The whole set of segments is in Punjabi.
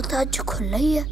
ਤਾਂ ਅੱਜ ਖੁੱਲ੍ਹਾ ਹੀ ਹੈ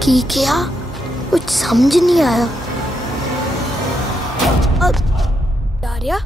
ਕੀ ਕਿਹਾ? ਕੁਝ ਸਮਝ ਨਹੀਂ ਆਇਆ। ਡਾਰਿਆ,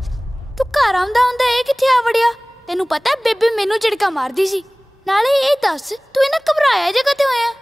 ਤੂੰ ਘਰ ਆਉਂਦਾ ਹੁੰਦਾ ਇਹ ਕਿੱਥੇ ਆ ਵੜਿਆ? ਤੈਨੂੰ ਪਤਾ ਬੇਬੇ ਮੈਨੂੰ ਝਿੜਕਾ ਮਾਰਦੀ ਸੀ। ਨਾਲੇ ਇਹ ਦੱਸ, ਤੂੰ ਇਹਨਾਂ ਘਬਰਾਇਆ ਜੇ ਕਦੇ ਹੋਇਆ?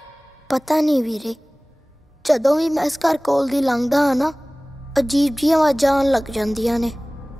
ਪਤਾ ਨਹੀਂ ਵੀਰੇ। ਜਦੋਂ ਵੀ ਮੈਂ ਇਸ ਘਰ ਕੋਲ ਦੀ ਲੰਘਦਾ ਹਾਂ ਨਾ, ਅਜੀਬ ਜਿਹੀਆਂ ਆਵਾਜ਼ਾਂ ਆਉਣ ਲੱਗ ਜਾਂਦੀਆਂ ਨੇ।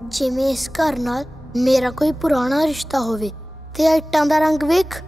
ਜਿਵੇਂ ਇਸ ਘਰ ਨਾਲ ਮੇਰਾ ਕੋਈ ਪੁਰਾਣਾ ਰਿਸ਼ਤਾ ਹੋਵੇ ਤੇ ਇਹ ਇੱਟਾਂ ਦਾ ਰੰਗ ਵੇਖ,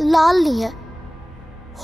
ਲਾਲ ਨਹੀਂ ਹੈ।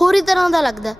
ਹੋਰ ਹੀ ਤਰ੍ਹਾਂ ਦਾ ਲੱਗਦਾ।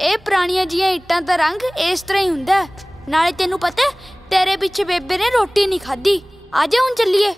ਇਹ ਪੁਰਾਣੀਆਂ ਜੀਆਂ ਇੱਟਾਂ ਦਾ ਰੰਗ ਇਸ ਤਰ੍ਹਾਂ ਹੀ ਹੁੰਦਾ। ਨਾਲੇ ਤੈਨੂੰ ਪਤਾ ਤੇਰੇ ਪਿੱਛੇ ਬੇਬੇ ਨੇ ਰੋਟੀ ਨਹੀਂ ਖਾਧੀ। ਆ ਜਾ ਹੁਣ ਚੱਲੀਏ।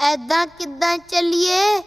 ਐਦਾਂ ਕਿੱਦਾਂ ਚੱਲੀਏ?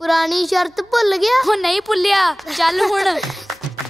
ਪੁਰਾਣੀ ਸ਼ਰਤ ਭੁੱਲ ਗਿਆ? ਉਹ ਨਹੀਂ ਭੁੱਲਿਆ। ਚੱਲ ਹੁਣ।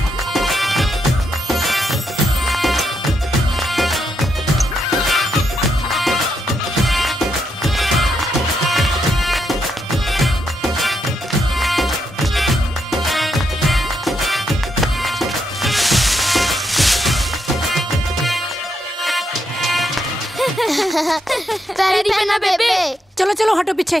ਪੈਰੀ ਪੈਣਾ ਬੇਬੇ। ਚਲੋ ਚਲੋ ਹਟੋ ਪਿੱਛੇ।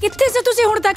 ਕਿੱਥੇ ਸੀ ਤੁਸੀਂ ਹੁਣ ਤੱਕ?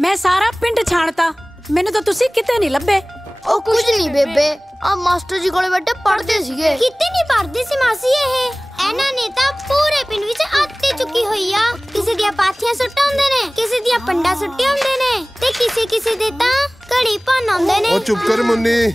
ਮੈਂ ਸਾਰਾ ਪਿੰਡ ਛਾਣਤਾ। ਮੈਨੂੰ ਤਾਂ ਤੁਸੀਂ ਕਿਤੇ ਨਹੀਂ ਲੱਭੇ। ਉਹ ਕੁਝ ਨਹੀਂ ਬੇਬੇ। ਆ ਮਾਸਟਰ ਜੀ ਕੋਲੇ ਬੈਠੇ ਪੜ੍ਹਦੇ ਸੀਗੇ। ਕਿਤੇ ਨਹੀਂ ਪੜਦੀ ਸੀ ਮਾਸੀ ਇਹ। ਇਹਨਾਂ ਨੇ ਤਾਂ ਪੂਰੇ ਪਿੰਡ ਵਿੱਚ ਆਤੇ ਚੁੱਕੀ ਹੋਈ ਆ। ਕਿਸੇ ਦੀਆਂ ਪਾਥੀਆਂ ਸੁੱਟਾਂ ਹੁੰਦੇ ਨੇ ਕਿਸੇ ਦੀਆਂ ਪੰਡਾ ਸੁੱਟੇ ਹੁੰਦੇ ਨੇ ਤੇ ਕਿਸੇ ਕਿਸੇ ਦੇ ਤਾਂ ਘੜੀ ਭੰਨ ਆਉਂਦੇ ਨੇ। ਉਹ ਚੁੱਪ ਕਰ ਮੁੰਨੀ।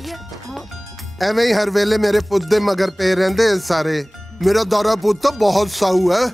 ਐਵੇਂ ਹੀ ਹਰ ਵੇਲੇ ਮੇਰੇ ਪੁੱਤ ਦੇ ਮਗਰ ਪਏ ਰਹਿੰਦੇ ਸਾਰੇ। ਮੇਰਾ ਦਾਰਾ ਪੁੱਤ ਤਾਂ ਬਹੁਤ ਸਾਊ ਹੈ।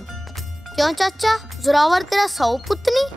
ਕਿਉਂ ਚਾਚਾ? ਜ਼ੋਰਾਵਰ ਤੇਰਾ ਸੌ ਪੁੱਤ ਨਹੀਂ?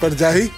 ਪਰਜਾਈ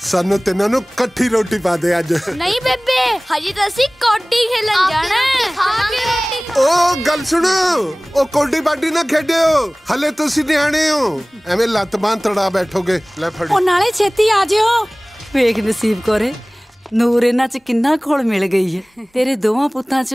ਸਾਨੂੰ ਤਿੰਨਾਂ ਨੂੰ ਇਕੱਠੀ ਰੋਟੀ ਪਾ ਦੇ ਅੱਜ। ਨਹੀਂ ਬੇਬੇ ਹਜੇ ਤਾਂ ਅਸੀਂ ਕੌਡੀ ਖੇਲਣ ਜਾਣਾ ਹੈ। ਉਹ ਗੱਲ ਸੁਣੋ ਉਹ ਕੋਡੀ ਬਾਡੀ ਨਾ ਖੇਡਿਓ ਹਲੇ ਤੁਸੀਂ ਨਿਆਣੇ ਹੋ। ਐਵੇਂ ਲੱਤ ਬਾਂਹ ਤੜਾ ਬੈਠੋਗੇ। ਲੈ ਫੜੀ। ਉਹ ਨਾਲੇ ਛੇਤੀ ਆ ਜਿਓ। ਵੇਖ ਨਸੀਬ ਕੋਰੇ ਨੂਰ ਇਹਨਾਂ 'ਚ ਕਿੰਨਾ ਖੋਲ ਮਿਲ ਗਈ ਹੈ। ਤੇਰੇ ਦੋਵਾਂ ਪੁੱਤਾਂ 'ਚ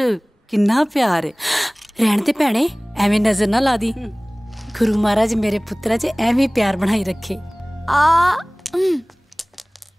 ਕਿੰਨਾ ਪਿਆਰ ਹੈ ਰਹਿਣ ਤੇ ਭੈਣੇ ਐਵੇਂ ਨਜ਼ਰ ਨਾ ਲਾ ਦੀ। ਗੁਰੂ ਮਹਾਰਾਜ ਮੇਰੇ ਪੁੱਤਰਾਂ 'ਚ ਐਵੇਂ ਪਿਆਰ ਬਣਾਈ ਰੱਖੇ। ਆ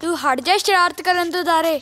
ਤੂੰ ਹਟ ਜਾ ਸ਼ਰਾਰਤ ਕਰਨ ਤੋਂ ਦਾਰੇ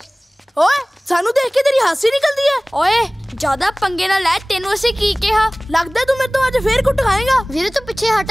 ਓਏ ਸਾਨੂੰ ਦੇਖ ਕੇ ਤੇਰੀ ਹਾਸੀ ਨਿਕਲਦੀ ਹੈ ਓਏ ਜ਼ਿਆਦਾ ਪੰਗੇ ਨਾ ਲੈ ਤੈਨੂੰ ਅਸੀਂ ਕੀ ਕਿਹਾ? ਲੱਗਦਾ ਤੂੰ ਮੇਰੇ ਤੋਂ ਅੱਜ ਫੇਰ ਕੁੱਟ ਖਾਏਗਾ। ਵੀਰੇ ਤੂੰ ਪਿੱਛੇ ਹਟ।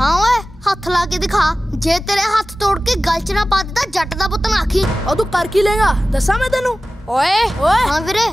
ਹਾਂ ਓਏ ਹੱਥ ਲਾ ਕੇ ਦਿਖਾ। ਜੇ ਤੇਰੇ ਹੱਥ ਤੋੜ ਕੇ ਗਲ ਚ ਨਾ ਪਾ ਦਿੱਤਾ ਜੱਟ ਦਾ ਪੁੱਤ ਨਾ ਆਖੀ। ਉਹ ਤੂੰ ਕਰ ਕੀ ਲੇਗਾ ਦੱਸਾਂ ਮੈਂ ਤੈਨੂੰ? ਓਏ ਓਏ। ਹਾਂ ਵੀਰੇ।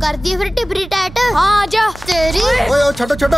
ਕਰਦੀ ਫਿਰ ਟਿਬਰੀ ਟੈਟ? ਹਾਂ ਆ ਜਾ। ਤੇਰੀ? ਓਏ। ਓ ਛੱਡੋ ਛੱਡੋ।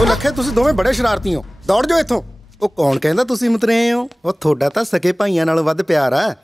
ਉਹ ਲੱਖੇ ਤੁਸੀਂ ਦੋਵੇਂ ਬੜੇ ਸ਼ਰਾਰਤੀ ਹੋ। ਦੌੜ ਜਾਓ ਇੱਥੋਂ। ਉਹ ਕੌਣ ਕਹਿੰਦਾ ਤੁਸੀਂ ਮਤਰੇ ਹੋ? ਉਹ ਤੁਹਾਡਾ ਤਾਂ ਸਕੇ ਭਾਈਆਂ ਨਾਲੋਂ ਵੱਧ ਪਿਆਰ ਆ।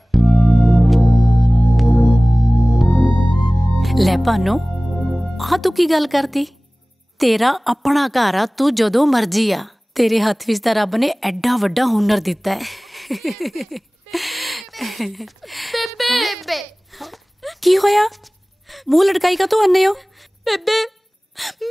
ਲੈ ਭਾਨੋ ਆ ਤੂੰ ਕੀ ਗੱਲ ਕਰਦੀ ਤੇਰਾ ਆਪਣਾ ਘਰ ਆ ਤੂੰ ਜਦੋਂ ਮਰਜ਼ੀ ਆ। ਤੇਰੇ ਹੱਥ ਵਿੱਚ ਤਾਂ ਰੱਬ ਨੇ ਐਡਾ ਵੱਡਾ ਹੁਨਰ ਦਿੱਤਾ ਹੈ। ਬੇਬੇ। ਕੀ ਹੋਇਆ? ਮੂੰਹ ਲਟਕਾਈ ਕਾ ਤੂੰ ਅੰਨੇ ਹੋ? ਬੇਬੇ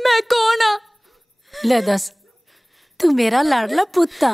ਮੈਂ ਕੌਣ ਆ? ਲੈ ਦੱਸ ਤੂੰ ਮੇਰਾ ਲਾਡਲਾ ਪੁੱਤ।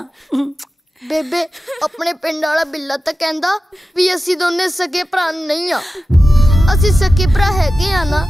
ਬੇਬੇ ਆਪਣੇ ਪਿੰਡ ਵਾਲਾ ਬਿੱਲਾ ਤਾਂ ਕਹਿੰਦਾ ਵੀ ਅਸੀਂ ਦੋਨੇ ਸਕੇ ਭਰਾ ਨਹੀਂ ਆ। ਅਸੀਂ ਸਕੇ ਭਰਾ ਹੈਗੇ ਆ ਨਾ।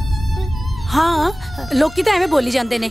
ਹਾਂ ਲੋਕੀ ਤਾਂ ਐਵੇਂ ਬੋਲੀ ਜਾਂਦੇ ਨੇ।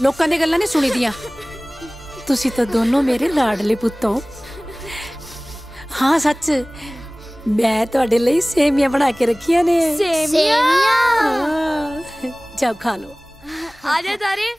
ਲੋਕਾਂ ਦੀਆਂ ਗੱਲਾਂ ਨਹੀਂ ਸੁਣੀਦੀਆਂ। ਤੁਸੀਂ ਤਾਂ ਦੋਨੋਂ ਮੇਰੇ ਲਾਡਲੇ ਪੁੱਤ। ਹੋ ਹਾਂ ਸੱਚ ਮੈਂ ਤੁਹਾਡੇ ਲਈ ਸੇਮੀਆਂ ਬਣਾ ਕੇ ਰੱਖੀਆਂ ਨੇ। ਸੇਮੀਆਂ ਹਾਂ, ਜਾਓ ਖਾ ਲਓ। ਆ ਜਾ ਤਾਰੇ।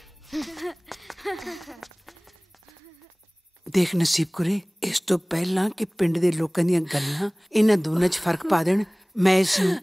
ਦੇਖ ਨਸੀਬ ਕੁਰੇ ਇਸ ਤੋਂ ਪਹਿਲਾਂ ਕਿ ਪਿੰਡ ਦੇ ਲੋਕਾਂ ਦੀਆਂ ਗੱਲਾਂ ਇਹਨਾਂ ਦੋਨਾਂ 'ਚ ਫ਼ਰਕ ਪਾ ਦੇਣ ਮੈਂ ਇਸ ਨੂੰ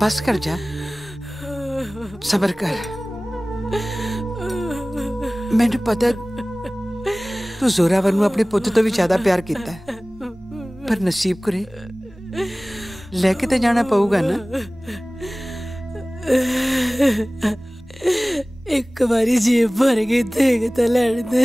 ਬਸ ਕਰ ਜਾ ਸਬਰ ਕਰ ਮੈਨੂੰ ਪਤਾ ਤੂੰ ਜ਼ੋਰਾਵਰ ਨੂੰ ਆਪਣੇ ਪੁੱਤ ਤੋਂ ਵੀ ਜ਼ਿਆਦਾ ਪਿਆਰ ਕੀਤਾ ਹੈ। ਪਰ ਨਸੀਬ ਕਰੇ ਲੈ ਕੇ ਤੇ ਜਾਣਾ ਪਊਗਾ ਨਾ ਇੱਕ ਵਾਰੀ ਜੀਬ ਭਰ ਕੇ ਦੇਖ ਤਾਂ ਲੈਣ ਦੇ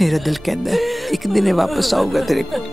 ਮੇਰਾ ਦਿਲ ਕਹਿੰਦਾ ਇੱਕ ਦਿਨ ਇਹ ਵਾਪਸ ਆਊਗਾ ਤੇਰੇ ਕੋਲ।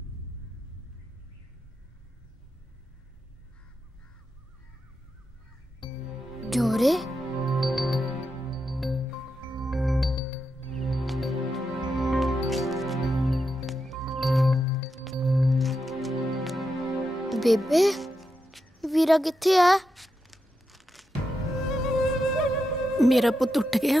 ਮੇਰਾ ਪੁੱਤ ਉੱਠ ਗਿਆ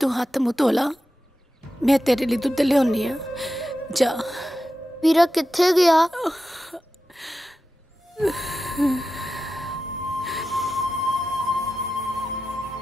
ਤੂੰ ਹੱਥ ਮੂੰਹ ਧੋ ਲਾ ਮੈਂ ਤੇਰੇ ਲਈ ਦੁੱਧ ਲਿਆਉਣੀ ਆ ਜਾ ਵੀਰਾ ਕਿੱਥੇ ਗਿਆ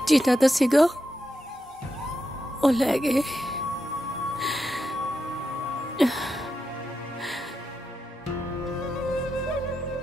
ਜੀਤਾ ਤਾਂ ਸੀਗਾ ਉਹ ਲੈ ਗਏ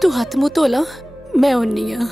ਤੂੰ ਹੱਥ ਮੂੰਹ ਧੋ ਲਾ ਮੈਂ ਆਉਣੀ ਆ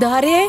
ਦਾਰੇ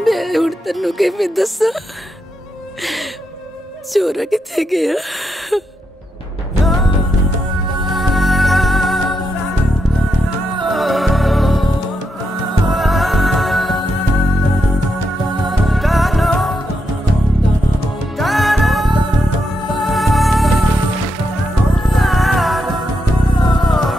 ਮੈਂ ਹੁਣ ਤੈਨੂੰ ਕਿਵੇਂ ਦੱਸਾਂ? ਚੋਰਾ ਕਿੱਥੇ ਗਿਆ?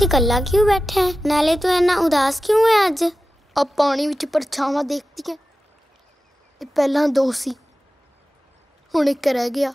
ਇੱਥੇ ਇਕੱਲਾ ਕਿਉਂ ਬੈਠਾ ਹੈ? ਨਾਲੇ ਤੂੰ ਇੰਨਾ ਉਦਾਸ ਕਿਉਂ ਹੈ ਅੱਜ? ਆ ਪਾਣੀ ਵਿੱਚ ਪਰਛਾਵਾਂ ਦੇਖਦੀ ਐ ਇਹ ਪਹਿਲਾਂ ਦੋ ਸੀ। ਹੁਣ ਇੱਕ ਰਹਿ ਗਿਆ।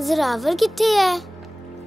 ਜ਼ਰਾਵਰ ਕਿੱਥੇ ਹੈ?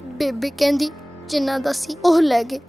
ਬੇਬੇ ਕਹਿੰਦੀ ਜਿੰਨਾ ਦਾ ਸੀ ਉਹ ਲੈ ਗਏ।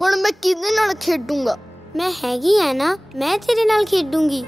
ਹੁਣ ਮੈਂ ਕਿਹਦੇ ਨਾਲ ਖੇਡੂੰਗਾ? ਮੈਂ ਹੈਗੀ ਆ ਨਾ ਮੈਂ ਤੇਰੇ ਨਾਲ ਖੇਡੂੰਗੀ।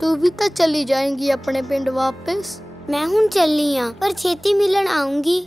ਤੂੰ ਵੀ ਤਾਂ ਚਲੀ ਜਾਏਂਗੀ ਆਪਣੇ ਪਿੰਡ ਵਾਪਸ। ਮੈਂ ਹੁਣ ਚੱਲੀ ਆ ਪਰ ਛੇਤੀ ਮਿਲਣ ਆਉਂਗੀ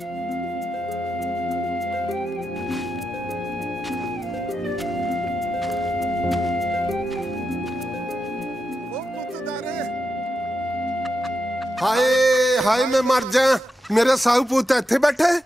ਹਾਏ ਹਾਏ ਮੈਂ ਮਰ ਜਾ ਮੇਰੇ ਸਾਊ ਪੁੱਤ ਇੱਥੇ ਬੈਠੇ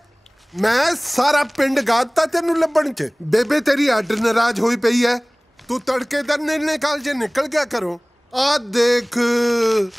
ਮੈਂ ਸਾਰਾ ਪਿੰਡ ਗਾਤਾ ਤੈਨੂੰ ਲੱਭਣ ਚ। ਬੇਬੇ ਤੇਰੀ ਅੱਡ ਨਾਰਾਜ਼ ਹੋਈ ਪਈ ਐ ਤੂੰ ਤੜਕੇ ਦਰ ਨਿਕਲ ਕਾਲਜੇ ਨਿਕਲ ਗਿਆ ਕਰੋ। ਆ ਦੇਖ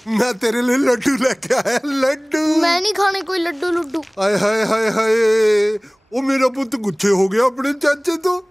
ਮੈਂ ਤੇਰੇ ਲਈ ਲੱਡੂ ਲੈ ਕੇ ਆਇਆ ਲੱਡੂ। ਮੈਂ ਨਹੀਂ ਖਾਣੇ ਕੋਈ ਲੱਡੂ ਲੁੱਡੂ। ਆਏ ਹਾਏ ਹਾਏ ਹਾਏ। ਉਹ ਮੇਰਾ ਪੁੱਤ ਗੁੱਛੇ ਹੋ ਗਿਆ ਆਪਣੇ ਚਾਚੇ ਤੋਂ।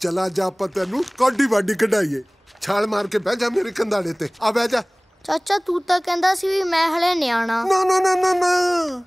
ਚਲਾ ਜਾ ਆਪਾਂ ਤੈਨੂੰ ਕਾਢੀ ਵਾਢੀ ਕਢਾਈਏ। ਛਾਲ ਮਾਰ ਕੇ ਬਹਿ ਜਾ ਮੇਰੇ ਕੰਧਾੜੇ ਤੇ। ਆ ਬਹਿ ਜਾ। ਚਾਚਾ ਤੂੰ ਤਾਂ ਕਹਿੰਦਾ ਸੀ ਵੀ ਮੈਂ ਹਲੇ ਨਿਆਣਾ। ਨਾ ਨਾ ਨਾ ਨਾ ਨਾ।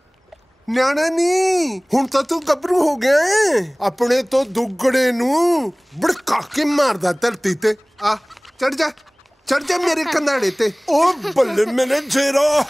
ਨਿਆਣਾ ਨਹੀਂ। ਹੁਣ ਤਾਂ ਤੂੰ ਗੱਭਰੂ ਹੋ ਗਿਆ। ਆਪਣੇ ਤੋਂ ਦੁੱਗੜੇ ਨੂੰ ਬੜਕਾ ਕੇ ਮਾਰਦਾ ਧਰਤੀ ਤੇ। ਆ ਚੜ ਜਾ ਚੜ ਜਾ ਮੇਰੇ ਕੰਧਾੜੇ ਤੇ। ਉਹ ਬੱਲੇ ਮੇਰੇ ਜੇਰਾ।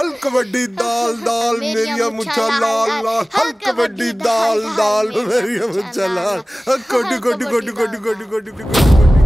ਹਲਕ ਵੱਡੀ ਦਾਲ ਦਾਲ ਮੇਰੀਆਂ ਮੁੱਛਾਂ ਲਾਲ ਲਾਲ। ਹਲਕ ਵੱਡੀ ਦਾਲ ਦਾਲ ਮੇਰੀਆਂ ਮੁੱਛਾਂ ਲਾਲ। ਕੋਡੀ ਕੋਡੀ ਕੋਡੀ ਕੋਡੀ ਕੋਡੀ ਕੋਡੀ ਕੋਡੀ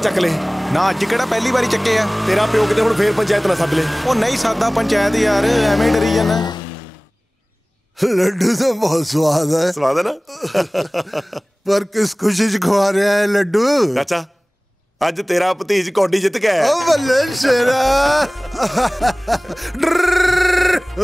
ਚੱਕ ਲਏ ਨਾ ਅੱਜ ਕਿਹੜਾ ਪਹਿਲੀ ਵਾਰੀ ਚੱਕੇ ਆ? ਤੇਰਾ ਪਿਓ ਕਿਤੇ ਹੁਣ ਫੇਰ ਪੰਚਾਇਤ ਨਾ ਸੱਦ ਲੇ। ਉਹ ਨਹੀਂ ਸਾਦਾ ਪੰਚਾਇਤ ਯਾਰ ਐਵੇਂ ਡਰੀ ਜਾਂਦਾ। ਲੱਡੂ ਤਾਂ ਬਹੁਤ ਸਵਾਦ ਹੈ। ਸਵਾਦ ਹੈ ਨਾ? ਪਰ ਕਿਸ ਖੁਸ਼ੀ ਚ ਖਵਾ ਰਿਹਾ ਹੈ ਲੱਡੂ? ਚਾਚਾ ਅੱਜ ਤੇਰਾ ਭਤੀਜ ਕੌਡੀ ਜਿੱਤ ਕੇ ਆਇਆ ਓ ਬੱਲੇ ਸ਼ੇਰਾ।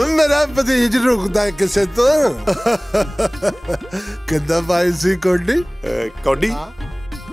ਮੇਰਾ ਭਤੀਜ ਰੁਕਦਾ ਕਿਸੇ ਤੋਂ। ਕਿੱਦਾਂ ਪਾਈ ਸੀ ਕੋਡੀ? ਕੌਡੀ?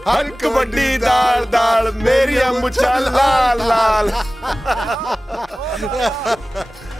ਹਰ ਕਬੱਡੀ ਦਾਲ ਦਾਲ ਮੇਰੀਆਂ ਮੁੱਛਾਂ ਲਾਲ ਲਾਲ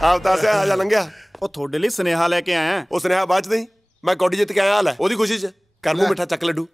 ਆਪ ਤਾਂ ਸੇ ਆ ਜਾ ਲੰਘਿਆ ਉਹ ਤੁਹਾਡੇ ਲਈ ਸੁਨੇਹਾ ਲੈ ਕੇ ਆਇਆ ਉਸ ਨੇ ਆ ਬਾਅਦ ਚ ਨਹੀਂ ਮੈਂ ਕੌਡੀ ਜਿੱਤ ਕੇ ਆਇਆ ਹਾਲ ਹੈ ਉਹਦੀ ਖੁਸ਼ੀ ਚ ਕਰ ਮੂੰਹ ਮਿੱਠਾ ਚੱਕ ਲੱਡੂ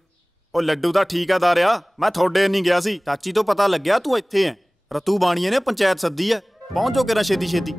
ਉਹ ਲੱਡੂ ਤਾਂ ਠੀਕ ਆ ਦਾਰਿਆ ਮੈਂ ਤੁਹਾਡੇ ਨਹੀਂ ਗਿਆ ਸੀ ਚਾਚੀ ਤੋਂ ਪਤਾ ਲੱਗਿਆ ਤੂੰ ਇੱਥੇ ਐ ਰਤੂ ਬਾਣੀਏ ਨੇ ਪੰਚਾਇਤ ਸੱਦੀ ਐ ਪਹੁੰਚੋ ਕਿਰਾ ਛੇਤੀ ਛੇਤੀ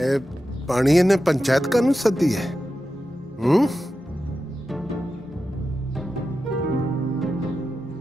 ਇਹ ਪਾਣੀ ਇਹਨੇ ਪੰਚਾਇਤ ਕਾਨੂੰ ਸੱਦੀ ਹੈ ਹੂੰ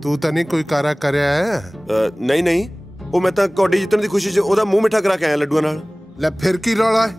ਤੂੰ ਤਾਂ ਨਹੀਂ ਕੋਈ ਕਾਰਾ ਕਰਿਆ ਹੈ? ਨਹੀਂ ਨਹੀਂ। ਉਹ ਮੈਂ ਤਾਂ ਕੌਡੀ ਜਿੱਤਣ ਦੀ ਖੁਸ਼ੀ ਚ ਉਹਦਾ ਮੂੰਹ ਮਿੱਠਾ ਕਰਾ ਕੇ ਆਇਆ ਲੱਡੂਆਂ ਨਾਲ। ਲੈ ਫਿਰ ਕੀ ਰੌਲਾ ਹੈ?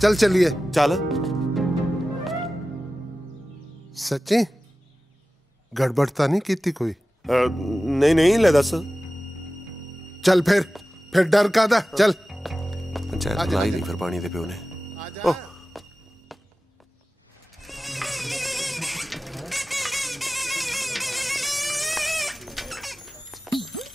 ਚੱਲ ਚੱਲੀਏ। ਚੱਲ। ਸੱਚੀ? ਗੜਬੜ ਤਾਂ ਨਹੀਂ ਕੀਤੀ ਕੋਈ? ਨਹੀਂ ਨਹੀਂ ਲੈ ਦੱਸ। ਚੱਲ ਫਿਰ ਫਿਰ ਡਰ ਕਾਦਾ ਚੱਲ। ਪੰਚਾਇਤ ਲਾ ਹੀ ਨਹੀਂ ਫਿਰ ਪਾਣੀ ਦੇ ਪਿਓ ਨੇ। ਓਹ। ਅਬ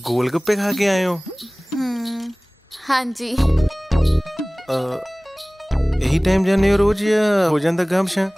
ਗੋਲ ਗੱਪੇ ਖਾ ਕੇ ਆਏ ਹੋ ਹਾਂਜੀ ਇਹੀ ਟਾਈਮ ਜਾਂਦੇ ਹੋ ਰੋਜ਼ ਜਾਂ ਹੋ ਜਾਂਦਾ ਗਮਸ਼ਾ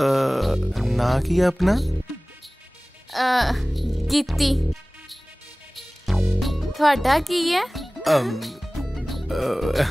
ਅ ਨਾ ਕੀ ਆ ਆਪਣਾ ਅ, ਗੀਤੀ ਤੁਹਾਡਾ ਕੀ ਹੈ ਅਮ, ਅ,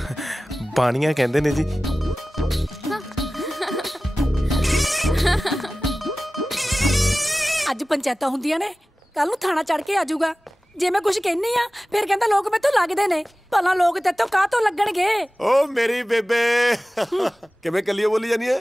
ਬਾਣੀਆਂ ਕਹਿੰਦੇ ਨੇ ਜੀ ਅੱਜ ਪੰਚਾਇਤਾਂ ਹੁੰਦੀਆਂ ਨੇ ਕੱਲ ਨੂੰ ਥਾਣਾ ਚੜ ਕੇ ਆ ਜਾਊਗਾ ਜੇ ਮੈਂ ਕੁਝ ਕਹਿਨੀ ਆ ਫਿਰ ਕਹਿੰਦਾ ਲੋਕ ਮੈਥੋਂ ਲੱਗਦੇ ਨੇ ਭਲਾ ਲੋਕ ਤੇਤੋਂ ਕਾਹ ਤੋਂ ਲੱਗਣਗੇ? ਓ ਮੇਰੀ ਬੇਬੇ ਕਿਵੇਂ ਕੱਲੀ ਬੋਲੀ ਜਾਨੀ ਹੈ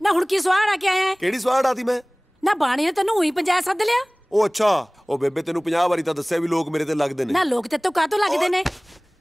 ਨਾ ਹੁਣ ਕੀ ਸਵਾਲ ਆ ਕੇ ਆਇਆ? ਕਿਹੜੀ ਸਵਾੜ ਆਤੀ ਮੈਂ? ਨਾ ਬਾਣੀ ਨੇ ਤੈਨੂੰ ਉਹੀ ਪੰਚਾਇਤ ਸੱਦ ਲਿਆ। ਉਹ ਅੱਛਾ ਉਹ ਬੇਬੇ ਤੈਨੂੰ 50 ਵਾਰੀ ਤਾਂ ਦੱਸਿਆ ਵੀ ਲੋਕ ਮੇਰੇ ਤੇ ਲੱਗਦੇ ਨੇ। ਨਾ ਲੋਕ ਤੇਤੋਂ ਕਾਹ ਤੋਂ ਲੱਗਦੇ ਨੇ?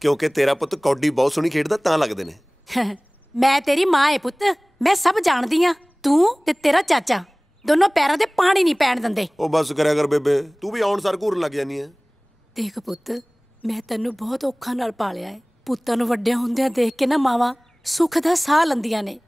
ਕਿਉਂਕਿ ਤੇਰਾ ਪੁੱਤ ਕੌਡੀ ਬਹੁਤ ਸੋਹਣੀ ਖੇਡਦਾ ਤਾਂ ਲੱਗਦੇ ਨੇ। ਮੈਂ ਤੇਰੀ ਮਾਂ ਏ ਪੁੱਤ ਮੈਂ ਸਭ ਜਾਣਦੀ ਆ ਤੂੰ ਤੇ ਤੇਰਾ ਚਾਚਾ। ਦੋਨੋਂ ਪੈਰਾਂ ਤੇ ਪਾਣੀ ਨਹੀਂ ਪੈਣ ਦਿੰਦੇ। ਉਹ ਬਸ ਕਰਿਆ ਕਰ ਬੇਬੇ ਤੂੰ ਵੀ ਆਉਣ ਸਰ ਘੂਰਨ ਲੱਗ ਜਾਨੀ ਹੈ ਦੇਖ ਪੁੱਤ ਮੈਂ ਤੈਨੂੰ ਬਹੁਤ ਔਖਾ ਨਾਲ ਪਾਲਿਆ ਏ। ਪੁੱਤਾਂ ਨੂੰ ਵੱਡਿਆਂ ਹੁੰਦਿਆਂ ਦੇਖ ਕੇ ਨਾ ਮਾਵਾਂ ਸੁੱਖ ਦਾ ਸਾਹ ਲੰਦੀਆਂ ਨੇ।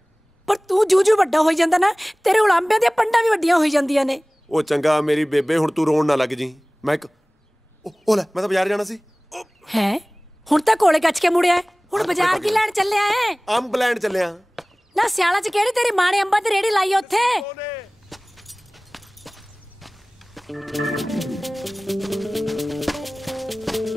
ਪਰ ਤੂੰ ਜੂ ਜੂ ਵੱਡਾ ਹੋਈ ਜਾਂਦਾ ਨਾ ਤੇਰੇ ਉਲਾਂਬਿਆਂ ਦੀਆਂ ਪੰਡਾਂ ਵੀ ਵੱਡੀਆਂ ਹੋਈ ਜਾਂਦੀਆਂ ਨੇ। ਉਹ ਚੰਗਾ ਮੇਰੀ ਬੇਬੇ ਹੁਣ ਤੂੰ ਰੋਣ ਨਾ ਲੱਗ ਜੀ। ਮੈਂ ਇੱਕ ਉਹ ਲੈ ਮੈਂ ਤਾਂ ਬਾਜ਼ਾਰ ਜਾਣਾ ਸੀ। ਹੈ? ਹੁਣ ਤਾਂ ਕੋਲੇ ਕੱਚ ਕੇ ਮੁੜਿਆ। ਹੁਣ ਬਾਜ਼ਾਰ ਕੀ ਲੈਣ ਚੱਲਿਆ ਏ? ਅੰਬ ਲੈਣ ਚੱਲਿਆ। ਨਾ ਸਿਆਲਾ ਚ ਕਿਹੜੀ ਤੇਰੀ ਮਾਂ ਨੇ ਅੰਬਾਂ ਤੇ ਰੇੜੀ ਲਾਈ ਉੱਥੇ? ਕੀ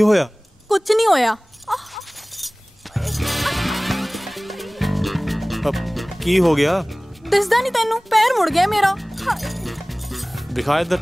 ਹੋਇਆ? ਕੁਝ ਨਹੀਂ ਹੋਇਆ। ਅਬ ਕੀ ਹੋ ਗਿਆ? ਦਿਸਦਾ ਨਹੀਂ ਤੈਨੂੰ? ਪੈਰ ਮੁੜ ਗਿਆ ਮੇਰਾ। ਦਿਖਾ ਇੱਧਰ।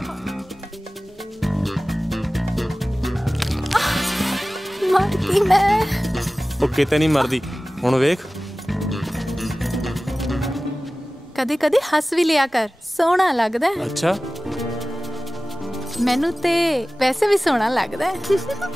ਮਰ ਗਈ ਮੈਂ। ਉਹ ਕਿਤੇ ਨਹੀਂ ਮਰਦੀ। ਹੁਣ ਵੇਖ। ਕਦੇ ਕਦੇ ਹੱਸ ਵੀ ਲਿਆ ਕਰ ਸੋਹਣਾ ਲੱਗਦਾ ਹੈ। ਅੱਛਾ। ਮੈਨੂੰ ਤੇ ਵੈਸੇ ਵੀ ਸੋਹਣਾ ਲੱਗਦਾ ਹੈ।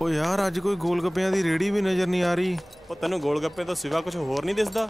ਉਹ ਯਾਰ ਅੱਜ ਕੋਈ ਗੋਲ ਗੱਪਿਆਂ ਦੀ ਰੇੜੀ ਵੀ ਨਜ਼ਰ ਨਹੀਂ ਆ ਰਹੀ। ਉਹ ਤੈਨੂੰ ਗੋਲ ਗੱਪੇ ਤੋਂ ਸਿਵਾ ਕੁਝ ਹੋਰ ਨਹੀਂ ਦਿਸਦਾ?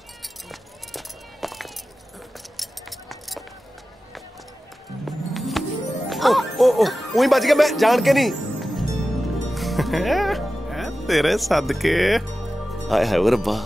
ਉਹ ਉਹ ਉਹੀ ਬਚ ਗਿਆ ਮੈਂ ਜਾਣ ਕੇ ਨਹੀਂ। ਤੇਰੇ ਸਦਕੇ। ਆਏ ਹਾਏ ਓ ਰੱਬਾ।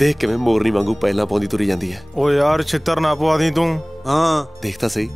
ਦੇਖ ਕਿਵੇਂ ਮੋਰਨੀ ਵਾਂਗੂ ਪਹਿਲਾਂ ਪਾਉਂਦੀ ਤੁਰੀ ਜਾਂਦੀ ਹੈ ਉਹ ਯਾਰ ਛਿੱਤਰ ਨਾ ਪਵਾ ਦੀ ਤੂੰ। ਹਾਂ। ਦੇਖ ਤਾਂ ਸਹੀ।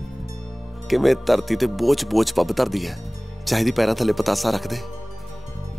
ਕਿਵੇਂ ਧਰਤੀ ਤੇ ਬੋਝ ਬੋਝ ਪੱਬ ਧਰਦੀ ਹੈ ਚਾਹੀਦੀ ਪੈਰਾਂ ਥੱਲੇ ਪਤਾਸਾ ਰੱਖ ਦੇ।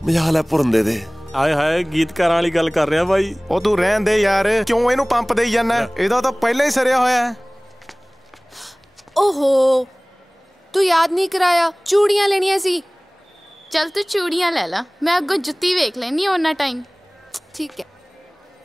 ਮਜਾਲ ਹੈ ਪੁਰੰਦੇ ਦੇ ਆਏ ਹਾਏ ਗੀਤਕਾਰਾਂ ਵਾਲੀ ਗੱਲ ਕਰ ਰਿਹਾ ਬਾਈ। ਉਹ ਤੂੰ ਰਹਿਣ ਦੇ ਯਾਰ ਕਿਉਂ ਇਹਨੂੰ ਪੰਪ ਦੇਈ ਜਾਂਦਾ? ਇਹਦਾ ਤਾਂ ਪਹਿਲਾਂ ਹੀ ਸਰਿਆ ਹੋਇਆ ਹੈ ਓਹੋ ਤੂੰ ਯਾਦ ਨਹੀਂ ਕਰਾਇਆ? ਚੂੜੀਆਂ ਲੈਣੀਆਂ ਸੀ। ਚਲ ਤੂੰ ਚੂੜੀਆਂ ਲੈ ਲੈ। ਮੈਂ ਅੱਗੋਂ ਜੁੱਤੀ ਵੇਖ ਲੈਣੀ ਉਹਨਾਂ ਟਾਈਮ ਠੀਕ ਹੈ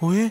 ਓਏ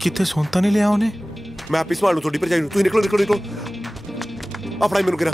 ਕਿੱਥੇ ਸੁਣਤਾ ਨਹੀਂ ਲਿਆ ਉਹਨੇ? ਮੈਂ ਆਪੀ ਸੰਭਾਲ ਲੂ ਤੁਹਾਡੀ ਭਰਜਾਈ ਨੂੰ। ਤੁਸੀਂ ਨਿਕਲੋ ਨਿਕਲੋ ਨਿਕਲੋ। ਆਪਣਾ ਮੈਨੂੰ ਕਿਰਾ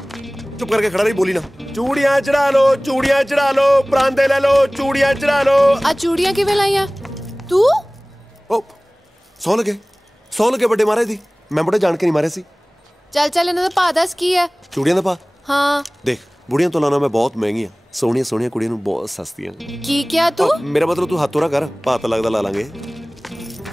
ਚੁੱਪ ਕਰਕੇ ਖੜਾ ਨਹੀਂ ਬੋਲੀ ਨਾ। ਚੂੜੀਆਂ ਚੜਾ ਲਓ ਚੂੜੀਆਂ ਚੜਾ ਲਓ ਪਰਾਂਦੇ ਲੈ ਲਓ ਚੂੜੀਆਂ ਚੜਾ ਲਓ। ਆ ਚੂੜੀਆਂ ਕਿਵੇਂ ਲਾਈਆਂ? ਤੂੰ? ਉਹ ਸੌ ਲਗੇ। ਸੌ ਲਗੇ ਵੱਡੇ ਮਹਾਰਾਜ ਦੀ। ਮੈਂ ਬੜਾ ਜਾਣ ਕੇ ਨਹੀਂ ਮਾਰਿਆ ਸੀ। ਚੱਲ ਚੱਲ ਇਹਨਾਂ ਦਾ ਭਾਅ ਦੱਸ ਕੀ ਹੈ? ਚੂੜੀਆਂ ਦਾ ਪਾ ਹਾਂ। ਦੇਖ ਬੁੜੀਆਂ ਤੋਂ ਲਾਉਣਾ ਮੈਂ ਬਹੁਤ ਮਹਿੰਗੀਆਂ ਸੋਹਣੀਆਂ ਸੋਹਣੀਆਂ ਕੁੜੀਆਂ ਨੂੰ ਬਹੁਤ ਸਸਤੀਆਂ। ਕੀ ਕਿਹਾ ਤੂੰ? ਮੇਰਾ ਮਤਲਬ ਤੂੰ ਹੱਥੋਂ ਨਾ ਕਰ ਭਾਅ ਤਾਂ ਲੱਗਦਾ ਲਾ ਲਾਂਗੇ।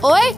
ਓਏ!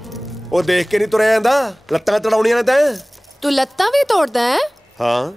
ਉਹ ਦੇਖ ਕੇ ਨਹੀਂ ਤੁਰਿਆ ਜਾਂਦਾ ਲੱਤਾਂ ਤੜਾਉਣੀਆਂ ਨੇ ਤੈਂ। ਤੂੰ ਲੱਤਾਂ ਵੀ ਤੋੜਦਾ ਹੈ? ਹਾਂ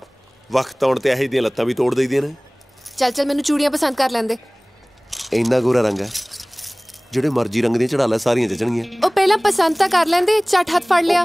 ਵਕਤ ਆਉਣ ਤੇ ਇਹੋ ਲੱਤਾਂ ਵੀ ਤੋੜ ਦਈਦੀਆਂ ਨੇ। ਚੱਲ ਚੱਲ ਮੈਨੂੰ ਚੂੜੀਆਂ ਪਸੰਦ ਕਰ ਲੈਂਦੇ ਇੰਨਾ ਗੋਰਾ ਰੰਗ ਹੈ। ਜਿਹੜੇ ਮਰਜ਼ੀ ਰੰਗ ਦੀਆਂ ਚੜਾ ਲੈ ਸਾਰੀਆਂ ਜਚਣਗੀਆਂ। ਉਹ ਪਹਿਲਾਂ ਪਸੰਦ ਤਾਂ ਕਰ ਲੈਂਦੇ ਝਟ ਹੱਥ ਫੜ ਲਿਆ।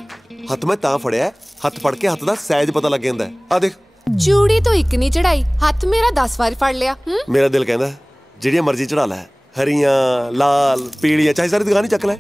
ਹੱਥ ਮੈਂ ਤਾਂ ਫੜਿਆ ਹੱਥ ਫੜ ਕੇ ਹੱਥ ਦਾ ਸਾਈਜ਼ ਪਤਾ ਲੱਗ ਜਾਂਦਾ ਆ ਦੇਖ। ਚੂੜੀ ਤੋਂ ਇੱਕ ਨਹੀਂ ਚੜਾਈ ਹੱਥ ਮੇਰਾ 10 ਵਾਰ ਫੜ ਲਿਆ ਮੇਰਾ ਦਿਲ ਕਹਿੰਦਾ ਜਿਹੜੀਆਂ ਮਰਜ਼ੀ ਚੜਾ ਲੈ ਹਰੀਆਂ ਲਾਲ ਪੀਲੀਆਂ ਚਾਹੇ ਸਾਰੀ ਦੁਕਾਨ ਹੀ ਚੱਕ ਲੈ।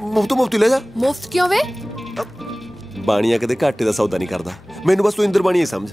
ਮੁਫਤ ਮੁਫਤ ਲੈ ਜਾ। ਮੁਫਤ ਕਿਉਂ ਵੇ? ਬਾਣੀਆਂ ਕਦੇ ਘਾਟੇ ਦਾ ਸੌਦਾ ਨਹੀਂ ਕਰਦਾ। ਮੈਨੂੰ ਬਸ ਤੂੰ ਇੰਦਰ ਬਾਣੀ ਹੀ ਸਮਝ।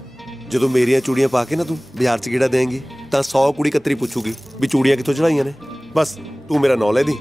ਜਦੋਂ ਮੇਰੀਆਂ ਚੂੜੀਆਂ ਪਾ ਕੇ ਨਾ ਤੂੰ ਬਾਜ਼ਾਰ 'ਚ ਕਿਹੜਾ ਦੇਂਗੀ ਤਾਂ 100 ਕੁੜੀ ਕਤਰੀ ਪੁੱਛੂਗੀ ਵੀ ਚੂੜੀਆਂ ਕਿੱਥੋਂ ਚੜਾਈਆਂ ਨੇ। ਬਸ ਤੂੰ ਮੇਰਾ ਨਾਂ ਲੈ ਦੀ।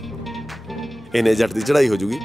ਇਹਨੇ ਜੱਟ ਦੀ ਚੜਾਈ ਹੋ ਜੂਗੀ।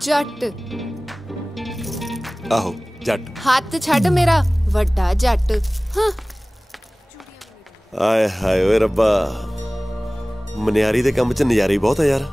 ਜੱਟ। ਆਹੋ ਜੱਟ। ਹੱਥ ਛੱਡ ਮੇਰਾ। ਵੱਡਾ ਜੱਟ। ਹਾਂ। ਆਏ ਹਾਏ ਓਏ ਰੱਬਾ। ਮਨਿਆਰੀ ਦੇ ਕੰਮ 'ਚ ਨਜ਼ਾਰੀ ਬਹੁਤ ਆ ਯਾਰ।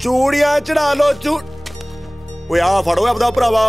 ਚੂੜੀਆਂ ਚੜਾ ਲੋ ਚੂ ਓਏ ਆ ਫੜੋ ਆਪਦਾ ਭਰਾਵਾ।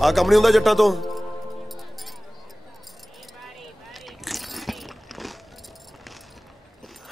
ਆ ਕੰਮ ਨਹੀਂ ਹੁੰਦਾ ਜੱਟਾਂ ਤੋਂ।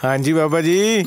ਹਾਂਜੀ ਬਾਬਾ ਜੀ।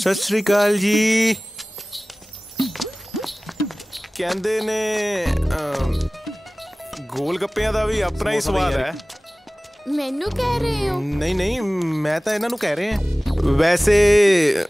ਸਤਿ ਸ੍ਰੀ ਅਕਾਲ ਜੀ। ਕਹਿੰਦੇ ਨੇ ਗੋਲ ਗੱਪਿਆਂ ਦਾ ਵੀ ਆਪਣਾ ਹੀ ਸਵਾਦ ਹੈ। ਮੈਨੂੰ ਕਹਿ ਰਹੇ ਹੋ? ਨਹੀਂ ਨਹੀਂ ਮੈਂ ਤਾਂ ਇਹਨਾਂ ਨੂੰ ਕਹਿ ਰਿਹਾ। ਵੈਸੇ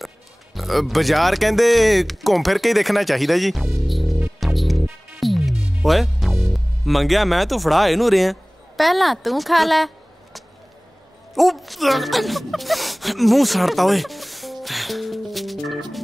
ਬਾਜ਼ਾਰ ਕਹਿੰਦੇ ਘੁੰਮ ਫਿਰ ਕੇ ਹੀ ਦੇਖਣਾ ਚਾਹੀਦਾ ਜੀ। ਓਏ ਮੰਗਿਆ ਮੈਂ ਤੂੰ ਫੜਾ ਇਹਨੂੰ ਰਿਆ। ਪਹਿਲਾਂ ਤੂੰ ਖਾ ਲੈ। ਮੂੰਹ ਸੜਤਾ ਓਏ।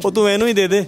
ਉਹ ਤੂੰ ਇਹਨੂੰ ਹੀ ਦੇ ਦੇ।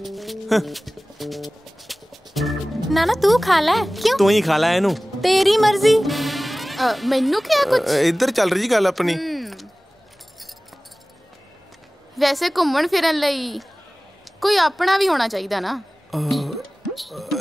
ਨਾ ਨਾ ਤੂੰ ਖਾ ਲੈ। ਕਿਉਂ? ਤੂੰ ਹੀ ਖਾ ਲੈ ਇਹਨੂੰ। ਤੇਰੀ ਮਰਜ਼ੀ। ਮੈਨੂੰ ਕਿਹਾ ਕੁਝ ਇੱਧਰ ਚੱਲ ਰਹੀ ਗੱਲ ਆਪਣੀ। ਵੈਸੇ ਘੁੰਮਣ ਫਿਰਨ ਲਈ ਕੋਈ ਆਪਣਾ ਵੀ ਹੋਣਾ ਚਾਹੀਦਾ ਨਾ।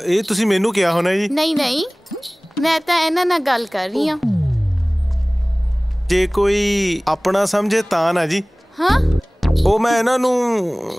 ਇਹ ਤੁਸੀਂ ਮੈਨੂੰ ਕਿਹਾ ਹੋਣਾ ਜੀ। ਨਹੀਂ ਨਹੀਂ। ਮੈਂ ਤਾਂ ਇਹਨਾਂ ਨਾਲ ਗੱਲ ਕਰ ਰਹੀ ਹਾਂ। ਜੇ ਕੋਈ ਆਪਣਾ ਸਮਝੇ ਤਾਂ ਨਾ ਜੀ। ਹਾਂ? ਉਹ ਮੈਂ ਇਹਨਾਂ ਨੂੰ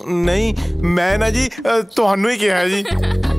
ਨਹੀਂ ਮੈਂ ਨਾ ਜੀ ਤੁਹਾਨੂੰ ਹੀ ਕਿਹਾ ਜੀ।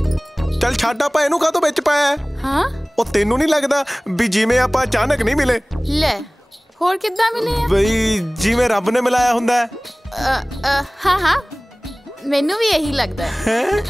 ਚੱਲ ਛੱਡ ਆਪਾਂ ਇਹਨੂੰ ਕਾਹਤੋਂ ਵਿੱਚ ਪਾਇਆ? ਹੈ? ਹਾਂ ਉਹ ਤੈਨੂੰ ਨਹੀਂ ਲੱਗਦਾ ਵੀ ਜਿਵੇਂ ਆਪਾਂ ਅਚਾਨਕ ਨਹੀਂ ਮਿਲੇ? ਲੈ ਹੋਰ ਕਿੱਦਾਂ ਮਿਲੇ ਆ? ਬਈ ਜਿਵੇਂ ਰੱਬ ਨੇ ਮਿਲਾਇਆ ਹੁੰਦਾ ਹੈ। ਹਾਂ ਹਾਂ। ਮੈਨੂੰ ਵੀ ਇਹੀ ਲੱਗਦਾ ਹੈ।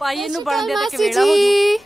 ਪਾਈ ਇਹਨੂੰ ਬਣਦੇ ਤੱਕ ਵੇਲਾ ਹੋ ਮਾਸੀ ਗਈ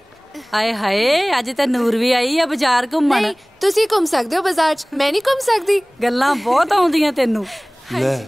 ਹਾਏ ਹਾਏ ਅੱਜ ਤਾਂ ਨੂਰ ਵੀ ਆਈ ਆ ਬਾਜ਼ਾਰ ਘੁੰਮਣ। ਨਹੀਂ ਤੁਸੀਂ ਘੁੰਮ ਸਕਦੇ ਹੋ ਬਾਜ਼ਾਰ 'ਚ। ਮੈਂ ਨਹੀਂ ਘੁੰਮ ਸਕਦੀ। ਗੱਲਾਂ ਬਹੁਤ ਆਉਂਦੀਆਂ ਤੈਨੂੰ। ਲੈ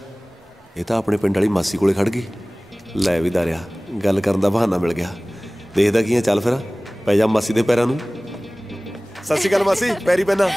ਇਹ ਤਾਂ ਆਪਣੇ ਪਿੰਡ ਵਾਲੀ ਮਾਸੀ ਕੋਲੇ ਖੜ ਗਈ। ਲੈ ਵੀ ਦਾਰਿਆ ਗੱਲ ਕਰਨ ਦਾ ਬਹਾਨਾ ਮਿਲ ਗਿਆ। ਦੇਖਦਾ ਕੀ ਆ ਚੱਲ ਫਿਰ ਪੈ ਜਾ ਮਾਸੀ ਦੇ ਪੈਰਾਂ ਨੂੰ। ਸਤਿ ਸ਼੍ਰੀ ਅਕਾਲ ਮਾਸੀ ਪੈਰੀ ਪੈਣਾ।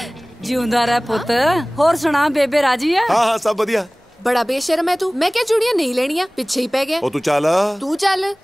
ਜਿਉਂਦਾ ਰਹਿ ਪੁੱਤ ਹੋਰ ਸੁਣਾ ਬੇਬੇ ਰਾਜੀ ਆ? ਹਾਂ ਹਾਂ ਸਭ ਵਧੀਆ। ਬੜਾ ਬੇਸ਼ਰਮ ਹੈ ਤੂੰ। ਮੈਂ ਕਿਹਾ ਚੂੜੀਆਂ ਨਹੀਂ ਲੈਣੀਆਂ ਪਿੱਛੇ ਹੀ ਪੈ ਗਿਆ। ਉਹ ਤੂੰ ਚੱਲ। ਤੂੰ ਚੱਲ।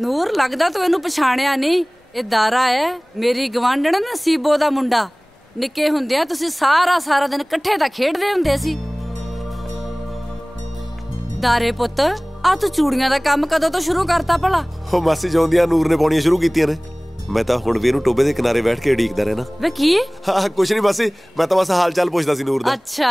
ਨੂਰ ਲੱਗਦਾ ਤੂੰ ਇਹਨੂੰ ਪਛਾਣਿਆ ਨਹੀਂ। ਇਹ ਦਾਰਾ ਹੈ ਮੇਰੀ ਗਵਾਂਢਣ ਨਸੀਬੋ ਦਾ ਮੁੰਡਾ। ਨਿੱਕੇ ਹੁੰਦਿਆਂ ਤੁਸੀਂ ਸਾਰਾ ਸਾਰਾ ਦਿਨ ਇਕੱਠੇ ਤਾਂ ਖੇਡਦੇ ਹੁੰਦੇ ਸੀ। ਦਾਰੇ ਪੁੱਤ ਆ ਤੂੰ ਚੂੜੀਆਂ ਦਾ ਕੰਮ ਕਦੋਂ ਤੋਂ ਸ਼ੁਰੂ ਕਰਤਾ ਭਲਾ? ਉਹ ਮਾਸੀ ਜੌਂਦੀਆਂ ਨੂਰ ਨੇ ਪਾਉਣੀਆਂ ਸ਼ੁਰੂ ਕੀਤੀਆਂ ਨੇ। ਮੈਂ ਤਾਂ ਹੁਣ ਵੀ ਇਹਨੂੰ ਟੋਬੇ ਦੇ ਕਿਨਾਰੇ ਬੈਠ ਕੇ ਉਡੀਕਦਾ ਰਹਿਣਾ। ਵੇ ਕੀ? ਹਾਂ ਕੁਛ ਨਹੀਂ ਮਾਸੀ ਮੈਂ ਤਾਂ ਬਸ ਹਾਲ ਚਾਲ ਪੁੱਛਦਾ ਸੀ ਨੂਰ ਦਾ। ਅੱਛਾ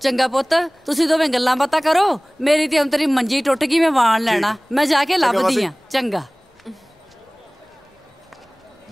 ਚੰਗਾ ਪੁੱਤ ਤੁਸੀਂ ਦੋਵੇਂ ਗੱਲਾਂ ਬਾਤਾਂ ਕਰੋ ਮੇਰੀ ਤੇ ਅੰਤਰੀ ਮੰਜੀ ਟੁੱਟ ਗਈ ਮੈਂ ਵਾਣ ਲੈਣਾ। ਮੈਂ ਜਾ ਕੇ ਲੱਭਦੀ। ਆ ਚੰਗਾ।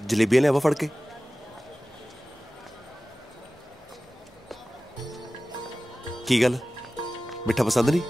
ਜਲੇਬੀਆਂ ਲਿਆਵਾ ਫੜ ਕੇ। ਕੀ ਗੱਲ? ਮਿੱਠਾ ਪਸੰਦ ਨਹੀਂ?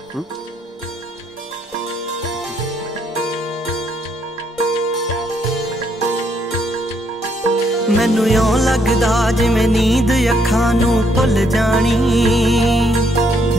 ਮੈਨੂੰ ਇਉਂ ਲੱਗਦਾ ਜਿਵੇਂ ਨੀਂਦ ਅੱਖਾਂ ਨੂੰ ਭੁੱਲ ਜਾਣੀ।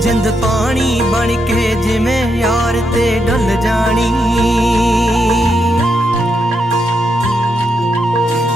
ਜਿੰਦ ਪਾਣੀ ਬਣ ਕੇ ਜਿਵੇਂ ਯਾਰ ਤੇ ਡੁੱਲ ਜਾਣੀ।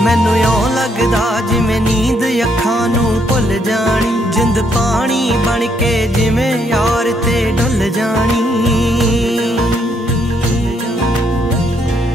ਮੈਨੂੰ ਇਉਂ ਲੱਗਦਾ ਜਿਵੇਂ ਨੀਂਦ ਅੱਖਾਂ ਨੂੰ ਭੁੱਲ ਜਾਣੀ। ਜਿੰਦ ਪਾਣੀ ਬਣ ਕੇ ਜਿਵੇਂ ਯਾਰ ਤੇ ਡੁੱਲ ਜਾਣੀ।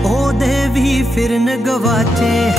ਉਹਦੇ ਵੀ ਫਿਰਨ ਗਵਾਚੇ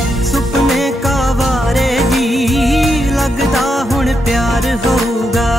ਪਿਆਰ ਹੋਊਗਾ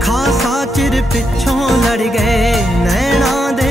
ਖਾਸਾ ਚਿਰ ਪਿੱਛੋਂ ਲੜ ਗਏ ਨੈਣਾ ਦੇ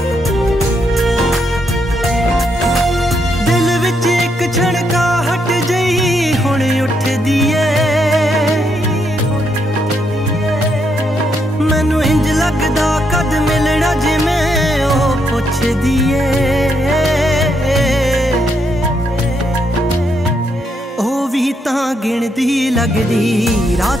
ਗਿਣਦੀ ਲੱਗਦੀ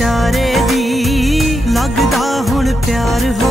ਪਿਆਰੇ ਦੀ ਲੱਗਦਾ ਹੁਣ ਪਿਆਰ ਹੋਊਗਾ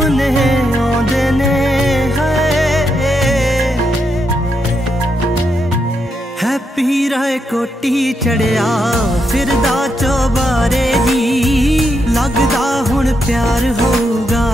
ਸੁਪਨੇ ਆਉਂਦੇ ਨੇ, ਹਾਏ। ਹੈਪੀ ਰਾਏ ਕੋਟੀ ਚੜਿਆ ਫਿਰਦਾ ਚੋਬਾਰੇ ਜੀ ਲੱਗਦਾ ਹੁਣ ਪਿਆਰ ਹੋਊਗਾ।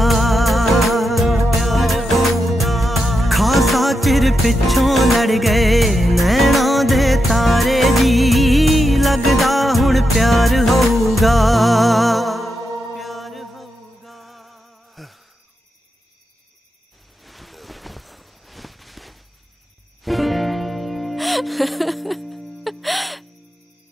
ਖਾਸਾ ਚਿਰ ਪਿੱਛੋਂ ਲੜ ਗਏ ਨੈਣਾ ਦੇ ਤਾਰੇ ਜੀ ਲੱਗਦਾ ਹੁਣ ਪਿਆਰ ਹੋਊਗਾ।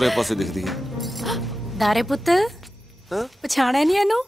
ਚਾਰੇ ਪਾਸੇ ਦਿਖਦੀ ਹੈ। ਦਾਰੇ ਪੁੱਤ ਪਛਾਣਿਆ ਨਹੀਂ ਇਹਨੂੰ?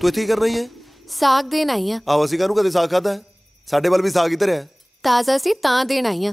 ਤੂੰ ਇੱਥੇ ਹੀ ਕਰ ਰਹੀ ਹੈ? ਸਾਗ ਦੇਣ ਆਈ ਆ ਆਓ ਅਸੀਂ ਕਾਹਨੂੰ ਕਦੇ ਸਾਗ ਖਾਦਾ ਹੈ ਸਾਡੇ ਵੱਲ ਵੀ ਸਾਗ ਹੀ ਧਰਿਆ ਹੈ। ਤਾਜ਼ਾ ਸੀ ਤਾਂ ਦੇਣ ਆਈ ਆ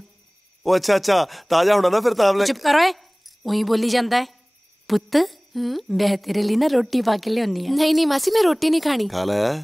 ਉਹ ਅੱਛਾ ਅੱਛਾ ਤਾਜ਼ਾ ਹੋਣਾ ਨਾ ਫਿਰ ਤਾਂ ਲੈ ਚੁੱਪ ਕਰ ਓਏ ਉਹੀ ਬੋਲੀ ਜਾਂਦਾ ਹੈ। ਪੁੱਤ ਮੈਂ ਤੇਰੇ ਲਈ ਨਾ ਰੋਟੀ ਪਾ ਕੇ ਲਿਆਉਣੀ ਆ ਨਹੀਂ ਨਹੀਂ ਮਾਸੀ ਮੈਂ ਰੋਟੀ ਨਹੀਂ ਖਾਣੀ। ਖਾ ਲੈ।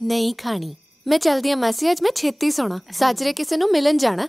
ਨਹੀਂ ਖਾਣੀ। ਮੈਂ ਚਲਦੀ ਆ ਮਾਸੀ ਅੱਜ ਮੈਂ ਛੇਤੀ ਸੋਣਾ ਸਾਜਰੇ ਕਿਸੇ ਨੂੰ ਮਿਲਣ ਜਾਣਾ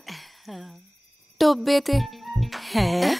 ਟੋਬੇ ਤੇ ਹੈ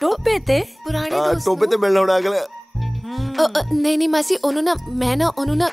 ਟੋਬੇ ਤੇ ਪੁਰਾਣੇ ਆ ਦੋਸਤ ਟੋਬੇ ਤੇ ਮਿਲਣਾ ਹੋਣਾ ਅਗਲੇ ਅ, ਅ, ਨਹੀਂ ਨਹੀਂ ਮਾਸੀ ਉਹਨੂੰ ਨਾ ਮੈਂ ਨਾ ਉਹਨੂੰ ਨਾ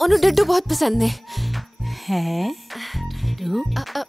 ਉਹਨੂੰ ਡੱਡੂ ਬਹੁਤ ਪਸੰਦ ਨੇ ਹੈ ਡੱਡੂ ਅ, ਅ,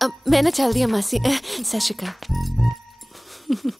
ਅ, ਮੈਂ ਨਾ ਚਲਦੀ ਆ ਮਾਸੀ ਅ, ਸਤਿ ਸ਼੍ਰੀ ਅਕਾਲ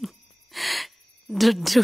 ਡੱਡੂ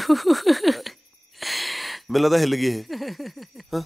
ਮੈਨੂੰ ਲੱਗਦਾ ਹਿੱਲ ਗਈ ਇਹ ਹਾਂ।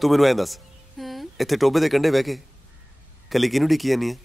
ਤੂੰ ਮੈਨੂੰ ਐਂ ਦੱਸ। ਇੱਥੇ ਟੋਬੇ ਦੇ ਕੰਢੇ ਬਹਿ ਕੇ ਕੱਲੀ ਕਿਹਨੂੰ ਡਿੱਕੀ ਜਾਨੀ ਹੈ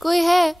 ਕੋਈ ਹੈ?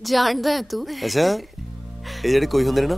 ਜਾਣਦਾ ਹੈ ਤੂੰ। ਅੱਛਾ ਇਹ ਜਿਹੜੇ ਕੋਈ ਹੁੰਦੇ ਨੇ ਨਾ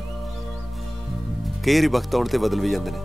ਕਈ ਵਾਰੀ ਵਕਤ ਆਉਣ ਤੇ ਬਦਲ ਵੀ ਜਾਂਦੇ ਨੇ।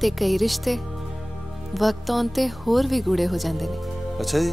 ਤੇ ਕਈ ਰਿਸ਼ਤੇ ਵਕਤ ਆਉਣ ਤੇ ਹੋਰ ਵੀ ਗੂੜੇ ਹੋ ਜਾਂਦੇ ਨੇ। ਅੱਛਾ ਜੀ।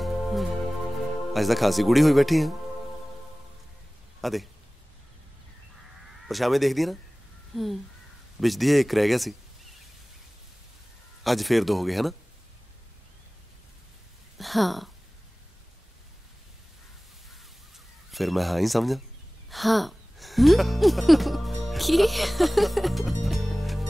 ਅੱਜ ਤਾਂ ਖਾਸੀ ਗੁੜੀ ਹੋਈ ਬੈਠੀ ਆ। ਆ ਦੇ ਪਰਛਾਵੇਂ ਦੇਖਦੀ ਆ ਨਾ। ਹੂੰ। ਵਿੱਚ ਦੀ ਇੱਕ ਰਹਿ ਗਿਆ ਸੀ। ਅੱਜ ਫੇਰ ਦੋ ਹੋ ਗਏ ਹਨਾ? ਹਾਂ। ਫਿਰ ਮੈਂ ਹਾਂ ਹੀ ਸਮਝਾਂ। ਹਾਂ? ਕੀ?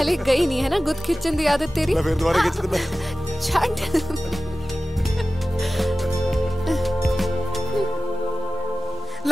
ਹਲੇ ਗਈ ਨਹੀਂ ਹੈ ਨਾ ਗੁੱਤ ਖਿੱਚਣ ਦੀ ਆਦਤ ਤੇਰੀ? ਮੈਂ ਫਿਰ ਦੁਬਾਰਾ ਖਿੱਚ ਦਿੰਦਾ। ਛੱਡ।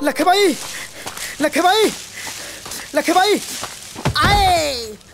ਲੱਖੇ ਭਾਈ ਲੱਖੇ ਭਾਈ ਲੱਖੇ ਭਾਈ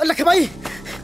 ਲੱਖੇ ਭਾਈ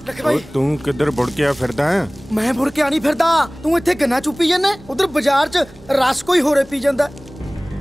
ਲੱਖੇ ਭਾਈ ਤੂੰ ਕਿੱਧਰ ਬੁੜ ਕੇ ਆ ਫਿਰਦਾ ਹੈ ਮੈਂ ਮੁੜ ਕੇ ਆਣੀ ਫਿਰਦਾ ਤੂੰ ਇੱਥੇ ਗੰਨਾ ਚੁੱਪੀ ਜਾਂਦਾ ਉਧਰ ਬਾਜ਼ਾਰ 'ਚ ਰਸ ਕੋਈ ਹੋਰੇ ਪੀ ਜਾਂਦਾ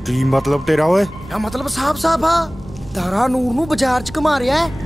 ਕੀ ਮਤਲਬ ਤੇਰਾ ਓਏ ਇਹ ਮਤਲਬ ਸਾਫ਼ ਸਾਫ਼ ਆ ਤਾਰਾ ਨੂਰ ਨੂੰ ਬਾਜ਼ਾਰ 'ਚ ਘੁਮਾ ਰਿਹਾ ਹੈ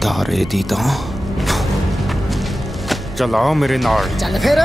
ਧਾਰੇ ਦੀ ਤਾਂ ਚਲਾਓ ਮੇਰੇ ਨਾਲ ਚੱਲ ਫਿਰ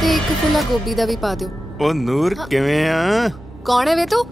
ਤੇ ਇੱਕ ਫੁੱਲਾ ਗੋਭੀ ਦਾ ਵੀ ਪਾ ਦਿਓ ਉਹ ਨੂਰ ਕਿਵੇਂ ਆ ਕੌਣ ਹੈ ਵੇ ਤੂੰ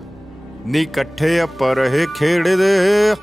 ਨੀ ਇਕੱਠੇ ਆਪਾਂ ਰਹੇ ਖੇਡਦੇ।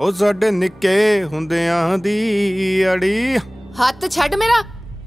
ਉਹ ਸਾਡੇ ਨਿੱਕੇ ਹੁੰਦਿਆਂ ਦੀ ਅੜੀ। ਹੱਥ ਛੱਡ ਮੇਰਾ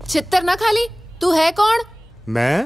ਛਿੱਤਰ ਨਾ ਖਾਲੀ ਤੂੰ ਹੈ ਕੌਣ? ਮੈਂ?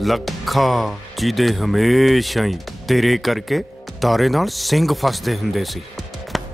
ਲੱਖਾ ਜਿਹਦੇ ਹਮੇਸ਼ਾ ਹੀ ਤੇਰੇ ਕਰਕੇ ਤਾਰੇ ਨਾਲ ਸਿੰਘ ਫਸਦੇ ਹੁੰਦੇ ਸੀ।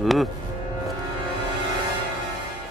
ਹੂੰ।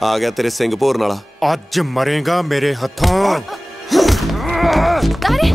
ਆ ਗਿਆ ਤੇਰੇ ਸਿੰਘ ਭੋਰਨ ਵਾਲਾ ਅੱਜ ਮਰੇਗਾ ਮੇਰੇ ਹੱਥੋਂ। ਤਾਰੇ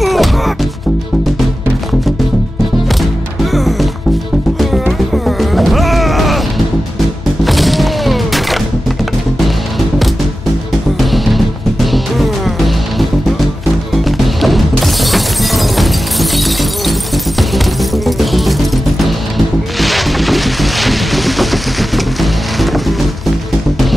ਉਹ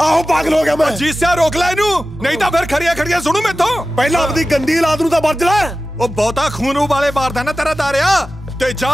ਆਹੋ ਪਾਗਲ ਹੋ ਗਿਆ ਮੈਂ। ਜੀ ਸਿਆ ਰੋਕ ਲੈ ਇਹਨੂੰ ਨਹੀਂ ਤਾਂ ਫਿਰ ਖੜੀਆਂ ਖੜੀਆਂ ਸੁਣੂ ਮੈਥੋਂ। ਪਹਿਲਾਂ ਆਪਣੀ ਗੰਦੀ ਔਲਾਦ ਨੂੰ ਤਾਂ ਵਰਜ ਲੈ। ਉਹ ਬਹੁਤਾ ਖੂਨ ਉਬਾਲੇ ਮਾਰਦਾ ਨਾ ਤੇਰਾ ਦਾਰਿਆ ਤੇ ਜਾ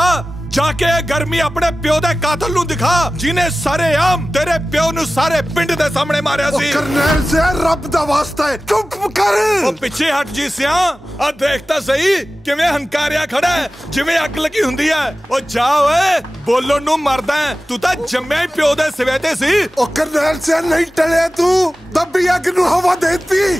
ਜਾ ਕੇ ਇਹ ਗਰਮੀ ਆਪਣੇ ਪਿਓ ਦੇ ਕਾਤਲ ਨੂੰ ਦਿਖਾ ਜਿਨੇ ਸਾਰੇ ਆਮ ਤੇਰੇ ਪਿਓ ਨੂੰ ਸਾਰੇ ਪਿੰਡ ਦੇ ਸਾਹਮਣੇ ਮਾਰਿਆ ਉਹ ਸੀ ਕਰਨੈਲ ਸੇ ਰੱਬ ਦਾ ਵਾਸਤਾ ਹੈ ਚੁੱਪ ਕਰ ਉਹ ਪਿੱਛੇ ਹਟ ਜੀ ਸਿਆ ਆ ਦੇਖ ਤਾਂ ਸਹੀ ਕਿਵੇਂ ਹੰਕਾਰਿਆ ਖੜਾ ਹੈ ਜਿਵੇਂ ਅੱਗ ਲੱਗੀ ਹੁੰਦੀ ਹੈ ਉਹ ਜਾ ਓਏ ਬੋਲਣ ਨੂੰ ਮਰਦਾ ਹੈ। ਤੂੰ ਤਾਂ ਜੰਮਿਆ ਹੀ ਪਿਓ ਦੇ ਸਿਵੇ ਤੇ ਸੀ ਉਹ ਕਰਨੈਲ ਸੇ ਨਹੀਂ ਟਲਿਆ ਤੂੰ ਦੱਬੀ ਅੱਗ ਨੂੰ ਹਵਾ ਦੇਤੀ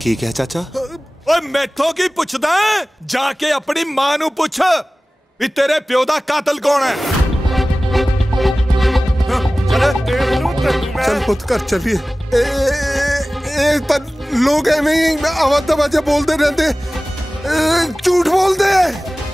ਕੀ ਕਿਹਾ ਚਾਚਾ ਓਏ ਮੈਥੋਂ ਕੀ ਪੁੱਛਦਾ ਹੈ? ਜਾ ਕੇ ਆਪਣੀ ਮਾਂ ਨੂੰ ਪੁੱਛ ਵੀ ਤੇਰੇ ਪਿਓ ਦਾ ਕਾਤਲ ਕੌਣ ਹੈ चल पुत कर चलिए ए, ए, ए, पर लोग एवं ही आवाज दबाजे बोलते रहते ए, झूठ बोलते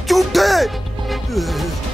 झूठे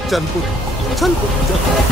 चल पुत चल पुत चल।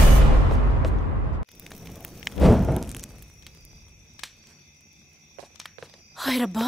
ਹਾਏ ਰੱਬਾ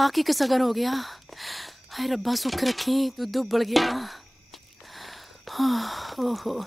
ਆ ਕੀ ਕਸਗਨ ਹੋ ਗਿਆ ਹਾਏ ਰੱਬਾ ਸੁੱਖ ਰੱਖੀ ਦੁੱਧ ਉਬਲ ਗਿਆ ਹਾਂ ਓਹੋ।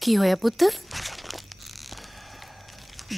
ਕੀ ਹੋਇਆ ਪੁੱਤ?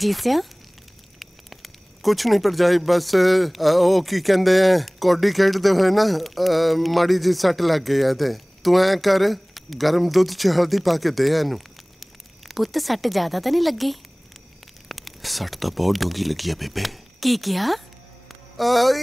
ਜੀਸਿਆ ਕੁਛ ਨਹੀਂ ਪਰ ਜਾਈ ਬਸ ਅ, ਉਹ ਕੀ ਕਹਿੰਦੇ ਆ ਕੌਡੀ ਖੇਡਦੇ ਹੋਏ ਨਾ ਅ, ਮਾੜੀ ਜੀ ਸੱਟ ਲੱਗ ਗਈ ਆ ਤੇ। ਤੂੰ ਐ ਕਰ ਗਰਮ ਦੁੱਧ ਚ ਹਲਦੀ ਪਾ ਕੇ ਦੇ ਇਹਨੂੰ। ਪੁੱਤ ਸੱਟ ਜ਼ਿਆਦਾ ਤਾਂ ਨਹੀਂ ਲੱਗੀ? ਸੱਟ ਤਾਂ ਬਹੁਤ ਡੂੰਗੀ ਲੱਗੀ ਆ ਬੇਬੇ। ਕੀ ਕਿਹਾ? ਅ,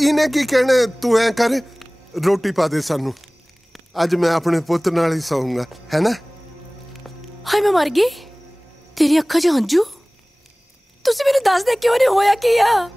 ਇਹਨੇ ਕੀ ਕਹਿਣਾ ਤੂੰ ਐ ਕਰ ਰੋਟੀ ਪਾ ਦੇ ਸਾਨੂੰ। ਅੱਜ ਮੈਂ ਆਪਣੇ ਪੁੱਤ ਨਾਲ ਹੀ ਸੌਂਗਾ ਹੈ ਨਾ? ਹਾਏ ਮੈਂ ਮਰ ਗਈ। ਤੇਰੀ ਅੱਖਾਂ 'ਚ ਹੰਝੂ? ਤੁਸੀਂ ਮੈਨੂੰ ਦੱਸ ਦੇ ਕਿਉਂ ਨਹੀਂ ਹੋਇਆ ਕੀ ਆ?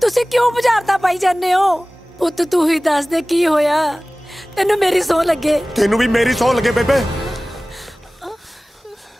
ਤੁਸੀਂ ਕਿਉਂ ਬੁਝਾਰਤਾ ਪਾਈ ਜਾਂਦੇ ਹੋ? ਪੁੱਤ ਤੂੰ ਹੀ ਦੱਸ ਦੇ ਕੀ ਹੋਇਆ? ਤੈਨੂੰ ਮੇਰੀ ਸੌ ਲੱਗੇ। ਤੈਨੂੰ ਵੀ ਮੇਰੀ ਸੌ ਲੱਗੇ ਬੇਬੇ।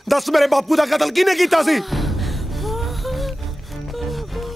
ਦੱਸ ਮੇਰੇ ਬਾਪੂ ਦਾ ਕਤਲ ਕਿਹਨੇ ਕੀਤਾ ਸੀ?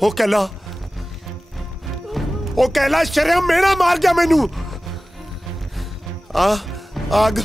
ਉਹ ਕਹਿਲਾ ਉਹ ਕਹਿਲਾ ਸ਼ਰਿਆ ਮੇਰਾ ਮਾਰ ਗਿਆ ਮੈਨੂੰ। ਆ ਆਗ।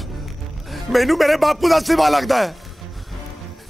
ਮੈਨੂੰ ਮੇਰੇ ਬਾਪੂ ਦਾ ਸਿਵਾ ਲੱਗਦਾ ਹੈ।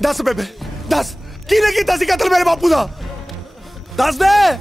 ਦੱਸ ਬੇਬੇ ਦੱਸ। ਕਿਹਨੇ ਕੀਤਾ ਸੀ ਕਤਲ ਮੇਰੇ ਬਾਪੂ ਦਾ? ਦੱਸ ਦੇ।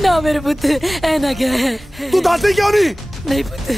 ਨਾ ਮੇਰੇ ਪੁੱਤ ਐ ਨਾ ਕਹਿ। ਤੂੰ ਦੱਸਦੀ ਕਿਉਂ ਨਹੀਂ? ਨਹੀਂ ਪੁੱਤ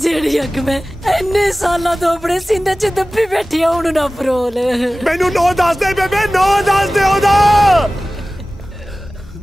ਜਿਹੜੀ ਅੱਗ ਮੈਂ ਇੰਨੇ ਸਾਲਾਂ ਤੋਂ ਆਪਣੇ ਸੀਨੇ 'ਚ ਦੱਬੀ ਬੈਠੀ ਆ ਉਹਨੂੰ ਨਾ ਫਰੋਲ। ਮੈਨੂੰ ਨੋ ਦੱਸ ਦੇ ਬੇਬੇ ਨੋ ਦੱਸ ਦੇ ਉਹਦਾ।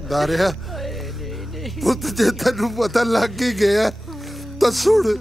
ਦਾਰਿਆ ਪੁੱਤ ਜੇ ਤੈਨੂੰ ਪਤਾ ਲੱਗ ਹੀ ਗਿਆ ਤਾਂ ਸੁਣ।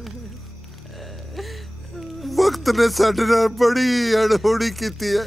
ਵਕਤ ਨੇ ਸਾਡੇ ਨਾਲ ਬੜੀ ਅਣਹੋਣੀ ਕੀਤੀ ਹੈ।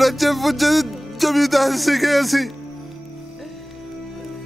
ਰੱਜੇ ਪੁੱਜੇ ਜ਼ਮੀਂਦਾਰ ਸੀਗੇ ਅਸੀਂ।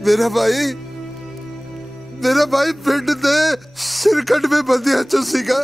ਮੇਰਾ ਭਾਈ ਮੇਰਾ ਭਾਈ ਪਿੰਡ ਦੇ ਸਿਰਕਟ ਵਿੱਚ ਬੰਦਿਆਂ ਚੋਂ ਸੀਗਾ।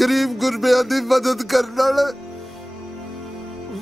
ਗਰੀਬ ਗੁਰਬਿਆਂ ਦੀ ਮਦਦ ਕਰਨ ਵਾਲਾ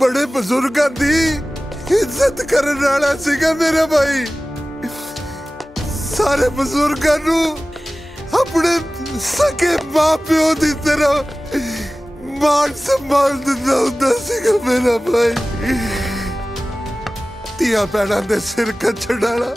ਬੜੇ ਬਜ਼ੁਰਗਾਂ ਦੀ ਇੱਜ਼ਤ ਕਰਨ ਵਾਲਾ ਸੀਗਾ ਮੇਰਾ ਭਾਈ। ਸਾਰੇ ਬਜ਼ੁਰਗਾਂ ਨੂੰ ਆਪਣੇ ਸਕੇ ਮਾਪਿਓ ਦੀ ਤਰ੍ਹਾਂ। ਮਾਣ ਸੰਭਾਲ ਦਿੰਦਾ ਹੁੰਦਾ ਸੀਗਾ ਮੇਰਾ ਭਾਈ। ਧੀਆਂ ਭੈਣਾਂ ਦੇ ਸਿਰ ਕੱਛਣ ਵਾਲਾ।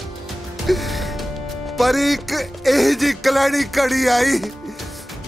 ਪਰ ਇੱਕ ਇਹ ਜੀ ਕਲਾੜੀ ਕੜੀ ਆਈ,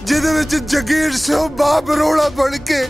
ਜਿਹਦੇ ਵਿੱਚ ਜਗੀਰ ਸਿੰਘ ਬਾਪ ਰੋਲਾ ਬਣ ਕੇ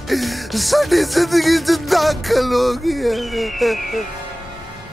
ਸਾਡੀ ਜ਼ਿੰਦਗੀ 'ਚ ਦਾਖਲ ਹੋ ਗਿਆ।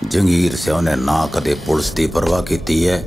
ਜੰਗੀਰ ਸਿੰਘ ਨੇ ਨਾ ਕਦੇ ਪੁਲਿਸ ਦੀ ਪਰਵਾਹ ਕੀਤੀ ਹੈ,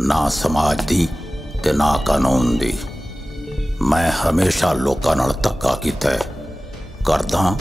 ਨਾ ਸਮਾਜ ਦੀ। ਤੇ ਨਾ ਕਾਨੂੰਨ ਦੀ। ਮੈਂ ਹਮੇਸ਼ਾ ਲੋਕਾਂ ਨਾਲ ਧੱਕਾ ਕੀਤਾ ਹੈ। ਕਰਦਾ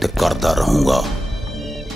ਤੇ ਕਰਦਾ ਰਹੂੰਗਾ।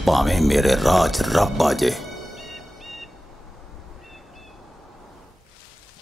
ਭਾਵੇਂ ਮੇਰੇ ਰਾਜ ਰੱਬ ਆ ਜੇ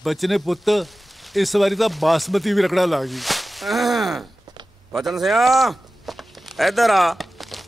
ਬਚਨੇ ਪੁੱਤ ਇਸ ਵਾਰੀ ਤਾਂ ਬਾਸਮਤੀ ਵੀ ਰਕੜਾ ਲਾ ਗਈ। ਵਤਨ ਸਿਆ ਇੱਧਰ ਆ।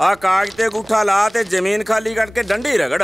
ਆ ਕਾਗਜ਼ ਤੇ ਅੰਗੂਠਾ ਲਾ ਤੇ ਜ਼ਮੀਨ ਖਾਲੀ ਕਰਕੇ ਡੰਡੀ ਰਗੜ।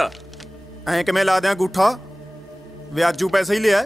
ਐਂ ਕਿਵੇਂ ਲਾ ਦਿਆਂ ਅੰਗੂਠਾ ਵਿਆਜੂ ਪੈਸੇ ਹੀ ਲਿਆ।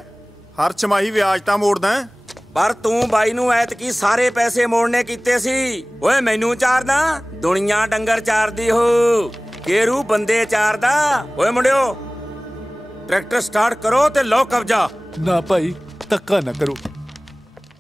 ਹਰ ਛਮਾਹੀ ਵਿਆਜ ਤਾਂ ਮੋੜਦਾ ਹੈ। ਪਰ ਤੂੰ ਬਾਈ ਨੂੰ ਐਤਕੀ ਸਾਰੇ ਪੈਸੇ ਮੋੜਨੇ ਕੀਤੇ ਸੀ। ਓਏ ਮੈਨੂੰ ਚਾਰਦਾ ਦੁਨੀਆ ਡੰਗਰ ਚਾਰਦੀ ਹੋ ਕੇਰੂ ਬੰਦੇ ਚਾਰਦਾ। ਓਏ ਮੁੰਡਿਓ ਟਰੈਕਟਰ ਸਟਾਰਟ ਕਰੋ ਤੇ ਲਓ ਕਬਜ਼ਾ। ਨਾ ਭਾਈ ਧੱਕਾ ਨਾ ਕਰੋ।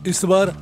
ਇਸ ਵਾਰ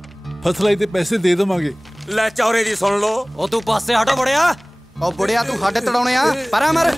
ਫਸਲਾਂ ਦੇ ਪੈਸੇ ਦੇ ਦੇਵਾਂਗੇ। ਲੈ ਚੌਰੇ ਦੀ ਸੁਣ ਲਓ। ਉਹ ਤੂੰ ਪਾਸੇ ਹਟੋ ਬੜਿਆ। ਉਹ ਬੁੜਿਆ ਤੂੰ ਸਾਡੇ ਤੜਾਉਣੇ ਆ। ਪਰਾਂ ਮਰ।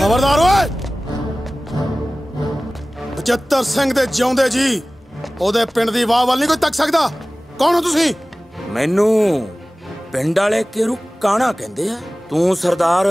ਖਬਰਦਾਰ ਓਏ! 75 ਸਿੰਘ ਦੇ ਜਿਉਂਦੇ ਜੀ। ਉਹਦੇ ਪਿੰਡ ਦੀ ਵਾਹ ਵੱਲ ਨਹੀਂ ਕੋਈ ਤੱਕ ਸਕਦਾ। ਕੌਣ ਹੋ ਤੁਸੀਂ? ਮੈਨੂੰ ਪਿੰਡ ਵਾਲੇ ਕੇਰੂ ਕਾਣਾ ਕਹਿੰਦੇ ਆ? ਤੂੰ ਸਰਦਾਰ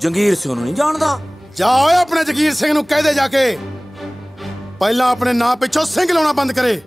ਜੰਗੀਰ ਸਿੰਘ ਨੂੰ ਨਹੀਂ ਜਾਣਦਾ? ਜਾ ਓਏ ਆਪਣੇ ਜਗੀਰ ਸਿੰਘ ਨੂੰ ਕਹਿ ਦੇ ਜਾ ਕੇ। ਪਹਿਲਾਂ ਆਪਣੇ ਨਾਂ ਪਿੱਛੋਂ ਸਿੰਘ ਲਾਉਣਾ ਬੰਦ ਕਰੇ।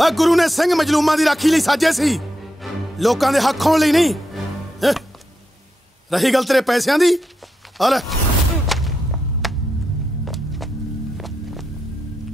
ਓਏ ਗੁਰੂ ਨੇ ਸਿੰਘ ਮਜਲੂਮਾਂ ਦੀ ਰਾਖੀ ਲਈ ਸਾਜੇ ਸੀ। ਲੋਕਾਂ ਦੇ ਹੱਕ ਹੋਣ ਲਈ ਨਹੀਂ। ਰਹੀ ਗੱਲ ਤੇਰੇ ਪੈਸਿਆਂ ਦੀ? ਆ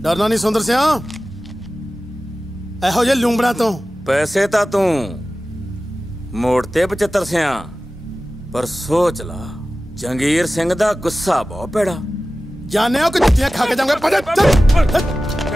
ਡਰਨਾ ਨਹੀਂ ਸੁੰਦਰ ਸਿਆ। ਇਹੋ ਜਿਹੇ ਲੂੰਬੜਾਂ ਤੋਂ। ਪੈਸੇ ਤਾਂ ਤੂੰ ਮੋੜ ਤੇ 75 ਸਿਆਂ ਪਰ ਸੋਚ ਲਾ ਜੰਗੀਰ ਸਿੰਘ ਦਾ ਗੁੱਸਾ ਬਹੁਤ ਪੈੜਾ ਜਾਣੇ ਹੋ ਕਿ ਜੁੱਤੀਆਂ ਖਾ ਕੇ ਜਾਵਾਂਗੇ ਪਜਾ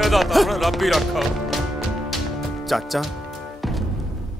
ਇਹਦਾ ਤਾਂ ਰੱਬ ਹੀ ਰੱਖਾ। ਚਾਚਾ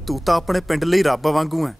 ਤੂੰ ਤਾਂ ਆਪਣੇ ਪਿੰਡ ਲਈ ਰੱਬ ਵਾਂਗੂ ਐ।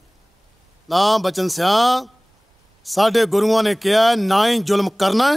ਨਾ ਬਚਨ ਸਿਆ ਸਾਡੇ ਗੁਰੂਆਂ ਨੇ ਕਿਹਾ ਨਾ ਹੀ ਜ਼ੁਲਮ ਕਰਨਾ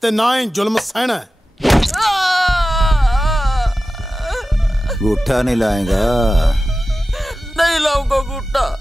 ਤੇ ਨਾ ਹੀ ਜ਼ੁਲਮ ਸਹਿਣਾ। ਗੂਠਾ ਨਹੀਂ ਲਾਏਗਾ। ਨਹੀਂ ਲਾਉਂਗਾ ਗੁੱਟਾ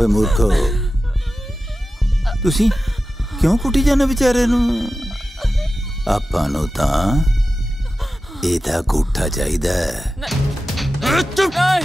ਓਏ ਮੂਰਖੋ। ਤੁਸੀਂ ਕਿਉਂ ਕੁੱਟੀ ਜਾਂਦੇ ਵਿਚਾਰੇ ਨੂੰ? ਆਪਾਂ ਨੂੰ ਤਾਂ ਇਹਦਾ ਗੂਠਾ ਚਾਹੀਦਾ ਹੈ।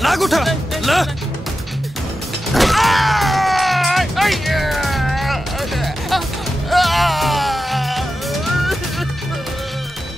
ਲਾ ਗੁੱਠਾ। ਲਾ।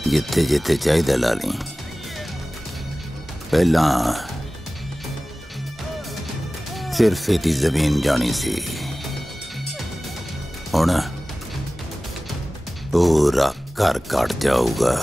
ਜਿੱਥੇ ਜਿੱਥੇ ਚਾਹੀਦਾ ਲਾ ਲਈ। ਪਹਿਲਾਂ ਸਿਰਫ ਇਹਦੀ ਜ਼ਮੀਨ ਜਾਣੀ ਸੀ। ਹੁਣ ਪੂਰਾ ਘਰ ਕੱਟ ਜਾਊਗਾ।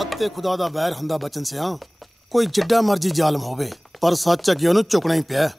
ਅੱਤੇ ਖੁਦਾ ਦਾ ਵੈਰ ਹੁੰਦਾ ਬਚਨ ਸਿਆ। ਕੋਈ ਜਿੱਡਾ ਮਰਜ਼ੀ ਜ਼ਾਲਮ ਹੋਵੇ ਪਰ ਸੱਚ ਅੱਗੇ ਉਹਨੂੰ ਝੁਕਣਾ ਹੀ ਪਿਆ।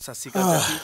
ਸਤਿ ਸ਼੍ਰੀ ਅਕਾਲ ਚਾਚੀ।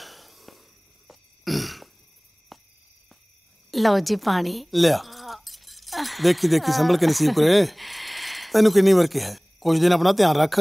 ਲਓ ਜੀ ਪਾਣੀ। ਲਿਆ। ਦੇਖੀ ਦੇਖੀ ਸੰਭਲ ਕੇ ਨਸੀਬ ਕਰੇ। ਤੈਨੂੰ ਕਿੰਨੀ ਵਾਰ ਕਿਹਾ ਹੈ? ਕੁਝ ਦਿਨ ਆਪਣਾ ਧਿਆਨ ਰੱਖ।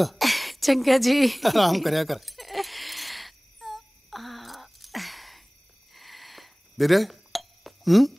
ਚੰਗਾ ਜੀ। ਆਰਾਮ ਕਰਿਆ ਕਰ। ਵੀਰੇ ਹੂੰ?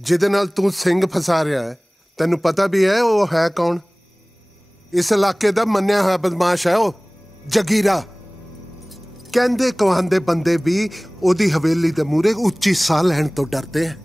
ਜਿਹਦੇ ਨਾਲ ਤੂੰ ਸਿੰਘ ਫਸਾ ਰਿਹਾ ਹੈ ਤੈਨੂੰ ਪਤਾ ਵੀ ਹੈ ਉਹ ਹੈ ਕੌਣ? ਇਸ ਇਲਾਕੇ ਦਾ ਮੰਨਿਆ ਹੋਇਆ ਬਦਮਾਸ਼ ਹੈ ਉਹ ਜਗੀਰਾ। ਕਹਿੰਦੇ ਕਵਾਂਦੇ ਬੰਦੇ ਵੀ ਉਹਦੀ ਹਵੇਲੀ ਦੇ ਮੂਰੇ ਉੱਚੀ ਸਾਹ ਲੈਣ ਤੋਂ ਡਰਦੇ ਆ।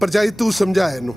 ਪਰਜਾਈ ਤੂੰ ਸਮਝਾ ਇਹਨੂੰ।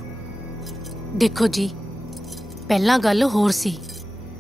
ਦੇਖੋ ਜੀ ਪਹਿਲਾਂ ਗੱਲ ਹੋਰ ਸੀ।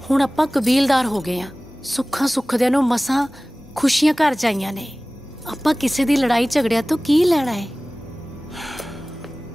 ਹੁਣ ਆਪਾਂ ਕਬੀਲਦਾਰ ਹੋ ਗਏ ਆ ਸੁੱਖਾਂ ਸੁੱਖਦਿਆਂ ਨੂੰ ਮਸਾਂ ਖੁਸ਼ੀਆਂ ਘਰ ਜਾਈਆਂ ਨੇ। ਆਪਾਂ ਕਿਸੇ ਦੀ ਲੜਾਈ ਝਗੜਿਆਂ ਤੋਂ ਕੀ ਲੈਣਾ ਹੈ?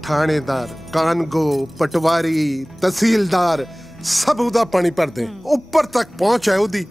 ਥਾਣੇਦਾਰ ਕਾਨਗੋ ਪਟਵਾਰੀ ਤਹਿਸੀਲਦਾਰ ਸਭ ਉਹਦਾ ਪਾਣੀ ਭਰਦੇ ਉੱਪਰ ਤੱਕ ਪਹੁੰਚ ਹੈ ਉਹਦੀ।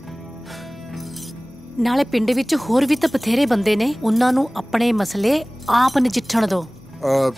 ਨਾਲੇ ਪਿੰਡ ਵਿੱਚ ਹੋਰ ਵੀ ਤਾਂ ਬਥੇਰੇ ਬੰਦੇ ਨੇ। ਉਹਨਾਂ ਨੂੰ ਆਪਣੇ ਮਸਲੇ ਆਪ ਨਜਿੱਠਣ ਦਿਓ। ਅਹ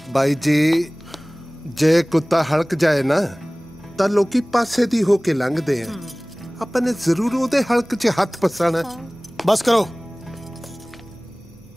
ਬਾਈ ਜੀ ਜੇ ਕੁੱਤਾ ਹਲਕ ਜਾਏ ਨਾ ਤਾਂ ਲੋਕੀ ਪਾਸੇ ਦੀ ਹੋ ਕੇ ਲੰਘਦੇ ਆ। ਆਪਾਂ ਨੇ ਜ਼ਰੂਰ ਉਹਦੇ ਹਲਕ 'ਚ ਹੱਥ ਪਸਾਣਾ ਬਸ ਕਰੋ।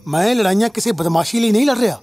ਮੈਂ ਲੜਾਈਆਂ ਕਿਸੇ ਬਦਮਾਸ਼ੀ ਲਈ ਨਹੀਂ ਲੜ ਰਿਹਾ।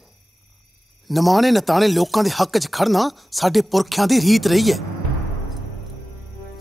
ਨਮਾਣੇ ਨਤਾਣੇ ਲੋਕਾਂ ਦੇ ਹੱਕ 'ਚ ਖੜਨਾ ਸਾਡੇ ਪੁਰਖਿਆਂ ਦੀ ਰੀਤ ਰਹੀ ਹੈ।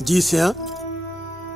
ਜੀ ਸਿਆ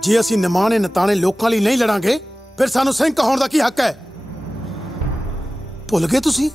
ਜੇ ਅਸੀਂ ਨਮਾਣੇ ਨਤਾਣੇ ਲੋਕਾਂ ਲਈ ਨਹੀਂ ਲੜਾਂਗੇ ਫਿਰ ਸਾਨੂੰ ਸਿੰਘ ਕਹਾਉਣ ਦਾ ਕੀ ਹੱਕ ਹੈ? ਭੁੱਲ ਗਏ ਤੁਸੀਂ?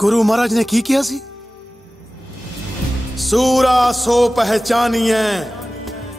ਗੁਰੂ ਮਹਾਰਾਜ ਨੇ ਕੀ ਕਿਹਾ ਸੀ? ਸੂਰਾ ਸੋ ਪਹਿਚਾਨੀਐ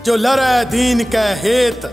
ਜੋ ਲਰੈ ਦੀਨ ਕੈ ਹੇਤ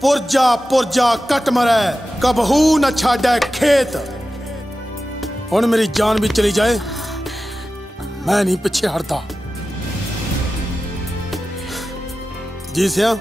ਪੁਰਜਾ ਪੁਰਜਾ ਕਟ ਮਰੈ ਕਬਹੂ ਨ ਛਾੜੈ ਖੇਤ। ਹੁਣ ਮੇਰੀ ਜਾਨ ਵੀ ਚਲੀ ਜਾਏ ਮੈਂ ਨਹੀਂ ਪਿੱਛੇ ਹਟਦਾ। ਜੀ ਸਿਆ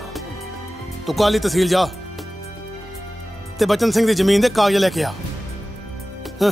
ਤੂੰ ਕਾਲੀ ਤਹਿਸੀਲ ਜਾ ਤੇ ਬਚਨ ਸਿੰਘ ਦੀ ਜ਼ਮੀਨ ਦੇ ਕਾਗਜ਼ ਲੈ ਕੇ ਆ। ਹਾਂ,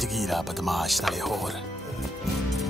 ਜਗੀਰਾ ਬਦਮਾਸ਼ ਨਾਲੇ ਹੋਰ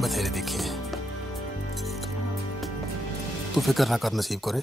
ਬਥੇਰੇ ਦੇਖੇ ਤੂੰ ਫਿਕਰ ਨਾ ਕਰ ਨਸੀਬ ਕੋਰੇ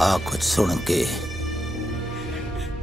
ਆ ਕੁਝ ਸੁਣ ਕੇ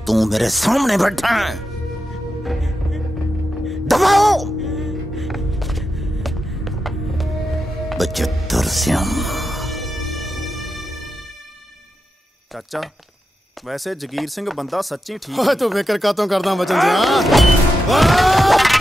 ਤੂੰ ਮੇਰੇ ਸਾਹਮਣੇ ਬੈਠਾ ਹੈ ਦਬਾਓ ਬਚਤਰ ਸਿਆਮ ਚਾਚਾ ਵੈਸੇ ਜਗੀਰ ਸਿੰਘ ਬੰਦਾ ਸੱਚੀ ਠੀਕ ਓਏ ਤੂੰ ਫਿਕਰ ਕਾਤੋਂ ਕਰਦਾ ਬਚਨ ਸਿਆ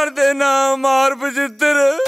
ਛੱਡ ਦੇ ਨਾ ਮਾਰ ਬਚਿੱਤਰ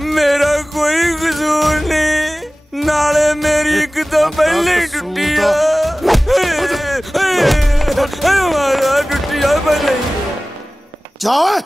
ਮੇਰਾ ਕੋਈ ਕਸੂਰ ਨਹੀਂ ਨਾਲੇ ਮੇਰੀ ਇੱਕ ਤਾਂ ਪਹਿਲੇ ਟੁੱਟੀ ਆ। ਮਾਰਾ ਟੁੱਟੀ ਆ ਪਹਿਲੇ ਹੀ। ਜਾ ਓਏ।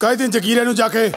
ਕਹਿ ਦਿਨ ਜਗੀਰੇ ਨੂੰ ਜਾ ਕੇ।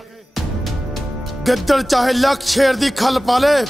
ਗਿੱਦੜ ਚਾਹੇ ਲੱਖ ਸ਼ੇਰ ਦੀ ਖੱਲ ਪਾ ਲੇ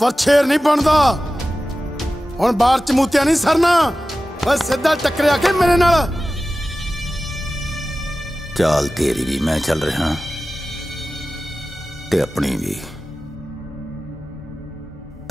ਪਰ ਸ਼ੇਰ ਨਹੀਂ ਬਣਦਾ। ਹੁਣ ਬਾਹਰ ਚ ਮੂਤਿਆ ਨਹੀਂ ਸਰਨਾ। ਬਸ ਸਿੱਧਾ ਟੱਕਰਿਆ ਕੇ ਮੇਰੇ ਨਾਲ। ਚਾਲ ਤੇਰੀ ਵੀ ਮੈਂ ਚੱਲ ਰਿਹਾ ਤੇ ਆਪਣੀ ਵੀ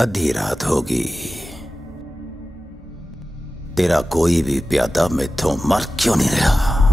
ਅੱਧੀ ਰਾਤ ਹੋ ਗਈ ਤੇਰਾ ਕੋਈ ਵੀ ਪਿਆਦਾ ਮੈਥੋਂ ਮਰ ਕਿਉਂ ਨਹੀਂ ਰਿਹਾ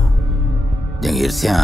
ਜੰਗੀਰ ਸਿਆ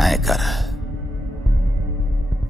ਐ ਕਰ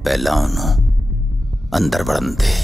ਪਹਿਲਾਂ ਉਹਨੂੰ ਅੰਦਰ ਵੜਨ ਦੇ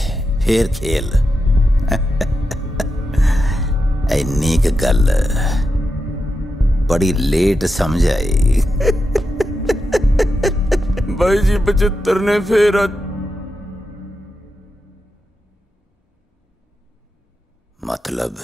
ਫੇਰ ਖੇਲ ਐਨੀ ਕੁ ਗੱਲ बड़ी लेट समझ आई। भाई जी पचहत्तर ने फिर मतलब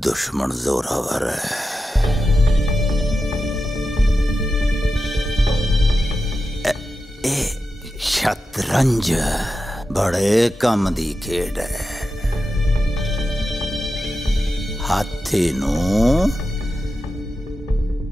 दुश्मन जोरावर है। शतरंज बड़े कम की खेड है। ਹਾਥੀ ਨੂੰ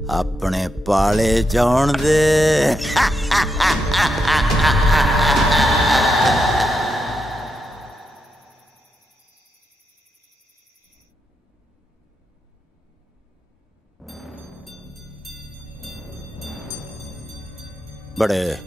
ਆਪਣੇ ਪਾਲੇ ਚਾਉਣ ਦੇ। ਬੜੇ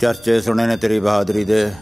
ਚਰਚੇ ਸੁਣੇ ਨੇ ਤੇਰੀ ਬਹਾਦਰੀ ਦੇ।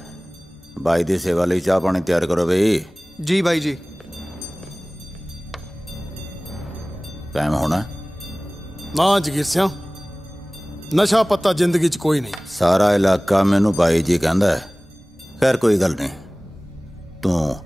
ਬਾਈ ਦੀ ਸੇਵਾ ਲਈ ਚਾਹ ਪਾਣੀ ਤਿਆਰ ਕਰੋ ਬਈ। ਜੀ ਬਾਈ ਜੀ। ਟਾਈਮ ਹੋਣਾ ਨਾ ਜਗੀਰ ਸਿਆ ਨਸ਼ਾ ਪੱਤਾ ਜ਼ਿੰਦਗੀ 'ਚ ਕੋਈ ਨਹੀਂ। ਸਾਰਾ ਇਲਾਕਾ ਮੈਨੂੰ ਬਾਈ ਜੀ ਕਹਿੰਦਾ ਹੈ। ਖੈਰ ਕੋਈ ਗੱਲ ਨਹੀਂ। ਤੂੰ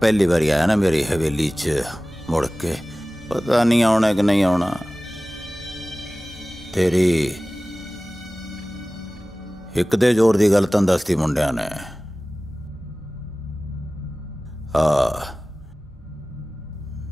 ਪਹਿਲੀ ਵਾਰੀ ਆਇਆ ਨਾ ਮੇਰੀ ਹਵੇਲੀ 'ਚ ਮੁੜ ਕੇ। ਪਤਾ ਨਹੀਂ ਆਉਣਾ ਕਿ ਨਹੀਂ ਆਉਣਾ। ਤੇਰੀ ਇੱਕ ਦੇ ਜ਼ੋਰ ਦੀ ਗੱਲ ਤਾਂ ਦੱਸਤੀ ਮੁੰਡਿਆਂ ਨੇ। ਆ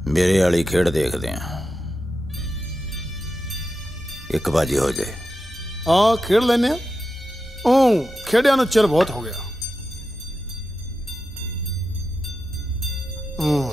ਮੇਰੇ ਵਾਲੀ ਖੇਡ ਦੇਖਦੇ ਆ। ਇੱਕ ਬਾਜੀ ਹੋ ਜੇ। ਆ ਖੇਡ ਲੈਨੇ ਆ। ਉਹ ਖੇਡਿਆਂ ਨੂੰ ਚਿਰ ਬਹੁਤ ਹੋ ਗਿਆ। ਹੂੰ।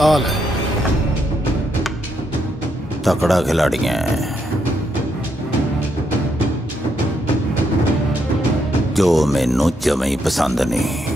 ਆ ਲੈ। ਤਕੜਾ ਖਿਲਾੜੀਆਂ। ਜੋ ਮੈਨੂੰ ਜਮੇ ਹੀ ਪਸੰਦ ਨਹੀਂ।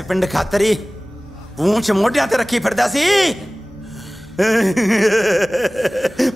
ਐਸ ਪਿੰਡ ਖਾਤਰੀ ਪੂੰਛ ਮੋਢਿਆਂ ਤੇ ਰੱਖੀ ਫਿਰਦਾ ਸੀ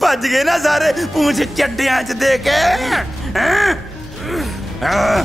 ਭੱਜ ਗਏ ਨਾ ਸਾਰੇ ਪੂੰਛ ਚੱਡਿਆਂ 'ਚ ਦੇ ਕੇ ਹੈਂ? ਆਹ,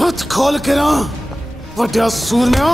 ਹੱਥ ਖੋਲ ਕੇ ਨਾ ਵੱਡਿਆ ਸੂਰਮਿਆ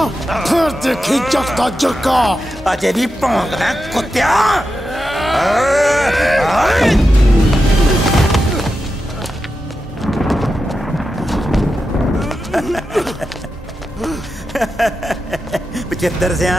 ਫਿਰ ਦੇਖੀ ਜੱਟ ਦਾ ਜਰਕਾ ਅਜੇ ਵੀ ਭੌਂਕਦਾ ਕੁੱਤਿਆ ਬਚਿੱਤਰ ਸਿਆ।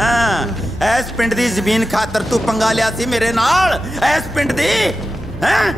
ਐਸ ਪਿੰਡ ਦੀ ਜ਼ਮੀਨ ਖਾਤਰ ਤੂੰ ਪੰਗਾ ਲਿਆ ਸੀ ਮੇਰੇ ਨਾਲ। ਐਸ ਪਿੰਡ ਦੀ ਹੈਂ?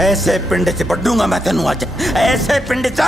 ਐਸੇ ਪਿੰਡ 'ਚ ਵੱਡੂਗਾ ਮੈਂ ਤੈਨੂੰ ਅੱਜ। ਐਸੇ ਪਿੰਡ 'ਚ।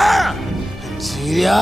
ਸੀਰੀਆ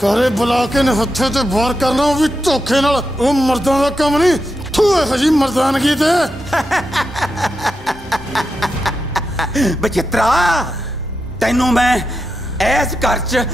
ਕਰੇ ਬੁਲਾ ਕੇ ਨੇ ਹੱਥੇ ਤੇ ਵਾਰ ਕਰਨਾ ਉਹ ਵੀ ਧੋਖੇ ਨਾਲ। ਉਹ ਮਰਦਾਂ ਦਾ ਕੰਮ ਨਹੀਂ। ਤੂੰ ਇਹੋ ਜੀ ਮਰਦਾਨਗੀ ਤੇ। ਬਚਿੱਤਰਾ ਤੈਨੂੰ ਮੈਂ ਐਸ ਘਰ 'ਚ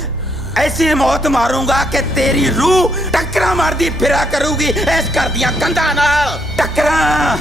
ਐਸੀ ਮੌਤ ਮਾਰੂੰਗਾ ਕਿ ਤੇਰੀ ਰੂਹ ਟੱਕਰਾਂ ਮਾਰਦੀ ਫਿਰਾ ਕਰੂਗੀ ਇਸ ਘਰ ਦੀਆਂ ਕੰਧਾਂ ਨਾਲ ਟੱਕਰਾਂ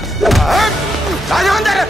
ਆ ਜਾ ਅੰਦਰ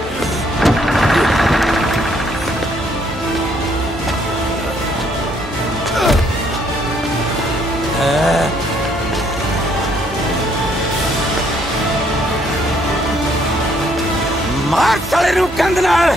ਮਾਰ ਸਾਲੇ ਨੂੰ ਕੰਧ ਨਾਲ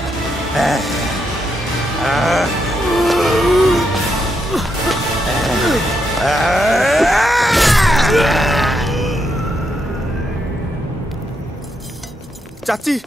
ਚਾਚੀ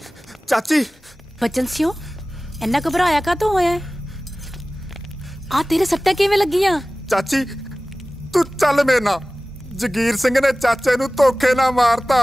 ਚਾਚੀ। ਬਚਨ ਸਿਓ ਇੰਨਾ ਘਬਰਾਇਆ ਕਾ ਹੋਇਆ ਆ ਤੇਰੇ ਸੱਟਾਂ ਕਿਵੇਂ ਲੱਗੀਆਂ? ਚਾਚੀ ਤੂੰ ਚੱਲ ਮੇਰੇ ਨਾਲ। ਜਗੀਰ ਸਿੰਘ ਨੇ ਚਾਚੇ ਨੂੰ ਧੋਖੇ ਨਾਲ ਮਾਰਤਾ।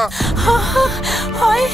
ਹਾਏ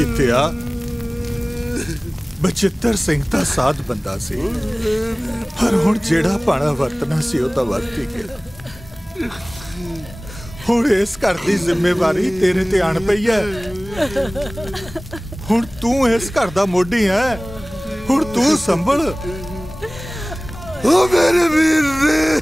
ਜੀਤਿਆ। ਬਚਿੱਤਰ ਸਿੰਘ ਤਾਂ ਸਾਧ ਬੰਦਾ ਸੀ। ਪਰ ਹੁਣ ਜਿਹੜਾ ਪਾਣਾ ਵਰਤਣਾ ਸੀ, ਉਹ ਤਾਂ ਵਰਤ ਹੀ ਗਿਆ। ਹੁਣ ਇਸ ਘਰ ਦੀ ਜ਼ਿੰਮੇਵਾਰੀ ਤੇਰੇ ਤੇ ਆਣ ਪਈ ਹੈ। ਹੁਣ ਤੂੰ ਇਸ ਘਰ ਦਾ ਮੋਢੀ ਹੈ। ਹੁਣ ਤੂੰ ਸੰਭਲ। ਉਹ ਮੇਰੇ ਵੀਰ ਨੇ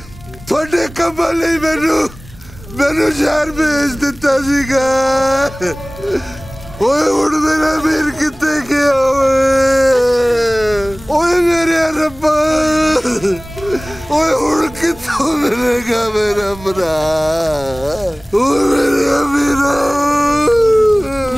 ਤੁਹਾਡੇ ਕੰਮਾਂ ਲਈ ਮੈਨੂੰ ਮੈਨੂੰ ਸ਼ਹਿਰ ਭੇਜ ਦਿੱਤਾ ਸੀਗਾ। ਓਏ ਹੁਣ ਮੇਰਾ ਵੀਰ ਕਿੱਥੇ ਗਿਆ ਓਏ? ਓਏ ਮੇਰੇ ਰੱਬਾ। ਓਏ ਹੁਣ ਕਿੱਥੋਂ ਮਿਲੇਗਾ ਮੇਰਾ ਭਰਾ? ਓਏ ਮੇਰੇ ਵੀਰਾ।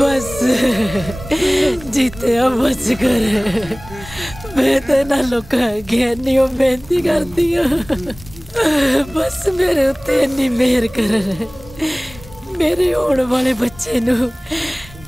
ਬਸ। ਜੀਤਿਆ ਬਸ ਕਰ ਮੈਂ ਤੇ ਨਾ ਲੋਕਾਂ ਅੱਗੇ ਨਹੀਂ ਉਹ ਬੇਨਤੀ ਕਰਦੀ ਆ। ਬਸ ਮੇਰੇ ਉੱਤੇ ਇੰਨੀ ਮਿਹਰ ਕਰ। ਮੇਰੇ ਹੋਣ ਵਾਲੇ ਬੱਚੇ ਨੂੰ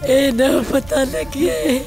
ਇਹ ਨਾ ਪਤਾ ਲੱਗੇ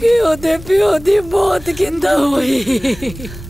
ਕਿ ਉਹਦੇ ਪਿਓ ਦੀ ਮੌਤ ਕਿੰਦਾ ਹੋਈ।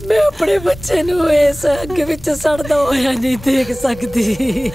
ਮੈਂ ਆਪਣੇ ਬੱਚੇ ਨੂੰ ਇਸ ਅੱਗ ਵਿੱਚ ਸੜਦਾ ਹੋਇਆ ਨਹੀਂ ਦੇਖ ਸਕਦੀ।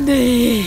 ਨਹੀਂ।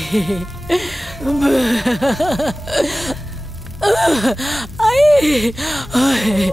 ਆਏ ਆਏ।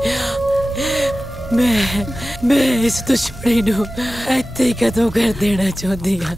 ਮੈਂ ਮੈਂ ਇਸ ਦੁਸ਼ਮਣੀ ਨੂੰ ਇੱਥੇ ਹੀ ਕਦੋਂ ਕਰ ਦੇਣਾ ਚਾਹੁੰਦੀ ਹਾਂ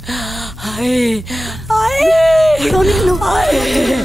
ਹਾਏ ਹਾਏ ਰੋਣੀ ਨੂੰ ਹਾਏ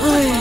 ਹਾਏ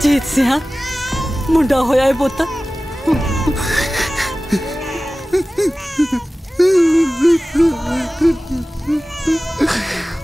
ਜੀਤ ਸਿਆ ਮੁੰਡਾ ਹੋਇਆ ਹੈ ਪੁੱਤ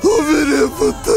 ਉਹ ਮੇਰੇ ਪੁੱਤ,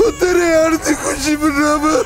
ਉਹ ਤੇਰੇ ਆਣ ਦੀ ਖੁਸ਼ੀ ਮਨਾਵਾ।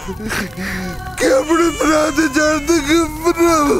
ਕਿ ਆਪਣੇ ਭਰਾ ਦੇ ਜਾਣ ਤੱਕ ਮਨਾਵਾ।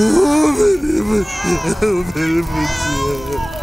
ਉਹ ਮੇਰੇ ਬੱਚੇ ਮੇਰੇ ਬੱਚੇ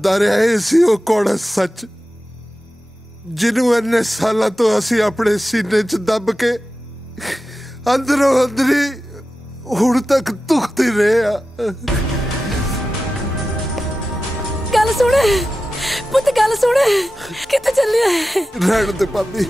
ਦਰਿਆਏ ਸੀ ਉਹ ਕੋੜਾ ਸੱਚ? ਜਿਹਨੂੰ ਇੰਨੇ ਸਾਲਾਂ ਤੋਂ ਅਸੀਂ ਆਪਣੇ ਸੀਨੇ 'ਚ ਦੱਬ ਕੇ ਅੰਦਰੋਂ ਅੰਦਰੀ ਹੁਣ ਤੱਕ ਦੁਖਦੇ ਰਹੇ ਆ। ਗੱਲ ਸੁਣ। ਪੁੱਤ ਗੱਲ ਸੁਣ। ਕਿੱਥੇ ਚੱਲਿਆ ਹੈ ਰਹਿਣ ਦੇ ਭਾਬੀ।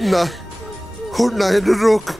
ਨਾ ਹੁਣ ਨਾ ਇਹਨੂੰ ਰੋਕ।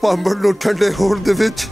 ਪਾਂਬੜ ਨੂੰ ਠੰਡੇ ਹੋਣ ਦੇ ਵਿੱਚ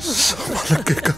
ਸਮਾਂ ਲੱਗੇਗਾ।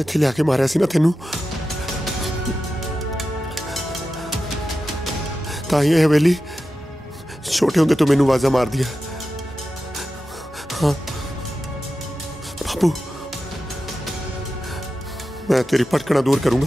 ਇੱਥੇ ਲਿਆ ਕੇ ਮਾਰਿਆ ਸੀ ਨਾ ਤੈਨੂੰ। ਤਾਂ ਇਹ ਹਵੇਲੀ ਛੋਟੇ ਹੁੰਦੇ ਤੋਂ ਮੈਨੂੰ ਆਵਾਜ਼ਾਂ ਮਾਰਦੀ ਆ। ਹਾਂ। ਬਾਪੂ। ਮੈਂ ਤੇਰੀ ਭਟਕਣਾ ਦੂਰ ਕਰੂੰਗਾ।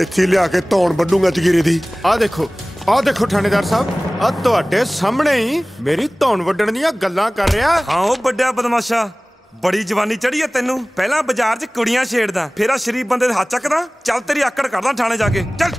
ਇੱਥੇ ਲਿਆ ਕੇ ਧੌਣ ਵੱਢੂੰਗਾ ਜਗੀਰੇ ਦੀ। ਆ ਦੇਖੋ ਆ ਦੇਖੋ ਥਾਣੇਦਾਰ ਸਾਹਿਬ ਆ ਤੁਹਾਡੇ ਸਾਹਮਣੇ ਹੀ ਮੇਰੀ ਧੌਣ ਵੱਢਣ ਦੀਆਂ ਗੱਲਾਂ ਕਰ ਰਿਹਾ। ਹਾਂ ਉਹ ਵੱਡਿਆ ਬਦਮਾਸ਼ਾ। ਬੜੀ ਜਵਾਨੀ ਚੜੀ ਐ ਤੈਨੂੰ। ਪਹਿਲਾਂ ਬਾਜ਼ਾਰ 'ਚ ਕੁੜੀਆਂ ਛੇੜਦਾ ਫੇਰ ਆ ਸ਼ਰੀਫ ਬੰਦੇ ਦੇ ਹੱਥ ਚੱਕਦਾ। ਚੱਲ ਤੇਰੀ ਆਕੜ ਕਰਦਾ ਥਾਣੇ ਜਾ ਕੇ। ਚੱਲ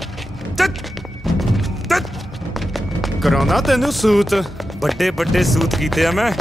ਕਰਾਉਣਾ ਤੈਨੂੰ ਸੂਤ। ਵੱਡੇ ਵੱਡੇ ਸੂਤ ਕੀਤੇ ਆ ਮੈਂ।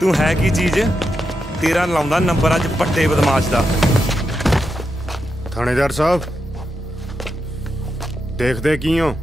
ਤੂੰ ਹੈ ਕੀ ਚੀਜ਼? ਤੇਰਾ ਲਾਉਂਦਾ ਨੰਬਰ ਅੱਜ ਵੱਡੇ ਬਦਮਾਸ਼ ਦਾ। ਥਾਣੇਦਾਰ ਸਾਹਿਬ ਦੇਖਦੇ ਕੀ ਹੋ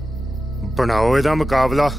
ਬਣਾਓ ਇਹਦਾ ਮੁਕਾਬਲਾ।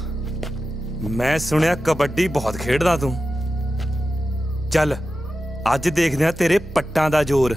ਮੈਂ ਸੁਣਿਆ ਕਬੱਡੀ ਬਹੁਤ ਖੇਡਦਾ ਤੂੰ। ਚੱਲ ਅੱਜ ਦੇਖਦੇ ਆ ਤੇਰੇ ਪੱਟਾਂ ਦਾ ਜ਼ੋਰ।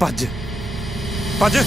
ਭੱਜ। ਭੱਜ।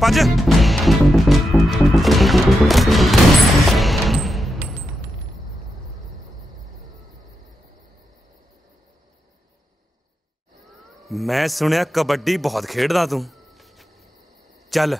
ਭੱਜ। ਮੈਂ ਸੁਣਿਆ ਕਬੱਡੀ ਬਹੁਤ ਖੇਡਦਾ ਤੂੰ। ਚੱਲ।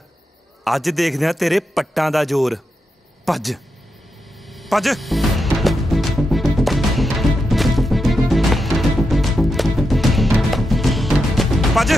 ਅੱਜ ਦੇਖਦੇ ਆ ਤੇਰੇ ਪੱਟਾਂ ਦਾ ਜ਼ੋਰ। ਭੱਜ। ਭੱਜ। ਭੱਜ।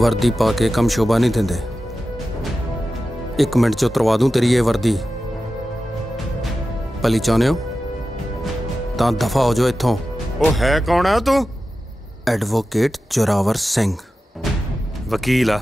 ਵਰਦੀ ਪਾ ਕੇ ਕੰਮ ਸ਼ੋਭਾ ਨਹੀਂ ਦਿੰਦੇ। ਇੱਕ ਮਿੰਟ ਚ ਉਤਰਵਾ ਦੂੰ ਤੇਰੀ ਇਹ ਵਰਦੀ। ਭਲੀ ਚਾਹੁੰਦੇ ਹੋ? ਤਾਂ ਦਫਾ ਹੋ ਜਾਓ ਇੱਥੋਂ। ਉਹ ਹੈ ਕੌਣ ਆ ਤੂੰ? ਐਡਵੋਕੇਟ ਜੋਰਾਵਰ ਸਿੰਘ। ਵਕੀਲ ਆ।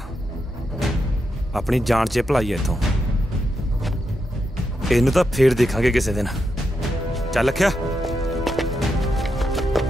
ਆਪਣੀ ਜਾਨ 'ਚ ਭਲਾਈ ਐ ਇੱਥੋਂ। ਇਹਨੂੰ ਤਾਂ ਫੇਰ ਦੇਖਾਂਗੇ ਕਿਸੇ ਦਿਨ। ਚੱਲ ਲਖਿਆ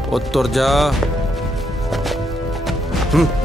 ਉਹ ਤੁਰ ਜਾ। ਹੂੰ।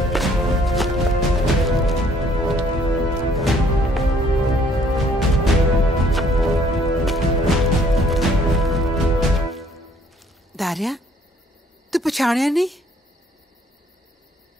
ਪਛਾਣਿਆ ਨਹੀਂ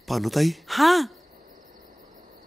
ਭਾਨੂ ਤਾਈ ਹਾਂ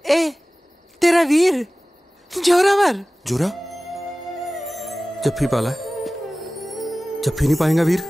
ਇਹ ਤੇਰਾ ਵੀਰ ਜੋਰਾਵਰ ਜੋਰਾ ਜੱਫੀ ਪਾ ਲੈ ਜੱਫੀ ਨਹੀਂ ਪਾਏਗਾ ਵੀਰ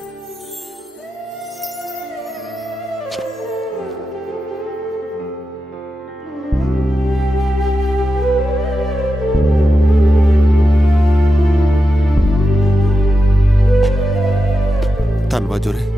ਧੰਨਵਾਦ ਜੋਰੇ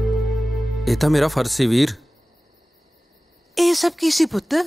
ਇਹ ਤਾਂ ਮੇਰਾ ਫਰਜ਼ ਸੀ ਵੀਰ। ਇਹ ਸਭ ਕੀ ਸੀ ਪੁੱਤ?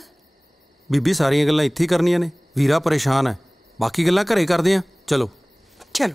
ਬੀਬੀ ਸਾਰੀਆਂ ਗੱਲਾਂ ਇੱਥੇ ਹੀ ਕਰਨੀਆਂ ਨੇ। ਵੀਰਾ ਪਰੇਸ਼ਾਨ ਹੈ। ਬਾਕੀ ਗੱਲਾਂ ਘਰੇ ਕਰਦੇ ਆ ਚਲੋ। ਚਲੋ।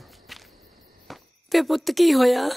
ਵੇ ਪੁੱਤ ਕੀ ਹੋਇਆ?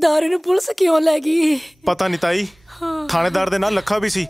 ਦਾਰੂ ਨੂੰ ਪੁਲਿਸ ਕਿਉਂ ਲੈ ਗਈ? ਪਤਾ ਨਹੀਂ ਤਾਈ। ਹਾਂ। ਥਾਣੇਦਾਰ ਦੇ ਨਾਲ ਲੱਖਾ ਵੀ ਸੀ।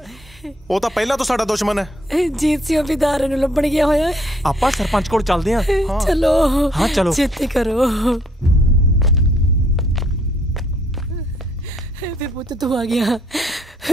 ਉਹ ਤਾਂ ਪਹਿਲਾਂ ਤੋਂ ਸਾਡਾ ਦੁਸ਼ਮਣ ਹੈ। ਜੀਤ ਸਿੰਘ ਵੀ ਦਾਰੂ ਨੂੰ ਲੱਭਣ ਗਿਆ ਹੋਇਆ। ਆਪਾਂ ਸਰਪੰਚ ਕੋਲ ਚੱਲਦੇ ਆ ਚਲੋ। ਹਾਂ, ਚਲੋ। ਛੇਤੀ ਕਰੋ। ਵੇ ਪੁੱਤ ਤੂੰ ਆ ਗਿਆ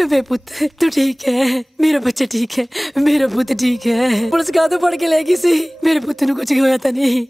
ਵੇ ਪੁੱਤ ਤੂੰ ਠੀਕ ਹੈ ਮੇਰਾ ਬੱਚਾ ਠੀਕ ਹੈ ਮੇਰਾ ਪੁੱਤ ਠੀਕ ਹੈ ਪੁਲਿਸ ਕਾ ਤੋਂ ਫੜ ਕੇ ਲੈ ਗਈ ਸੀ ਮੇਰੇ ਪੁੱਤ ਨੂੰ ਕੁਝ ਹੋਇਆ ਤਾਂ ਨਹੀਂ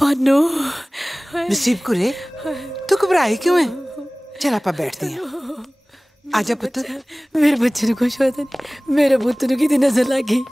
ਪਾਨੋ ਨਸੀਬ ਕੁਰੇ ਤੂੰ ਘਬਰਾਈ ਕਿਉਂ ਹੈ ਚਲ ਆਪਾਂ ਬੈਠਦੇ ਹਾਂ ਆ ਜਾ ਪੁੱਤ ਮੇਰੇ ਬੱਚੇ ਨੂੰ ਕੁਝ ਹੋਇਆ ਤਾਂ ਨਹੀਂ ਮੇਰੇ ਪੁੱਤ ਨੂੰ ਕਿਤੇ ਨਜ਼ਰ ਲੱਗੀ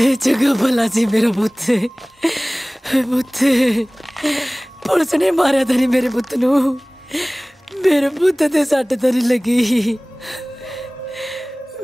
ਇਹ ਜਗ੍ਹਾ ਭਲਾ ਸੀ ਮੇਰਾ ਪੁੱਤ ਪੁੱਤ ਪੁਲਿਸ ਨੇ ਮਾਰਿਆ ਤਾਂ ਨਹੀਂ ਮੇਰੇ ਪੁੱਤ ਨੂੰ ਮੇਰੇ ਪੁੱਤ ਤੇ ਸੱਟ ਤਾਂ ਨਹੀਂ ਲੱਗੀ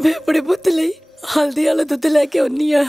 ਮੈਂ ਆਪਣੇ ਪੁੱਤ ਲਈ ਹਲਦੀ ਵਾਲਾ ਦੁੱਧ ਲੈ ਕੇ ਆਉਣੀ ਆ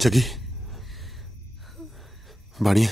ਜਗੀ। ਬਾਣੀ।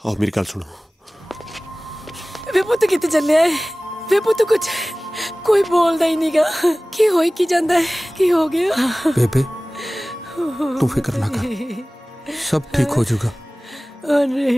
ਆਓ ਮੇਰੀ ਗੱਲ ਸੁਣੋ। ਵੇ ਪੁੱਤ ਕਿੱਥੇ ਚੱਲਿਆ ਹੈ ਵੇ ਪੁੱਤ ਕੁਝ ਕੋਈ ਬੋਲਦਾ ਹੀ ਨਹੀਂਗਾ ਕੀ ਹੋਈ ਕੀ ਜਾਂਦਾ ਹੈ ਕੀ ਹੋ ਗਿਆ? ਬੇਬੇ। ਤੂੰ ਫਿਕਰ ਨਾ ਕਰ ਸਭ ਠੀਕ ਹੋ ਜਾਊਗਾ ਅਰੇ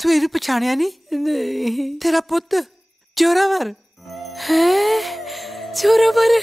ਤੂੰ ਇਹਨੂੰ ਪਛਾਣਿਆ ਨਹੀਂ ਨਹੀਂ ਤੇਰਾ ਪੁੱਤ ਜੋਰਾਵਰ ਹੈ ਚੋਰਾਵਰ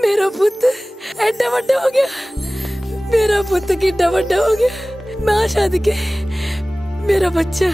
ਮੇਰਾ ਪੁੱਤ ਐਡਾ ਵੱਡਾ ਹੋ ਗਿਆ ਮੇਰਾ ਪੁੱਤ ਕਿੱਡਾ ਵੱਡਾ ਹੋ ਗਿਆ ਮਾਂ ਛੱਡ ਕੇ ਮੇਰਾ ਬੱਚਾ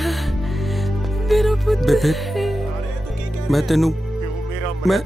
ਮੇਰਾ ਪੁੱਤ ਬੇਬੇ ਮੈਂ ਤੈਨੂੰ ਮੈਂ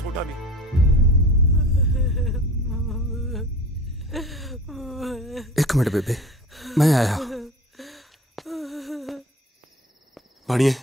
ਇੱਕ ਮਿੰਟ ਬੇਬੇ ਮੈਂ ਆਇਆ। ਬਾਣੀਏ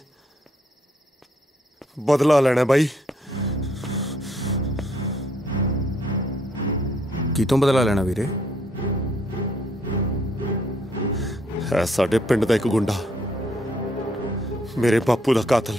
ਬਦਲਾ ਲੈਣਾ ਬਾਈ। ਕੀ ਤੋਂ ਬਦਲਾ ਲੈਣਾ ਵੀਰੇ? ਹੈ ਸਾਡੇ ਪਿੰਡ ਦਾ ਇੱਕ ਗੁੰਡਾ। ਮੇਰੇ ਬਾਪੂ ਦਾ ਕਾਤਲ।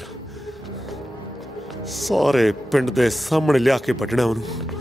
ਸਾਰੇ ਪਿੰਡ ਦੇ ਸਾਹਮਣੇ ਲਿਆ ਕੇ ਵੱਢਣਾ ਉਹਨੂੰ।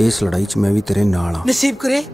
ਇਸ ਲੜਾਈ 'ਚ ਮੈਂ ਵੀ ਤੇਰੇ ਨਾਲ ਆ ਨਸੀਬ ਕਰੇ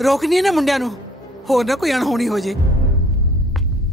ਰੋਕਨੀ ਹੈ ਨਾ ਮੁੰਡਿਆਂ ਨੂੰ। ਹੋਰ ਨਾ ਕੋਈ ਅਣਹੋਣੀ ਹੋ ਜੇ।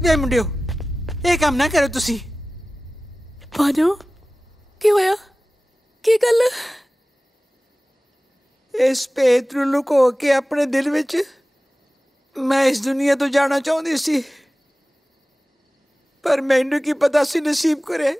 ਵੇ ਮੁੰਡਿਓ ਇਹ ਕੰਮ ਨਾ ਕਰੋ ਤੁਸੀਂ। ਪਾਨੋ ਕੀ ਹੋਇਆ? ਕੀ ਗੱਲ? ਇਸ ਭੇਤ ਨੂੰ ਲੁਕੋ ਕੇ ਆਪਣੇ ਦਿਲ ਵਿੱਚ ਮੈਂ ਇਸ ਦੁਨੀਆ ਤੋਂ ਜਾਣਾ ਚਾਹੁੰਦੀ ਸੀ। ਪਰ ਮੈਨੂੰ ਕੀ ਪਤਾ ਸੀ ਨਸੀਬ ਕਰੇ।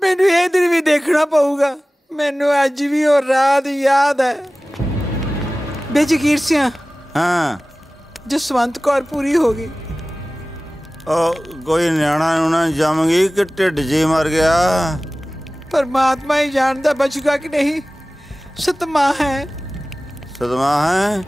ਮੈਨੂੰ ਇਹ ਦਿਨ ਵੀ ਦੇਖਣਾ ਪਊਗਾ। ਮੈਨੂੰ ਅੱਜ ਵੀ ਉਹ ਰਾਤ ਯਾਦ ਹੈ। ਬੇਜਗੀਰ ਸਿਆ। ਹਾਂ। ਜਸਵੰਤ ਕੌਰ ਪੂਰੀ ਹੋ ਗਈ। ਉਹ ਕੋਈ ਨਿਆਣਾ ਨੂੰ ਨਾ ਜੰਮ ਗਈ ਕਿ ਢਿੱਡ ਜੀ ਮਰ ਗਿਆ? ਪਰਮਾਤਮਾ ਹੀ ਜਾਣਦਾ ਬਚੂਗਾ ਕਿ ਨਹੀਂ। ਸਤਮਾ ਹੈ। ਸਦਮਾ ਹੈ।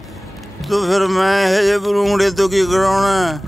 ਤੂੰ ਫਿਰ ਮੈਂ ਇਹ ਜੇ ਬਰੂੰਗੜੇ ਤੋਂ ਕੀ ਕਰਾਉਣਾ?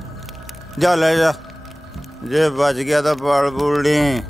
ਜਾ ਲੈ ਜਾ। ਜੇ ਬਚ ਗਿਆ ਤਾਂ ਪਾਲ ਪੂਲਣੀ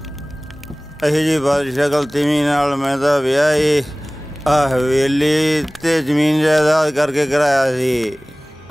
ਇਹ ਜੀ ਬਾਦਸ਼ਾਹ ਗਲਤੀਵੀ ਨਾਲ ਮੈਂ ਤਾਂ ਵਿਆਹ। ਹੀ ਆ ਹਵੇਲੀ ਤੇ ਜ਼ਮੀਨ ਜਾਇਦਾਦ ਕਰਕੇ ਕਰਾਇਆ ਸੀ।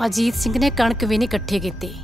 ਅਜੀਤ ਸਿੰਘ ਨੇ ਕਣਕ ਵੀ ਨਹੀਂ ਇਕੱਠੀ ਕੀਤੀ।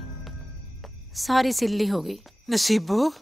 ਸਾਰੀ ਸਿੱਲੀ ਹੋ ਗਈ। ਨਸੀਬੋ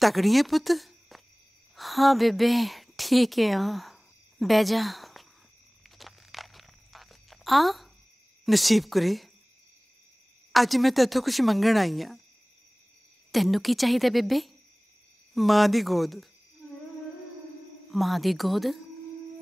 ਤਕੜੀ ਹੈ ਪੁੱਤ। ਹਾਂ ਬੇਬੇ ਠੀਕ ਹੈ। ਆ ਬਹਿ ਜਾ। ਆ। ਨਸੀਬ ਕਰੇ ਅੱਜ ਮੈਂ ਤੇਥੋਂ ਕੁਝ ਮੰਗਣ ਆਈ ਆ। ਤੈਨੂੰ ਕੀ ਚਾਹੀਦਾ ਬੇਬੇ? ਮਾਂ ਦੀ ਗੋਦ। ਮਾਂ ਦੀ ਗੋਦ?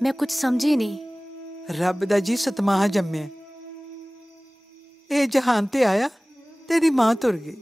ਮੈਂ ਕੁਝ ਸਮਝੀ ਨਹੀਂ। ਰੱਬ ਦਾ ਜੀ ਸਤਮਾਹ ਜੰਮਿਆ। ਇਹ ਜਹਾਨ ਤੇ ਆਇਆ ਤੇਰੀ ਮਾਂ ਤੁਰ ਗਈ।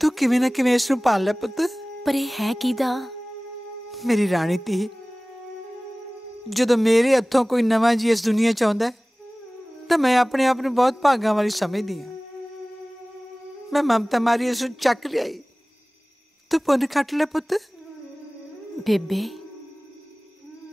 ਤੂੰ ਕਿਵੇਂ ਨਾ ਕਿਵੇਂ ਇਸ ਨੂੰ ਪਾਲ ਲੈ ਪੁੱਤ। ਪਰ ਇਹ ਹੈ ਕਿਹਦਾ? ਮੇਰੀ ਰਾਣੀ ਤੀ ਜਦੋਂ ਮੇਰੇ ਹੱਥੋਂ ਕੋਈ ਨਵਾਂ ਜੀ ਇਸ ਦੁਨੀਆ ਚ ਆਉਂਦਾ ਤਾਂ ਮੈਂ ਆਪਣੇ ਆਪ ਨੂੰ ਬਹੁਤ ਭਾਗਾਂ ਵਾਲੀ ਸਮਝਦੀ ਹਾਂ। ਮੈਂ ਮਮਤਾ ਮਾਰੀ ਇਸ ਨੂੰ ਚੱਕ ਲਿਆਈ। ਤੂੰ ਪੁੰਨ ਖੱਟ ਲੈ ਪੁੱਤ। ਬੇਬੇ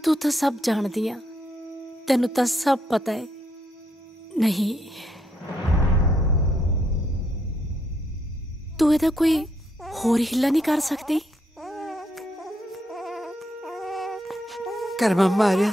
ਤੂੰ ਤਾਂ ਸਭ ਜਾਣਦੀ ਆ। ਤੈਨੂੰ ਤਾਂ ਸਭ ਪਤਾ ਹੈ ਨਹੀਂ। ਤੂੰ ਇਹਦਾ ਕੋਈ ਹੋਰ ਹਿੱਲਾ ਨਹੀਂ ਕਰ ਸਕਦੀ? ਕਰਮਾ ਮਾਰਿਆ।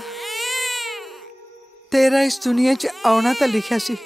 ਤੇਰਾ ਇਸ ਦੁਨੀਆ 'ਚ ਆਉਣਾ ਤਾਂ ਲਿਖਿਆ ਸੀ।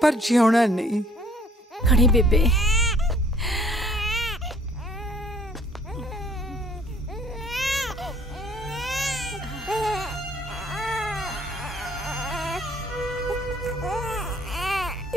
ਪਰ ਜਿਉਣਾ ਨਹੀਂ। ਖੜੀ ਬੇਬੇ।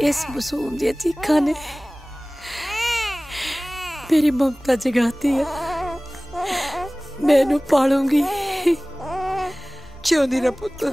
ਇਸ ਮਾਸੂਮ ਦੀਆਂ ਚੀਖਾਂ ਨੇ। ਮੇਰੀ ਮਮਤਾ ਜਗਾਤੀ ਹੈ। ਮੈਂ ਜਿਉਂਦੀ ਰਹਿ ਪੁੱਤ।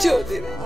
ਜਿਉਂਦੀ ਰਹਿ।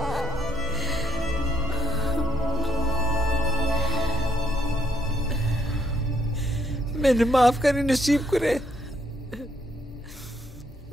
ਮੈਨੂੰ ਮਾਫ ਕਰੀ ਨਸੀਬ ਕਰੇ।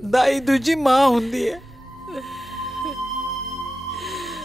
ਦਾਈ ਦੂਜੀ ਮਾਂ ਹੁੰਦੀ ਹੈ।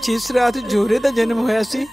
ਜਿਸ ਰਾਤ ਜੋਰੇ ਦਾ ਜਨਮ ਹੋਇਆ ਸੀ,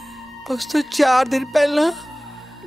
ਉਸ ਤੋਂ 4 ਦਿਨ ਪਹਿਲਾਂ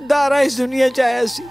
ਦਾਰਾ ਇਸ ਦੁਨੀਆ 'ਚ ਆਇਆ ਸੀ।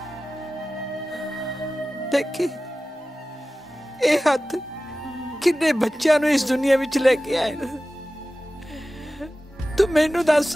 ਦੇਖੀ, ਇਹ ਹੱਥ ਕਿੰਨੇ ਬੱਚਿਆਂ ਨੂੰ ਇਸ ਦੁਨੀਆ ਵਿੱਚ ਲੈ ਕੇ ਆਏ ਨੇ। ਤੂੰ ਮੈਨੂੰ ਦੱਸ,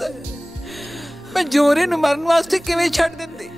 ਮੈਂ ਜੋਰੇ ਨੂੰ ਮਰਨ ਵਾਸਤੇ ਕਿਵੇਂ ਛੱਡ ਦਿੰਦੀ?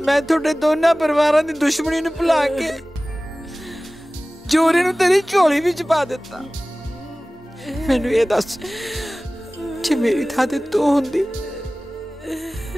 ਮੈਂ ਤੁਹਾਡੇ ਦੋਨਾਂ ਪਰਿਵਾਰਾਂ ਦੀ ਦੁਸ਼ਮਣੀ ਨੂੰ ਭੁਲਾ ਕੇ ਜੋਰੇ ਨੂੰ ਤੇਰੀ ਝੋਲੀ ਵਿੱਚ ਪਾ ਦਿੱਤਾ। ਮੈਨੂੰ ਇਹ ਦੱਸ ਜੇ ਮੇਰੀ ਥਾਂ ਤੇ ਤੂੰ ਹੁੰਦੀ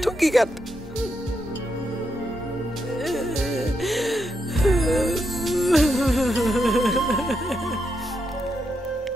ਤੂੰ ਕੀ ਕਰਦਾ?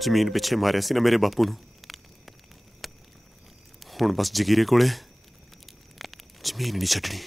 ਜ਼ਮੀਨ ਪਿੱਛੇ ਮਾਰਿਆ ਸੀ ਨਾ ਮੇਰੇ ਬਾਪੂ ਨੂੰ। ਹੁਣ ਬਸ ਜਗੀਰੇ ਕੋਲੇ ਜ਼ਮੀਨ ਨਹੀਂ ਛੱਡਣੀ।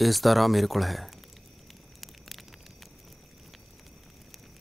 ਇਸ ਦਾ ਰਾਹ ਮੇਰੇ ਕੋਲ ਹੈ।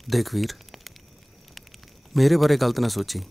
ਦੇਖ ਵੀਰ ਮੇਰੇ ਬਾਰੇ ਗਲਤ ਨਾ ਸੋਚੀ।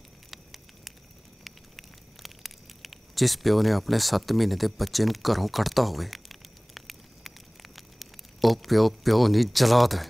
ਜਿਸ ਪਿਓ ਨੇ ਆਪਣੇ 7 ਮਹੀਨੇ ਦੇ ਬੱਚੇ ਨੂੰ ਘਰੋਂ ਕੱਢਤਾ ਹੋਵੇ, ਉਹ ਪਿਓ ਪਿਓ ਨਹੀਂ ਜਲਾਦ ਹੈ।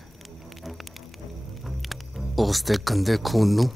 ਉਸ ਦੇ ਗੰਦੇ ਖੂਨ ਨੂੰ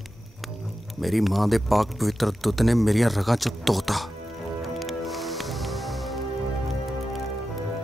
ਮੇਰੀ ਮਾਂ ਦੇ ਪਾਕ ਪਵਿੱਤਰ ਦੁੱਧ ਨੇ ਮੇਰੀਆਂ ਰਗਾਂ 'ਚੋਂ ਧੋਤਾ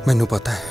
ਮੈਨੂੰ ਪਤਾ ਹੈ,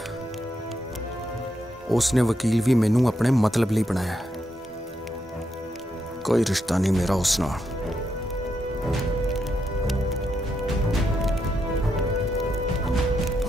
ਉਸਨੇ ਵਕੀਲ ਵੀ ਮੈਨੂੰ ਆਪਣੇ ਮਤਲਬ ਲਈ ਬਣਾਇਆ ਹੈ। ਕੋਈ ਰਿਸ਼ਤਾ ਨਹੀਂ ਮੇਰਾ ਉਸ ਨਾਲ।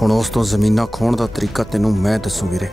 ਹੁਣ ਉਸ ਤੋਂ ਜ਼ਮੀਨਾਂ ਖੋਣ ਦਾ ਤਰੀਕਾ ਤੈਨੂੰ ਮੈਂ ਦੱਸੂ ਵੀਰੇ।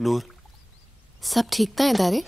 ਨੂਰ। ਸਭ ਠੀਕ ਤਾਂ ਹੈ ਦਾਰੇ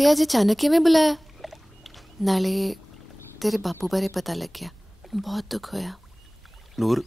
ਤੇ ਅੱਜ ਅਚਾਨਕ ਕਿਵੇਂ ਬੁਲਾਇਆ? ਨਾਲੇ ਤੇਰੇ ਬਾਪੂ ਬਾਰੇ ਪਤਾ ਲੱਗਿਆ। ਬਹੁਤ ਦੁੱਖ ਹੋਇਆ। ਨੂਰ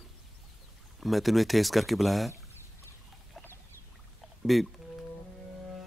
ਮੈਂ ਤੈਨੂੰ ਇੱਥੇ ਇਸ ਕਰਕੇ ਬੁਲਾਇਆ ਵੀ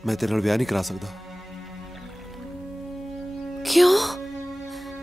ਮੈਂ ਤੇਰੇ ਨਾਲ ਵਿਆਹ ਨਹੀਂ ਕਰਾ ਸਕਦਾ। ਕਿਉਂ?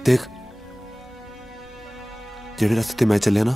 ਦੇਖ ਜਿਹੜੇ ਰਸਤੇ ਤੇ ਮੈਂ ਚੱਲਿਆ ਨਾ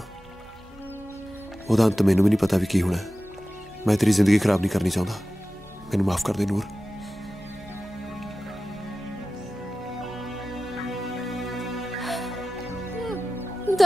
ਉਹਦਾ ਅੰਤ ਮੈਨੂੰ ਵੀ ਨਹੀਂ ਪਤਾ ਵੀ ਕੀ ਹੋਣਾ। ਮੈਂ ਤੇਰੀ ਜ਼ਿੰਦਗੀ ਖਰਾਬ ਨਹੀਂ ਕਰਨੀ ਚਾਹੁੰਦਾ। ਮੈਨੂੰ ਮਾਫ ਕਰ ਦੇ ਨੂਰ।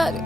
ਦਾਰੇ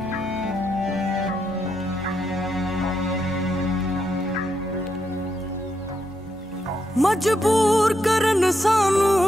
ਮਜਬੂਰ ਕਰਨ ਸਾਨੂੰ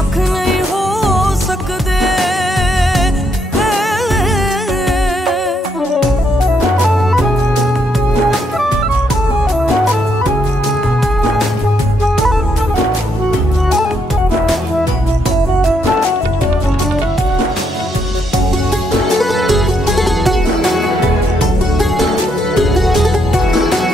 ਅਸੀਂ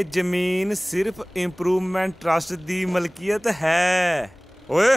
ਇਹ ਜ਼ਮੀਨ ਸਿਰਫ ਇੰਪਰੂਵਮੈਂਟ ਟਰਸਟ ਦੀ ਮਲਕੀਅਤ ਹੈ। ਓਏ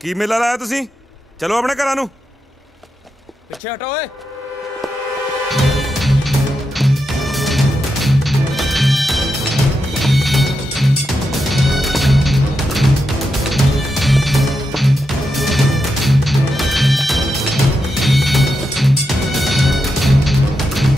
ਕੀ ਮੇਲਾ ਲਾਇਆ ਤੁਸੀਂ? ਚਲੋ ਆਪਣੇ ਘਰਾਂ ਨੂੰ। ਪਿੱਛੇ ਹਟੋ ਓਏ।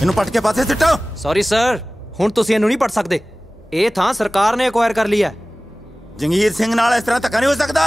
ਇਹਨੂੰ ਪੱਟ ਕੇ ਪਾਸੇ ਸਿੱਟੋ। ਸੌਰੀ ਸਰ ਹੁਣ ਤੁਸੀਂ ਇਹਨੂੰ ਨਹੀਂ ਪੜ ਸਕਦੇ। ਇਹ ਥਾਂ ਸਰਕਾਰ ਨੇ ਐਕਵਾਇਰ ਕਰ ਲਈ ਹੈ ਜੰਗੀਰ ਸਿੰਘ ਨਾਲ ਇਸ ਤਰ੍ਹਾਂ ਧੱਕਾ ਨਹੀਂ ਹੋ ਸਕਦਾ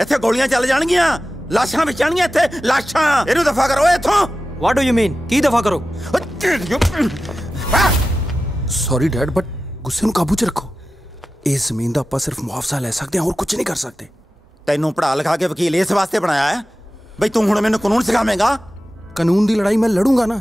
ਇੱਥੇ ਗੋਲੀਆਂ ਚੱਲ ਜਾਣਗੀਆਂ ਲਾਸ਼ਾਂ ਵਿਚਣਗੀਆਂ ਇੱਥੇ ਲਾਸ਼ਾਂ ਇਹਨੂੰ ਦਫਾ ਕਰੋ ਇੱਥੋਂ ਵਾਟ ਡੂ ਯੂ ਮੀਨ ਕੀ ਦਫਾ ਕਰੋ ਸੌਰੀ ਡੈਡ ਬਟ ਗੁੱਸੇ ਨੂੰ ਕਾਬੂ 'ਚ ਰੱਖੋ ਇਸ ਜ਼ਮੀਨ ਦਾ ਆਪਾਂ ਸਿਰਫ ਮੁਆਵਜ਼ਾ ਲੈ ਸਕਦੇ ਹਾਂ ਹੋਰ ਕੁਝ ਨਹੀਂ ਕਰ ਸਕਦੇ ਤੈਨੂੰ ਪੜਾ ਲਿਖਾ ਕੇ ਵਕੀਲ ਇਸ ਵਾਸਤੇ ਬਣਾਇਆ ਹੈ ਬਈ ਤੂੰ ਹੁਣ ਮੈਨੂੰ ਕਾਨੂੰਨ ਸਿਖਾਵੇਂਗਾ ਕਾਨੂੰਨ ਦੀ ਲੜਾਈ ਮੈਂ ਲੜੂੰਗਾ ਨਾ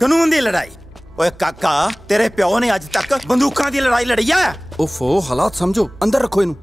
ਕਾਨੂੰਨ ਦੀ ਲੜਾਈ ਓਏ ਕਾਕਾ ਤੇਰੇ ਪਿਓ ਨੇ ਅੱਜ ਤੱਕ ਬੰਦੂਕਾਂ ਦੀ ਲੜਾਈ ਲੜੀ ਹੈ ਓਫੋ ਹਾਲਾਤ ਸਮਝੋ। ਅੰਦਰ ਰੱਖੋ ਇਹਨੂੰ।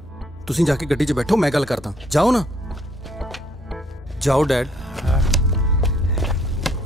ਤੁਸੀਂ ਜਾ ਕੇ ਗੱਡੀ 'ਚ ਬੈਠੋ ਮੈਂ ਗੱਲ ਕਰਦਾ। ਜਾਓ ਨਾ। ਜਾਓ ਡੈਡ।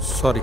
ਸੌਰੀ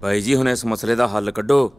ਭਾਈ ਜੀ ਹੁਣ ਇਸ ਮਸਲੇ ਦਾ ਹੱਲ ਕੱਢੋ।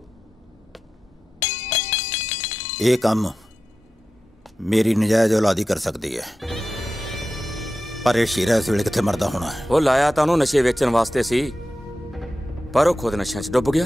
ਇਹ ਕੰਮ ਮੇਰੀ ਨਜਾਇਜ਼ ਔਲਾਦੀ ਕਰ ਸਕਦੀ ਹੈ। ਪਰ ਇਹ ਸ਼ੀਰਾ ਇਸ ਵੇਲੇ ਕਿੱਥੇ ਮਰਦਾ ਹੋਣਾ ਹੈ? ਉਹ ਲਾਇਆ ਤਾਂ ਉਹਨੂੰ ਨਸ਼ੇ ਵੇਚਣ ਵਾਸਤੇ ਸੀ ਪਰ ਉਹ ਖੁਦ ਨਸ਼ਿਆਂ 'ਚ ਡੁੱਬ ਗਿਆ।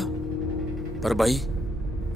ਪਰ ਭਾਈ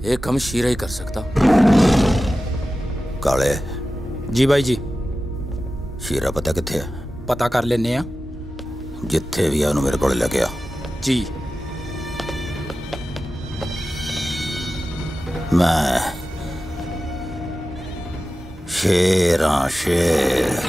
ਇਹ ਕੰਮ ਸ਼ੀਰਾ ਹੀ ਕਰ ਸਕਦਾ। ਕਾਲੇ। ਜੀ ਬਾਈ ਜੀ। ਸ਼ੀਰਾ ਪਤਾ ਕਿੱਥੇ ਹੈ? ਪਤਾ ਕਰ ਲੈਨੇ ਆ ਜਿੱਥੇ ਵੀ ਆ ਉਹਨੂੰ ਮੇਰੇ ਕੋਲ ਲੈ ਕੇ ਆ। ਜੀ। ਮੈਂ ਸ਼ੇਰਾਂ, ਸ਼ੇਰ।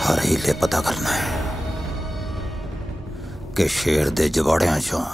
ਹਰ ਹੀਲੇ ਪਤਾ ਕਰਨਾ ਹੈ ਕਿ ਸ਼ੇਰ ਦੇ ਜਵਾੜਿਆਂ ਚੋਂ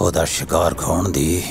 ਉਹਦਾ ਸ਼ਿਕਾਰ ਖਾਣ ਦੀ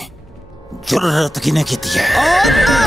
ਜੁਰਰਤ ਕਿਨੇ ਕੀਤੀ ਹੈ?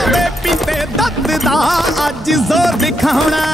ਵੇ ਪੀਤੇ ਦੱਤ ਦਾ ਅੱਜ ਜ਼ੋਰ ਦਿਖਾਉਣਾ।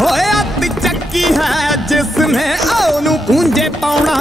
ਹੋਏ ਅੱਤ ਚੱਕੀ ਹੈ ਜਿਸ ਨੇ ਆਉ ਨੂੰ ਪੂੰਝੇ ਪਾਉਣਾ।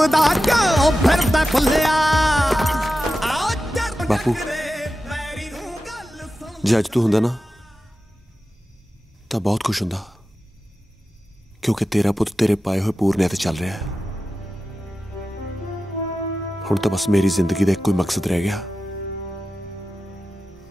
ਬਾਪ ਦਾ ਕਿਉਂ ਫਿਰਦਾ ਖੁੱਲਿਆ ਬਾਪੂ ਜੇ ਅੱਜ ਤੂੰ ਹੁੰਦਾ ਨਾ ਤਾਂ ਬਹੁਤ ਖੁਸ਼ ਹੁੰਦਾ। ਕਿਉਂਕਿ ਤੇਰਾ ਪੁੱਤ ਤੇਰੇ ਪਾਏ ਹੋਏ ਪੂਰਨਿਆਂ ਤੇ ਚੱਲ ਰਿਹਾ ਹੈ। ਹੁਣ ਤਾਂ ਬਸ ਮੇਰੀ ਜ਼ਿੰਦਗੀ ਦਾ ਇੱਕੋ ਹੀ ਮਕਸਦ ਰਹਿ ਗਿਆ।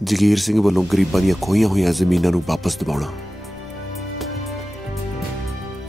ਜਗੀਰ ਸਿੰਘ ਵੱਲੋਂ ਗਰੀਬਾਂ ਦੀਆਂ ਖੋਈਆਂ ਹੋਈਆਂ ਜ਼ਮੀਨਾਂ ਨੂੰ ਵਾਪਸ ਦਿਵਾਉਣਾ।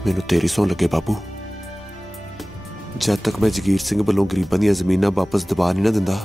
ਮੈਨੂੰ ਤੇਰੀ ਸੌਂ ਲੱਗੇ ਬਾਪੂ। ਜਦ ਤੱਕ ਮੈਂ ਜਗੀਰ ਸਿੰਘ ਵੱਲੋਂ ਗਰੀਬਾਂ ਦੀਆਂ ਜ਼ਮੀਨਾਂ ਵਾਪਸ ਦਬਾ ਨਹੀਂ ਨਾ ਦਿੰਦਾ,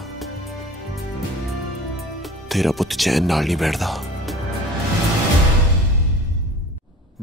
ਤੇਰਾ ਪੁੱਤ ਚੈਨ ਨਾਲ ਨਹੀਂ ਬੈਠਦਾ।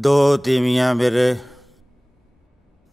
ਦੋ ਤੀਵੀਆਂ ਮੇਰੇ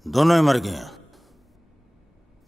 ਦੋਨੋਂ ਹੀ ਮਰ ਗਈਆਂ।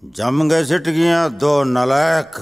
ਜੰਮ ਗਏ ਸਿੱਟ ਗਈਆਂ ਦੋ ਨਲਾਇਕ।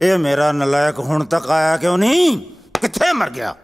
ਇਹ ਮੇਰਾ ਨਲਾਇਕ ਹੁਣ ਤੱਕ ਆਇਆ ਕਿਉਂ ਨਹੀਂ? ਕਿੱਥੇ ਮਰ ਗਿਆ?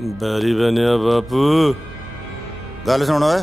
ਬੈਰੀ ਬਣਿਆ ਬਾਪੂ। ਗੱਲ ਸੁਣ ਓਏ।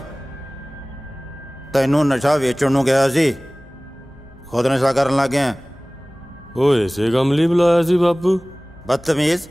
ਤੈਨੂੰ ਨਸ਼ਾ ਵੇਚਣ ਨੂੰ ਗਿਆ ਸੀ। ਖੁਦ ਨਸ਼ਾ ਕਰਨ ਲੱਗ ਗਿਆ। ਉਹ ਇਸੇ ਕੰਮ ਲਈ ਬੁਲਾਇਆ ਸੀ ਬਾਪੂ। ਬਦਤਮੀਜ਼।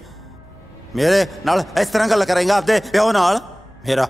ਮੇਰੇ ਨਾਲ ਇਸ ਤਰ੍ਹਾਂ ਗੱਲ ਕਰੇਗਾ ਆਪਦੇ ਪਿਓ ਨਾਲ। ਮੇਰਾ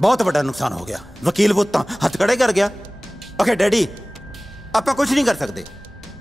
ਬਹੁਤ ਵੱਡਾ ਨੁਕਸਾਨ ਹੋ ਗਿਆ। ਵਕੀਲ ਪੁੱਤ ਹੱਥ ਖੜੇ ਕਰ ਗਿਆ। ਓਕੇ ਡੈਡੀ ਆਪਾਂ ਕੁਝ ਨਹੀਂ ਕਰ ਸਕਦੇ।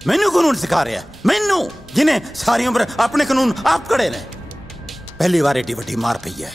ਮੈਨੂੰ ਕਾਨੂੰਨ ਸਿਖਾ ਰਿਹਾ। ਮੈਨੂੰ ਜਿਨੇ ਸਾਰੀ ਉਮਰ ਆਪਣੇ ਕਾਨੂੰਨ ਆਪ ਕੜੇ ਨੇ। ਪਹਿਲੀ ਵਾਰ ਏਡੀ ਵੱਡੀ ਮਾਰ ਪਈ ਹੈ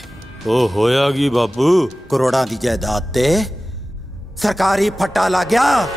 ਉਹ ਹੋਇਆ ਕੀ ਬਾਪੂ? ਕਰੋੜਾਂ ਦੀ ਜਾਇਦਾਦ ਤੇ ਸਰਕਾਰੀ ਫੱਟਾ ਲੱਗ ਗਿਆ।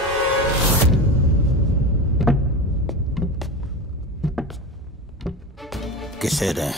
ਕਿਸੇ ਨੇ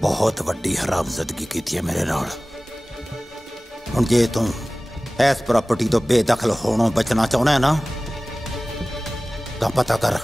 ਬਹੁਤ ਵੱਡੀ ਹਰਾਮਜ਼ਦਗੀ ਕੀਤੀ ਹੈ ਮੇਰੇ ਨਾਲ। ਹੁਣ ਜੇ ਤੂੰ ਇਸ ਪ੍ਰਾਪਰਟੀ ਤੋਂ ਬੇਦਖਲ ਹੋਣੋਂ ਬਚਣਾ ਚਾਹੁੰਦਾ ਹੈ ਨਾ ਤਾਂ ਪਤਾ ਕਰ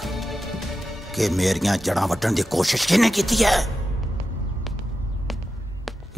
ਕਿ ਮੇਰੀਆਂ ਜੜਾਂ ਵੱਢਣ ਦੀ ਕੋਸ਼ਿਸ਼ ਕਿਹਨੇ ਕੀਤੀ ਹੈ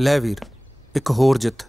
ਲੈ ਵੀਰ ਇੱਕ ਹੋਰ ਜਿੱਤ।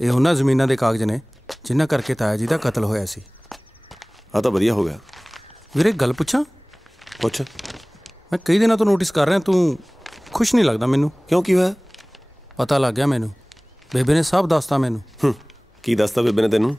ਇਹ ਉਹਨਾਂ ਜ਼ਮੀਨਾਂ ਦੇ ਕਾਗਜ਼ ਨੇ ਜਿਨ੍ਹਾਂ ਕਰਕੇ ਤਾਇਆ ਜੀ ਦਾ ਕਤਲ ਹੋਇਆ ਸੀ। ਆ ਤਾਂ ਵਧੀਆ ਹੋ ਗਿਆ। ਵੀਰੇ ਗੱਲ ਪੁੱਛਾਂ? ਪੁੱਛ। ਮੈਂ ਕਈ ਦਿਨਾਂ ਤੋਂ ਨੋਟਿਸ ਕਰ ਰਿਹਾ ਤੂੰ ਖੁਸ਼ ਨਹੀਂ ਲੱਗਦਾ ਮੈਨੂੰ। ਕਿਉਂ ਕੀ ਹੋਇਆ? ਪਤਾ ਲੱਗ ਗਿਆ ਮੈਨੂੰ। ਬੇਬੇ ਨੇ ਸਭ ਦੱਸਤਾ ਮੈਨੂੰ। ਹੂੰ, ਕੀ ਦੱਸਦਾ ਬੇਬੇ ਨੇ ਤੈਨੂੰ?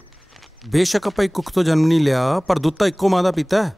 ਬੇਸ਼ੱਕ ਆਪਾਂ ਇੱਕ ਕੁੱਖ ਤੋਂ ਜਨਮ ਨਹੀਂ ਲਿਆ ਪਰ ਦੁੱਧ ਤਾਂ ਇੱਕੋ ਮਾਂ ਦਾ ਪੀਤਾ ਹੈ।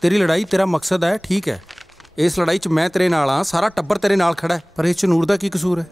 ਤੇਰੀ ਲੜਾਈ ਤੇਰਾ ਮਕਸਦ ਹੈ ਠੀਕ ਹੈ। ਇਸ ਲੜਾਈ 'ਚ ਮੈਂ ਤੇਰੇ ਨਾਲ ਆ ਸਾਰਾ ਟੱਬਰ ਤੇਰੇ ਨਾਲ ਖੜਾ ਹੈ। ਪਰ ਇਸ 'ਚ ਨੂਰ ਦਾ ਕੀ ਕਸੂਰ ਹੈ?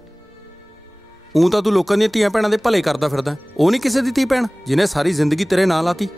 ਉਂ ਤਾਂ ਤੂੰ ਲੋਕਾਂ ਦੀਆਂ ਧੀਆਂ ਭੈਣਾਂ ਦੇ ਭਲੇ ਕਰਦਾ ਫਿਰਦਾ। ਉਹ ਨਹੀਂ ਕਿਸੇ ਦੀ ਧੀ ਭੈਣ ਜਿਹਨੇ ਸਾਰੀ ਜ਼ਿੰਦਗੀ ਤੇਰੇ ਨਾਲ ਆਤੀ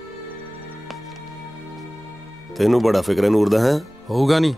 ਤੈਨੂੰ ਬੜਾ ਫਿਕਰ ਹੈ ਨੂਰ ਦਾ ਹੈ? ਹੋਊਗਾ ਨਹੀਂ।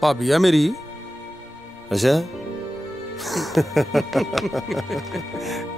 ਭਾਬੀ ਆ ਮੇਰੀ। ਅੱਛਾ?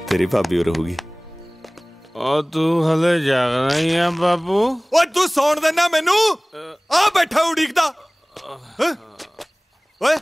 ਤੇਰੀ ਭਾਬੀ ਹੋ ਰਹੂਗੀ ਉਹ ਤੂੰ ਹਲੇ ਜਾਗਣਾ ਹੀ ਆ ਬਾਪੂ ਓਏ ਤੂੰ ਸੌਣ ਦੇਣਾ ਮੈਨੂੰ? ਆ ਬੈਠਾ ਉਡੀਕਦਾ? ਓਏ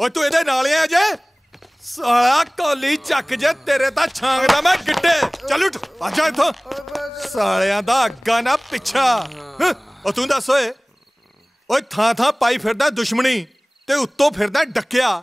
ਓਏ ਤੂੰ ਇਹਦੇ ਨਾਲ ਆ ਜੇ ਸਾਲਾ ਕੋਲੀ ਚੱਕ ਜੇ, ਤੇਰੇ ਤਾਂ ਛਾਂਗਦਾ ਮੈਂ ਗਿੱਟੇ। ਚੱਲ ਉੱਠ, ਆ ਇੱਥੋਂ। ਸਾਲਿਆਂ ਦਾ ਅੱਗਾ ਨਾ ਪਿੱਛਾ। ਉਹ ਤੂੰ ਦੱਸ ਓਏ। ਓਏ ਥਾਂ ਥਾਂ ਪਾਈ ਫਿਰਦਾ ਦੁਸ਼ਮਣੀ ਤੇ ਉੱਤੋਂ ਫਿਰਦਾ ਡੱਕਿਆ।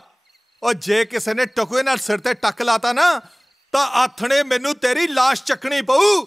ਉਹ ਜੇ ਕਿਸੇ ਨੇ ਟਕੂਏ ਨਾਲ ਸਿਰ ਤੇ ਟੱਕ ਲਾਤਾ ਨਾ, ਤਾਂ ਆਥਣੇ ਮੈਨੂੰ ਤੇਰੀ ਲਾਸ਼ ਚੱਕਣੀ ਪਊ।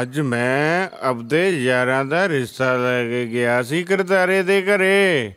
ਅੱਜ ਮੈਂ ਆਪਦੇ ਯਾਰਾਂ ਦਾ ਰਿਸ਼ਤਾ ਲੈ ਕੇ ਗਿਆ ਸੀ ਕਰਤਾਰੇ ਦੇ ਘਰੇ।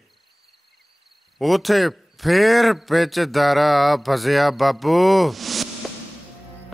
ਉਥੇ ਫੇਰ ਵਿੱਚ ਦਾਰਾ ਫਸਿਆ ਬਾਪੂ।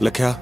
ਲਖਿਆ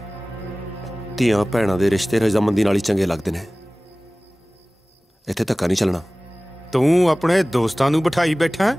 ਧੀਆਂ ਭੈਣਾਂ ਦੇ ਰਿਸ਼ਤੇ ਰਜ਼ਾਮੰਦੀ ਨਾਲ ਹੀ ਚੰਗੇ ਲੱਗਦੇ ਨੇ। ਇੱਥੇ ਧੱਕਾ ਨਹੀਂ ਚੱਲਣਾ। ਤੂੰ ਆਪਣੇ ਦੋਸਤਾਂ ਨੂੰ ਬਿਠਾਈ ਬੈਠਾ।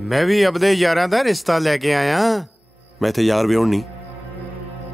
ਮੈਂ ਵੀ ਆਪਦੇ ਯਾਰਾਂ ਦਾ ਰਿਸ਼ਤਾ ਲੈ ਕੇ ਆਇਆ। ਮੈਂ ਇੱਥੇ ਯਾਰ ਵਿਆਹਣ ਨਹੀਂ।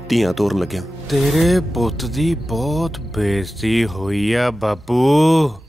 ਧੀਆਂ ਤੋਰਨ ਲੱਗਿਆ। ਤੇਰੇ ਪੁੱਤ ਦੀ ਬਹੁਤ ਬੇਇੱਜ਼ਤੀ ਹੋਈ ਆ ਬਾਪੂ।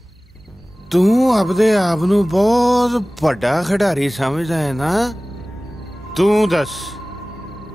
ਤੂੰ ਆਪਦੇ ਆਪ ਨੂੰ ਬਹੁਤ ਵੱਡਾ ਖਿਡਾਰੀ ਸਮਝਦਾ ਹੈ ਨਾ? ਤੂੰ ਦੱਸ,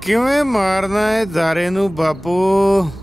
ਕਿਵੇਂ ਮਾਰਨਾ ਹੈ ਦਾਰੇ ਨੂੰ ਬਾਪੂ?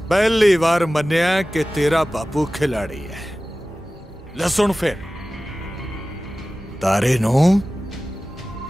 ਪਹਿਲੀ ਵਾਰ ਮੰਨਿਆ ਕਿ ਤੇਰਾ ਬਾਪੂ ਖਿਲਾੜੀ ਹੈ। ਲੈ ਸੁਣ ਫਿਰ। ਤਾਰੇ ਨੂੰ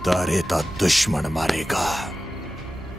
ਤਾਰੇ ਦਾ ਦੁਸ਼ਮਣ ਮਾਰੇਗਾ।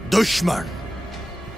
ਦੁਸ਼ਮਣ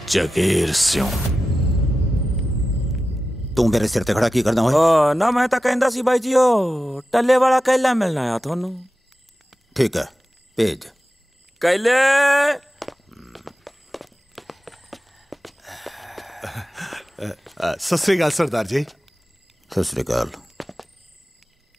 ਜਗੀਰ ਸਿੰਘ ਤੂੰ ਮੇਰੇ ਸਿਰ ਤੇ ਖੜਾ ਕੀ ਕਰਦਾ ਓਏ ਓ ਨਾ ਮੈਂ ਤਾਂ ਕਹਿੰਦਾ ਸੀ ਬਾਈ ਜੀ ਉਹ ਟੱਲੇ ਵਾਲਾ ਕੈਲਾ ਮਿਲਣਾ ਆ ਤੁਹਾਨੂੰ ਠੀਕ ਹੈ ਭੇਜ ਕੈਲੇ ਸਤਿ ਸ੍ਰੀ ਅਕਾਲ ਸਰਦਾਰ ਜੀ ਸਤਿ ਸ੍ਰੀ ਅਕਾਲ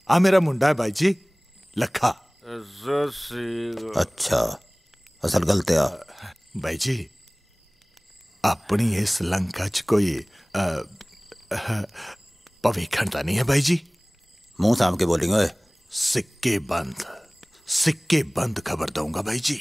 ਆ ਮੇਰਾ ਮੁੰਡਾ ਹੈ ਬਾਈ ਜੀ ਲੱਖਾ ਅੱਛਾ ਅਸਲ ਗਲਤ ਆ ਬਾਈ ਜੀ ਆਪਣੀ ਇਸ ਲੰਕਾ 'ਚ ਕੋਈ ਅ, ਅਹ, ਭਵਿੱਖਣ ਤਾਂ ਨਹੀਂ ਹੈ ਬਾਈ ਜੀ ਮੂੰਹ ਸਾਂਭ ਕੇ ਬੋਲਿੰਗ ਓਏ ਸਿੱਕੇ ਬੰਦ ਸਿੱਕੇ ਬੰਦ ਖਬਰ ਦਊਂਗਾ ਬਾਈ ਜੀ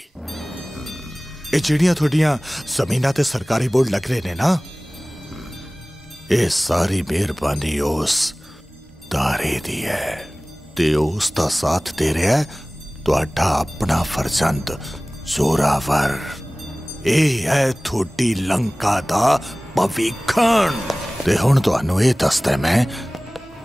ਇਹ ਜਿਹੜੀਆਂ ਤੁਹਾਡੀਆਂ ਜ਼ਮੀਨਾਂ ਤੇ ਸਰਕਾਰੀ ਬੋਰਡ ਲੱਗ ਰਹੇ ਨੇ ਨਾ ਇਹ ਸਾਰੀ ਮਿਹਰਬਾਨੀ ਉਸ ਤਾਰੇ ਦੀ ਹੈ ਤੇ ਉਸ ਦਾ ਸਾਥ ਦੇ ਰਿਹਾ ਹੈ ਤੁਹਾਡਾ ਆਪਣਾ ਫਰਜ਼ੰਦ ਜ਼ੋਰਾਵਰ ਇਹ ਹੈ ਤੁਹਾਡੀ ਲੰਕਾ ਦਾ ਭਵਿੱਖਣ ਤੇ ਹੁਣ ਤੁਹਾਨੂੰ ਇਹ ਦੱਸਦਾ ਮੈਂ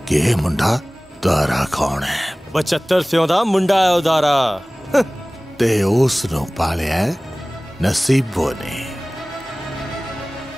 ਕਿ ਇਹ ਮੁੰਡਾ ਤਾਰਾ ਕੌਣ ਹੈ? 75 ਸਿਓ ਦਾ ਮੁੰਡਾ ਹੈ ਉਦਾਰਾ ਤੇ ਉਸ ਨੂੰ ਪਾਲਿਆ ਹੈ ਨਸੀਬੋ ਨੇ।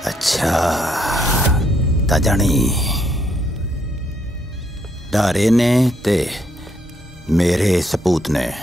ਅੱਛਾ ਤਾਂ ਜਾਣੀ। ਡਾਰੇ ਨੇ ਤੇ ਮੇਰੇ ਸਪੂਤ ਨੇ।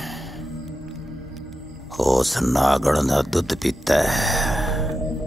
ਉਸ ਨਾਗਣ ਦਾ ਦੁੱਧ ਪੀਤਾ ਹੈ।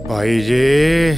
ਭਾਈ ਜੀ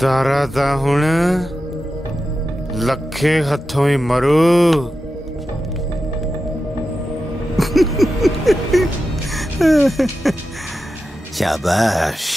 ਦਾਰਾ ਤਾਂ ਹੁਣ ਲੱਖੇ ਹੱਥੋਂ ਹੀ ਮਰੂ ਸ਼ਾਬਾਸ਼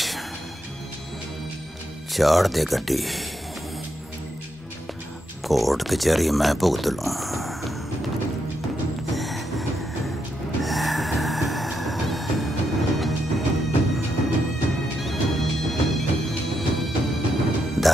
ਚਾੜ ਦੇ ਗੱਡੀ ਕੋਰਟ ਕਚਹਿਰੀ ਮੈਂ ਭੁਗਤ ਲੂੰ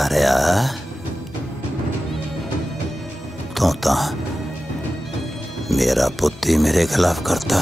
ਦਾਰਿਆ ਤੂੰ ਤਾਂ ਮੇਰਾ ਪੁੱਤੀ ਮੇਰੇ ਖਿਲਾਫ ਕਰਤਾ।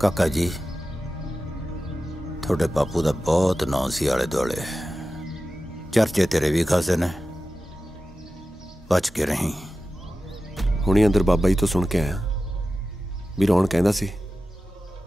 ਕਾਕਾ ਜੀ, ਤੁਹਾਡੇ ਬਾਪੂ ਦਾ ਬਹੁਤ ਨਾਂ ਸੀ ਆਲੇ ਦੁਆਲੇ। ਚਰਚੇ ਤੇਰੇ ਵੀ ਖਾਸੇ ਨੇ। ਬਚ ਕੇ ਰਹੀਂ। ਹੁਣੀ ਅੰਦਰ ਬਾਬਾ ਜੀ ਤੋਂ ਸੁਣ ਕੇ ਆਇਆ। ਵੀ ਰੌਣ ਕਹਿੰਦਾ ਸੀ,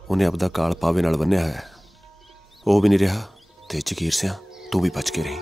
ਉਹਨੇ ਆਪਦਾ ਕਾਲ ਪਾਵੇ ਨਾਲ ਬੰਨਿਆ ਹੋਇਆ ਉਹ ਵੀ ਨਹੀਂ ਰਿਹਾ ਤੇ ਚਕੀਰ ਸਿਆ, ਤੂੰ ਵੀ ਬਚ ਕੇ ਰਹੀ।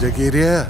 ਜਗੀਰਿਆ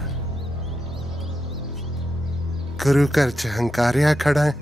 ਗੁਰੂ ਘਰ ਚ ਹੰਕਾਰਿਆ ਖੜਾ ਹੈ।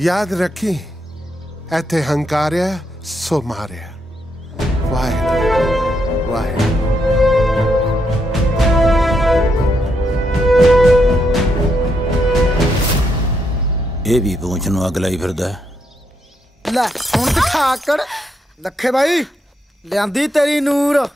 ਯਾਦ ਰੱਖੀ ਇੱਥੇ ਹੰਕਾਰਿਆ ਸੋ ਮਾਰਿਆ। ਵਾਹਿਗੁਰੂ ਵਾਹਿਗੁਰੂ। ਇਹ ਵੀ ਪਹੁੰਚ ਨੂੰ ਅਗਲਾ ਹੀ ਫਿਰਦਾ। ਲੈ ਹੁਣ ਦਿਖਾ ਆਕੜ ਲੱਖੇ ਬਾਈ ਲਿਆਂਦੀ ਤੇਰੀ ਨੂਰ।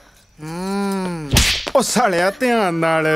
ਹੂੰ। ਉਹ ਸਾਲਿਆ ਧਿਆਨ ਨਾਲ।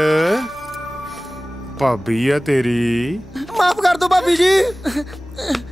ਭਾਬੀ ਆ ਤੇਰੀ। ਮਾਫ ਕਰ ਦੋ ਭਾਬੀ ਜੀ।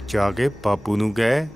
ਜਾ ਕੇ ਬਾਪੂ ਨੂੰ ਕਹਿ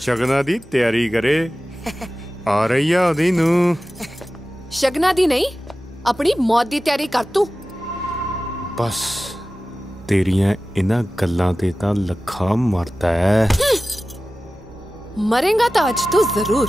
ਸ਼ਗਨਾਂ ਦੀ ਤਿਆਰੀ ਕਰੇ। ਆ ਰਹੀ ਆ ਉਹਦੀ ਨੂੰ। ਸ਼ਗਨਾ ਦੀ ਨਹੀਂ ਆਪਣੀ ਮੌਤ ਦੀ ਤਿਆਰੀ ਕਰ ਤੂੰ। ਬਸ ਤੇਰੀਆਂ ਇਹਨਾਂ ਗੱਲਾਂ ਤੇ ਤਾਂ ਲੱਖਾ ਮਰਦਾ ਹੈ। ਮਰੇਗਾ ਤਾਂ ਅੱਜ ਤੂੰ ਜ਼ਰੂਰ।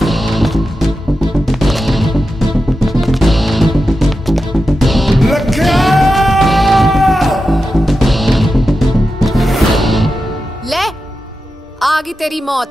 ਆ ਗਈ ਤੇਰੀ ਮੌਤ।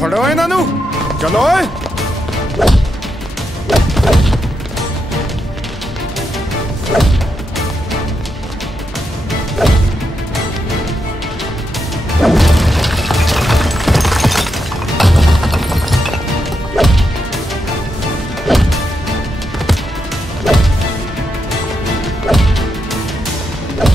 ਫੜੋ ਇਹਨਾਂ ਨੂੰ। ਚਲੋ ਓਏ।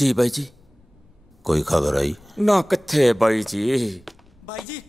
ਜੀ ਬਾਈ ਜੀ। ਕੋਈ ਖਬਰ ਆਈ? ਨਾ ਕਿੱਥੇ ਬਾਈ ਜੀ? ਬਾਈ ਜੀ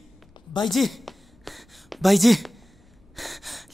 ਬਾਈ ਜੀ ਬਾਈ ਜੀ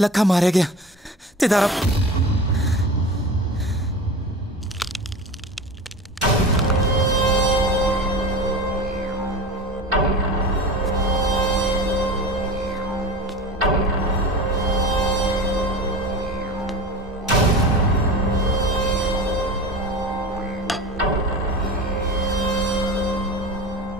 ਲੱਖਾ ਮਾਰਿਆ ਗਿਆ ਤੇ ਦਾਰਾ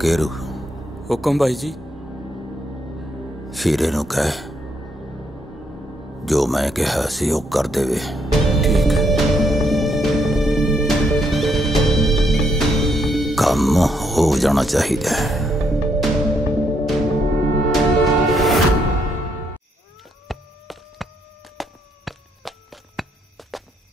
ਕੇਰੂ ਹੁਕਮ ਬਾਈ ਜੀ। ਸ਼ੀਰੇ ਨੂੰ ਕਹਿ ਜੋ ਮੈਂ ਕਿਹਾ ਸੀ ਉਹ ਕਰ ਦੇਵੇ। ਠੀਕ ਹੈ। ਕੰਮ ਹੋ ਜਾਣਾ ਚਾਹੀਦਾ ਹੈ।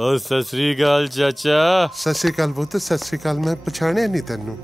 ਓ ਸਤਿ ਸ੍ਰੀ ਅਕਾਲ ਚਾਚਾ। ਸਤਿ ਸ਼੍ਰੀ ਅਕਾਲ ਪੁੱਤ ਸਤਿ ਸ਼੍ਰੀ ਅਕਾਲ ਮੈਂ ਪਛਾਣਿਆ ਨਹੀਂ ਤੈਨੂੰ।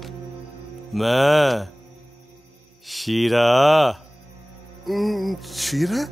ਮੈਂ ਸ਼ੀਰਾ ਹਮ, ਸ਼ੀਰਾ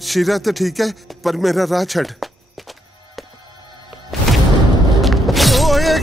ਸ਼ੀਰਾ ਤਾਂ ਠੀਕ ਹੈ ਪਰ ਮੇਰਾ ਰਾਹ ਛੱਡ ਓਏ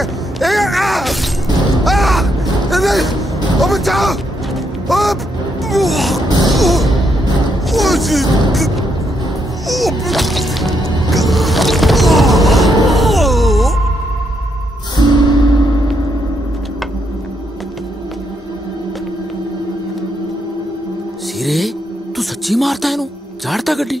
ਤੂੰ ਸੱਚੀ ਇਹਨੂੰ? ਝਾੜਤਾ ਗੱਡੀ?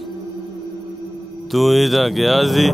ਤੂੰ ਹੀ ਤਾਂ ਗਿਆ ਸੀ।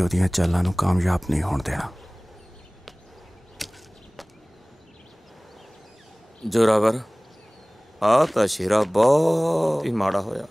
ਪਿਓ ਦੀਆਂ ਚਾਲਾਂ ਨੂੰ ਕਾਮਯਾਬ ਨਹੀਂ ਹੋਣ ਦੇਣਾ। ਜੋਰਾਵਰ ਆ ਤਾਂ ਸ਼ੇਰਾ ਬਹੁਤ ਹੀ ਮਾੜਾ ਹੋਇਆ।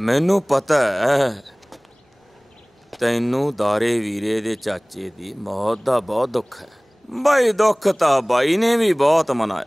ਮੈਨੂੰ ਪਤਾ ਹੈ ਤੈਨੂੰ ਦਾਰੇ ਵੀਰੇ ਦੇ ਚਾਚੇ ਦੀ ਮੌਤ ਦਾ ਬਹੁਤ ਦੁੱਖ ਹੈ। ਬਾਈ ਦੁੱਖ ਤਾਂ ਬਾਈ ਨੇ ਵੀ ਬਹੁਤ ਮਨਾਇਆ।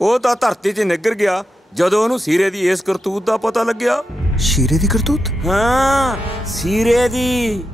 ਉਹ ਤਾਂ ਧਰਤੀ 'ਚ ਨਿੱਗਰ ਗਿਆ ਜਦੋਂ ਉਹਨੂੰ ਸੀਰੇ ਦੀ ਇਸ ਕਰਤੂਤ ਦਾ ਪਤਾ ਲੱਗਿਆ। ਸ਼ੀਰੇ ਦੀ ਕਰਤੂਤ? ਹਾਂ ਸੀਰੇ ਦੀ।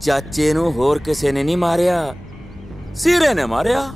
ਚਾਚੇ ਨੂੰ ਹੋਰ ਕਿਸੇ ਨੇ ਨਹੀਂ ਮਾਰਿਆ। ਸੀਰੇ ਨੇ ਮਾਰਿਆ।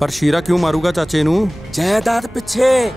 ਪਰ ਸ਼ੀਰਾ ਕਿਉਂ ਮਾਰੂਗਾ ਚਾਚੇ ਨੂੰ? ਜਾਇਦਾਦ ਪਿੱਛੇ।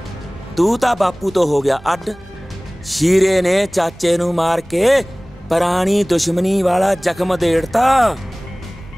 ਤੂੰ ਤਾਂ ਬਾਪੂ ਤੋਂ ਹੋ ਗਿਆ ਅੱਡ। ਸ਼ੀਰੇ ਨੇ ਚਾਚੇ ਨੂੰ ਮਾਰ ਕੇ ਪੁਰਾਣੀ ਦੁਸ਼ਮਣੀ ਵਾਲਾ ਜ਼ਖਮ ਦੇੜਤਾ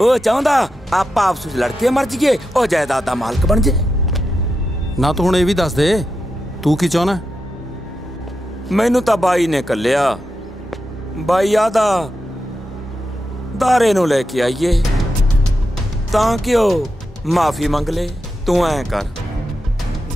ਉਹ ਚਾਹੁੰਦਾ ਆਪਾਂ ਆਪਸ ਵਿੱਚ ਲੜ ਕੇ ਮਰ ਜੀਏ ਉਹ ਜਾਇਦਾਦ ਦਾ ਮਾਲਕ ਬਣ ਜੇ। ਨਾ ਤੂੰ ਹੁਣ ਇਹ ਵੀ ਦੱਸ ਦੇ ਤੂੰ ਕੀ ਚਾਹਨਾ ਮੈਨੂੰ ਤਾਂ ਬਾਈ ਨੇ ਕੱਲਿਆ। ਬਾਈ ਆਦਾ ਦਾਰੇ ਨੂੰ ਲੈ ਕੇ ਆਈਏ ਤਾਂ ਕਿ ਉਹ ਮਾਫੀ ਮੰਗ ਲੇ? ਤੂੰ ਐ ਕਰ।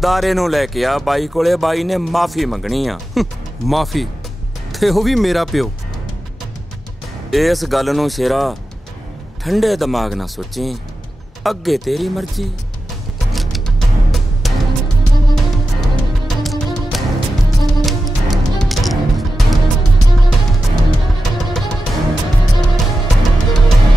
ਦਾਰੇ ਨੂੰ ਲੈ ਕੇ ਆ ਬਾਈ ਕੋਲੇ ਬਾਈ ਨੇ ਮਾਫੀ ਮੰਗਣੀ ਆ। ਮਾਫੀ ਤੇ ਉਹ ਵੀ ਮੇਰਾ ਪਿਓ। ਇਸ ਗੱਲ ਨੂੰ ਸ਼ੇਰਾ ਠੰਡੇ ਦਿਮਾਗ ਨਾਲ ਸੋਚੀ ਅੱਗੇ ਤੇਰੀ ਮਰਜ਼ੀ।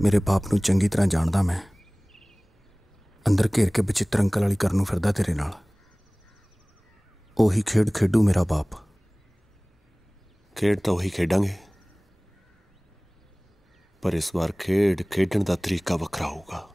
ਮੇਰੇ ਬਾਪ ਨੂੰ ਚੰਗੀ ਤਰ੍ਹਾਂ ਜਾਣਦਾ ਮੈਂ। ਅੰਦਰ ਘੇਰ ਕੇ ਬਚਿੱਤਰ ਅੰਕਲ ਵਾਲੀ ਕਰਨ ਨੂੰ ਫਿਰਦਾ ਤੇਰੇ ਨਾਲ। ਉਹੀ ਖੇਡ ਖੇਡੂ ਮੇਰਾ ਬਾਪ। ਖੇਡ ਤਾਂ ਉਹੀ ਖੇਡਾਂਗੇ। ਪਰ ਇਸ ਵਾਰ ਖੇਡ ਖੇਡਣ ਦਾ ਤਰੀਕਾ ਵੱਖਰਾ ਹੋਊਗਾ।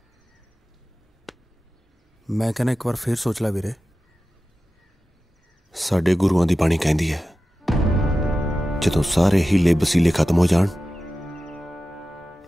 ਮੈਂ ਕਹਿੰਦਾ ਇੱਕ ਵਾਰ ਫੇਰ ਸੋਚ ਲੈ ਵੀਰੇ। ਸਾਡੇ ਗੁਰੂਆਂ ਦੀ ਬਾਣੀ ਕਹਿੰਦੀ ਹੈ ਜਦੋਂ ਸਾਰੇ ਹੀਲੇ ਵਸੀਲੇ ਖਤਮ ਹੋ ਜਾਣ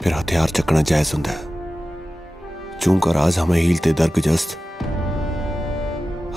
ਫਿਰ ਹਥਿਆਰ ਚੱਕਣਾ ਜਾਇਜ਼ ਹੁੰਦਾ ਹੈ चूंकि आज हमें हीलते दरगजस्त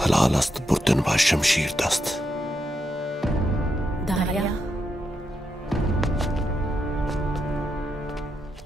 हलाल अस्त बुर्तन व शमशीर दस्त ਦਾਰਿਆ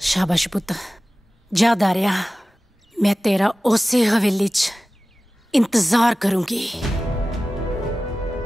ਸ਼ਾਬਾਸ਼ ਪੁੱਤ ਜਾ ਦਾਰਿਆ ਮੈਂ ਤੇਰਾ ਉਸੇ ਹਵੇਲੀ 'ਚ ਇੰਤਜ਼ਾਰ ਕਰੂੰਗੀ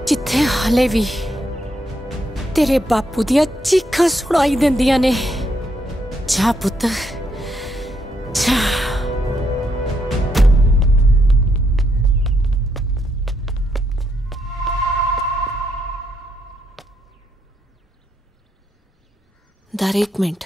ਜਿੱਥੇ ਹਾਲੇ ਵੀ ਤੇਰੇ ਬਾਪੂ ਦੀਆਂ ਚੀਖਾਂ ਸੁਣਾਈ ਦਿੰਦੀਆਂ ਨੇ ਜਾ ਪੁੱਤ ਜਾ ਦਾਰੇ ਇੱਕ ਮਿੰਟ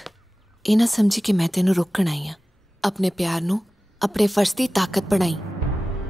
ਇਹ ਨਾ ਸਮਝੀ ਕਿ ਮੈਂ ਤੈਨੂੰ ਰੋਕਣ ਆਈ ਆ ਆਪਣੇ ਪਿਆਰ ਨੂੰ ਆਪਣੇ ਫਰਜ਼ ਦੀ ਤਾਕਤ ਬਣਾਈ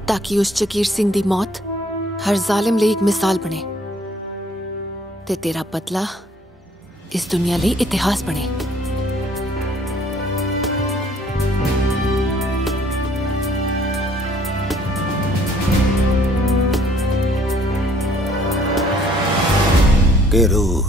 ਤਾਂ ਕਿ ਉਸ ਚਕੀਰ ਸਿੰਘ ਦੀ ਮੌਤ ਹਰ ਜ਼ਾਲਿਮ ਲਈ ਇੱਕ ਮਿਸਾਲ ਬਣੇ ਤੇ ਤੇਰਾ ਬਦਲਾ ਇਸ ਦੁਨੀਆ ਲਈ ਇਤਿਹਾਸ ਬਣੇ ਕੇਰੂ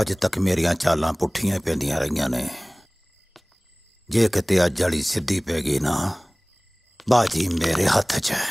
ਅੱਜ ਤੱਕ ਮੇਰੀਆਂ ਚਾਲਾਂ ਪੁੱਠੀਆਂ ਹੀ ਪੈਂਦੀਆਂ ਰਹੀਆਂ ਨੇ। ਜੇ ਕਿਤੇ ਅੱਜ ਵਾਲੀ ਸਿੱਧੀ ਪੈ ਗਈ ਨਾ ਬਾਜੀ ਮੇਰੇ ਹੱਥ 'ਚ ਹੈ।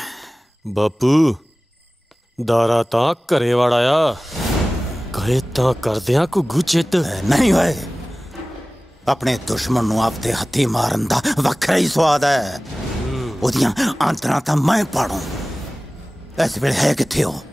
ਬਾਪੂ ਦਾਰਾ ਤਾਂ ਘਰੇ ਵੜ ਆਇਆ ਕਹੇ ਤਾਂ ਕਰਦਿਆਂ ਘੁੱਗੂ ਚਿੱਤ ਨਹੀਂ ਓਏ ਆਪਣੇ ਦੁਸ਼ਮਣ ਨੂੰ ਆਪਦੇ ਹੱਥੀ ਮਾਰਨ ਦਾ ਵੱਖਰਾ ਹੀ ਸਵਾਦ ਹੈ। ਉਹਦੀਆਂ ਆਂਤਰਾਂ ਤਾਂ ਮੈਂ ਪਾੜੂ। ਇਸ ਵੇਲੇ ਹੈ ਕਿੱਥੇ ਉਹ?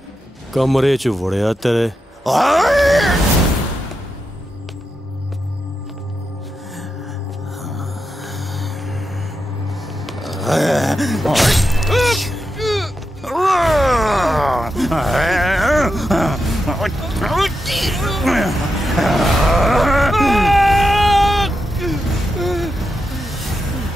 ਕਮਰੇ 'ਚ ਵੜਿਆ ਤੇਰੇ। ਚੋਰੀ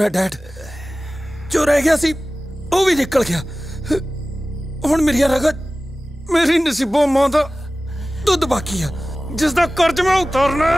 ਗੰਦਾ ਡੈਡ ਜੋ ਰਹਿ ਗਿਆ ਸੀ, ਉਹ ਵੀ ਨਿਕਲ ਗਿਆ। ਹੁਣ ਮੇਰੀ ਰਗਤ ਮੇਰੀ ਨਸੀਬੋਂ ਮਾਂ ਦਾ ਦੁੱਧ ਬਾਕੀ ਆ। ਜਿਸ ਦਾ ਕਰਜ਼ ਮੈਂ ਉਤਾਰਨਾ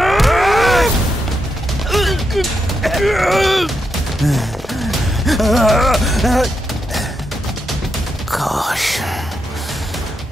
ਕਾਸ਼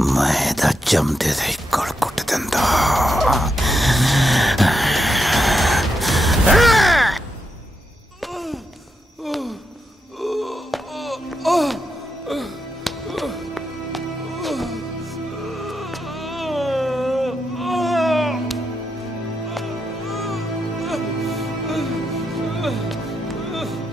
ਮੈਂ ਤਾਂ ਜੰਮਦੇ ਦੇ ਕੜ ਕੁੱਟ ਦਿੰਦਾ।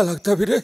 ਔਖਾ ਲੱਗਦਾ ਵੀਰੇ।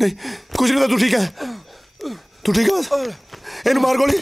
ਨਹੀਂ ਕੁਝ ਨਹੀਂ ਹੁੰਦਾ ਤੂੰ ਠੀਕ ਹੈ? ਤੂੰ ਠੀਕ ਹੈ ਇਹਨੂੰ ਮਾਰ ਗੋਲੀ।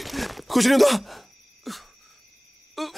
ਕੁਝ ਨਹੀਂ ਹੁੰਦਾ।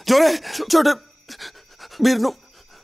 ਜੋਰੇ। ਛੋਟੇ ਵੀਰ ਨੂੰ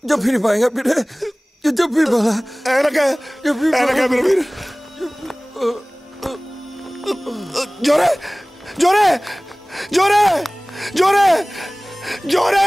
ਜੱਫੀ ਨਹੀਂ ਪਾਏਗਾ ਵੀਰੇ। ਇਹ ਜੱਫੀ ਵਾਲਾ। ਐ ਨਾ ਕਹਿ। ਜੱਫੀ ਐ ਕਹਿ ਮੇਰਾ ਵੀਰ। ਜੋਰੇ। ਜੋਰੇ। ਜੋਰੇ। ਜੋਰੇ। ਜੋਰੇ।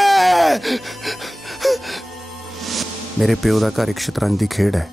ਮੇਰੇ ਪਿਓ ਦਾ ਘਰ ਇੱਕ ਸ਼ਤਰੰਜ ਦੀ ਖੇਡ ਹੈ।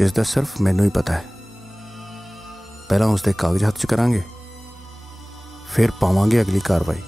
ਜਿਸ ਦਾ ਸਿਰਫ ਮੈਨੂੰ ਹੀ ਪਤਾ ਹੈ। ਪਹਿਲਾਂ ਉਸ ਦੇ ਕਾਗਜ਼ ਹੱਥ 'ਚ ਕਰਾਂਗੇ ਫਿਰ ਪਾਵਾਂਗੇ ਅਗਲੀ ਕਾਰਵਾਈ।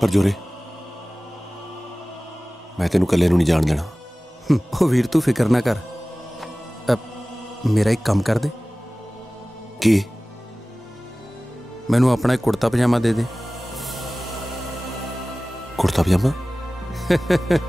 ਪਰ ਜੋਰੇ ਮੈਂ ਤੈਨੂੰ ਇਕੱਲੇ ਨੂੰ ਨਹੀਂ ਜਾਣ ਦੇਣਾ। ਉਹ ਵੀਰ ਤੂੰ ਫਿਕਰ ਨਾ ਕਰ। ਮੇਰਾ ਇੱਕ ਕੰਮ ਕਰ ਦੇ। ਕੀ? ਮੈਨੂੰ ਆਪਣਾ ਇੱਕ ਕੁੜਤਾ ਪਜਾਮਾ ਦੇ ਦੇ। ਕੁੜਤਾ ਪਜਾਮਾ?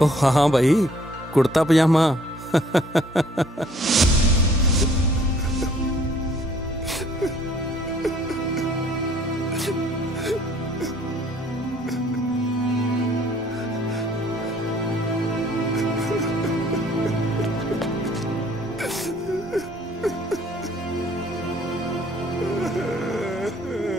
ਉਹ ਹਾਂ ਹਾਂ ਭਾਈ ਕੁੜਤਾ ਪਜਾਮਾ।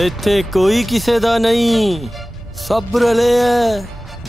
ਇੱਥੇ ਕੋਈ ਕਿਸੇ ਦਾ ਨਹੀਂ ਸਭ ਰਲੇ ਐ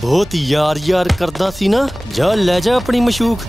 ਬਹੁਤ ਯਾਰ ਯਾਰ ਕਰਦਾ ਸੀ ਨਾ ਜਾ ਲੈ ਜਾ ਆਪਣੀ ਮਸ਼ੂਕ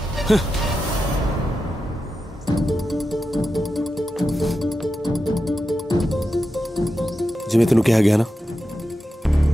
ਜਿਵੇਂ ਤੈਨੂੰ ਕਿਹਾ ਗਿਆ ਨਾ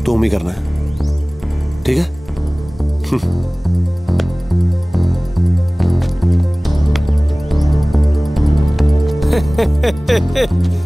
ਤੂੰ ਉਵੇਂ ਹੀ ਕਰਨਾ ਹੈ ਠੀਕ ਹੈ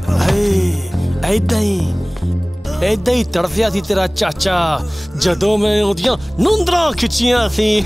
ਹਾਏ ਐਦਾਂ ਹੀ ਐਦਾਂ ਹੀ ਤੜਫਿਆ ਸੀ ਤੇਰਾ ਚਾਚਾ ਜਦੋਂ ਮੈਂ ਉਹਦੀਆਂ ਨੁੰਦਰਾਂ ਖਿੱਚੀਆਂ ਸੀ।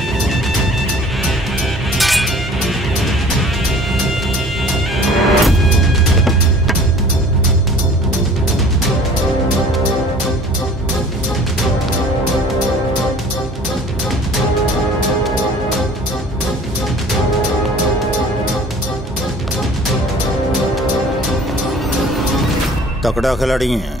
ਤਕੜਾ ਖਿਲਾੜੀ ਹੈ।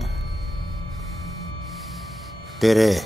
ਤੇਰੇ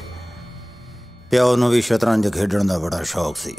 ਪਿਓ ਨੂੰ ਵੀ ਸ਼ਤਰੰਜ ਖੇਡਣ ਦਾ ਬੜਾ ਸ਼ੌਕ ਸੀ।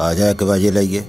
ਆ ਜਾ ਇੱਕ ਵਾਜੇ ਲਈਏ।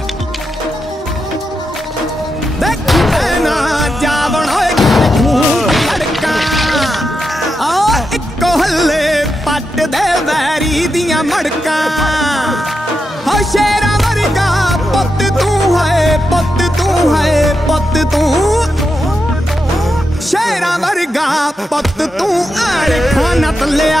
ਪੁੱਤ ਤੂੰ। ਸ਼ੇਰਾ ਵਰਗਾ ਪੁੱਤ ਤੂੰ ਆੜ ਖਾਨਾ ਤਲਿਆ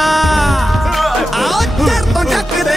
ਆਓ ਚਰ ਤੋਂ ਟੱਕਦੇ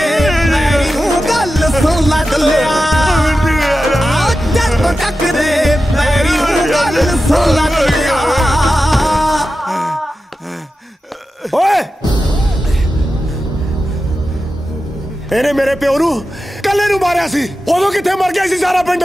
ਵੈਰੀ ਨੂੰ ਗੱਲ ਸੁਣ ਲੈ ਤਲਿਆ ਆਓ ਚਰ ਤੋਂ ਟੱਕਦੇ ਵੈਰੀ ਨੂੰ ਗੱਲ ਸੁਣ ਲੈ ਤਲਿਆ ਓਏ! ਇਹਨੇ ਮੇਰੇ ਪਿਓ ਨੂੰ ਕੱਲੇ ਨੂੰ ਮਾਰਿਆ ਸੀ। ਉਦੋਂ ਕਿੱਥੇ ਮਰ ਗਿਆ ਸੀ ਸਾਰਾ ਪਿੰਡ?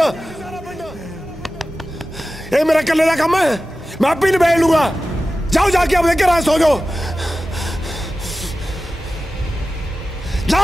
ਇਹ ਮੇਰਾ ਇਕੱਲੇ ਦਾ ਕੰਮ ਹੈ। ਮੈਂ ਆਪੇ ਬੈਠ ਲੂੰਗਾ। ਜਾਓ ਜਾ ਕੇ ਆਪਣੇ ਘਰਾਂ ਸੋ ਜਾਓ। ਜਾ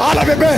ਆ ਲੈ ਬੇਬੇ।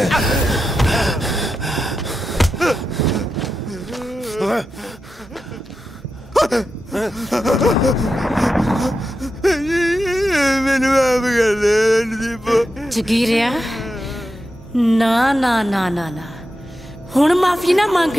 ਮੈਨੂੰ ਆਪ ਕਰ ਦੇ ਰਣਦੀਪ ਜਗੀਰਿਆ ਨਾ ਨਾ ਨਾ ਨਾ ਨਾ। ਹੁਣ ਮਾਫੀ ਨਾ ਮੰਗ,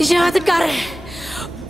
ਯਾਦ ਕਰ।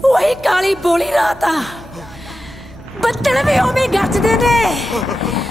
ਉਹੀ ਕਾਲੀ ਬੋਲੀ ਰਾਤ ਆ। ਬੱਦਲ ਵੀ ਉਵੇਂ ਗਰਜਦੇ ਨੇ,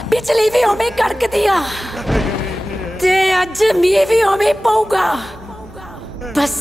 ਬਿਜਲੀ ਵੀ ਉਵੇਂ ਕੜਕਦੀ ਆ। ਤੇ ਅੱਜ ਮੀਂਹ ਵੀ ਉਵੇਂ ਪਊਗਾ। ਬਸ,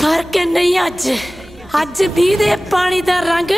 ਫ਼ਰਕ ਨਹੀਂ ਅੱਜ। ਅੱਜ ਵੀ ਦੇ ਪਾਣੀ ਦਾ ਰੰਗ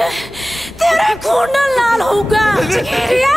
ਤੇਰੇ ਖੂਨ ਨਾਲ ਲਾਲ ਹੋਊਗਾ। ਜਗੀਰਿਆ!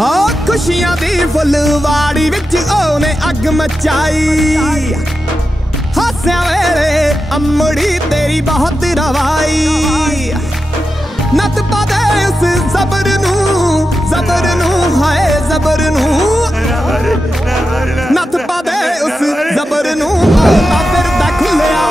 ਹਾਂ, ਖੁਸ਼ੀਆਂ ਦੀ ਫੁੱਲਵਾੜੀ ਵਿੱਚ ਉਹਨੇ ਅੱਗ ਮਚਾਈ। ਹਾਸਿਆਂ ਵੇਲੇ ਅੰਮੜੀ ਤੇਰੀ ਬਹੁਤ ਰਵਾਈ। ਨੱਤ ਪਾ ਦੇ ਉਸ ਜ਼ਬਰ ਨੂੰ ਜ਼ਬਰ ਨੂੰ, ਹਾਏ ਜ਼ਬਰ ਨੂੰ। ਨੱਤ ਪਾ ਦੇ ਉਸ ਜ਼ਬਰ ਨੂੰ ਆਉਂਦਾ ਫਿਰਦਾ ਖੁੱਲਿਆ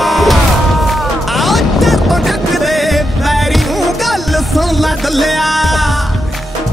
ਆਓ ਚੱਲ ਤੋਂ ਟੱਕਦੇ ਪੈਰੀ ਨੂੰ ਗੱਲ ਸੁਣ ਲੱਗ ਲਿਆ।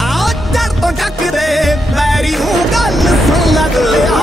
ਆਓ ਚੱਲ ਤੋਂ ਟੱਕਦੇ ਪੈਰੀ ਨੂੰ ਗੱਲ ਸੁਣ ਲੱਗ ਲਿਆ।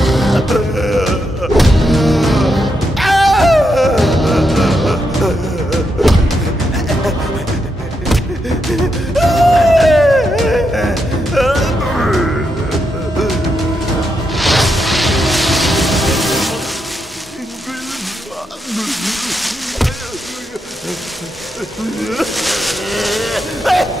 Hey!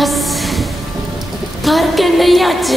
ਬਸ। ਫਰਕਣ ਨਹੀਂ ਅੱਜ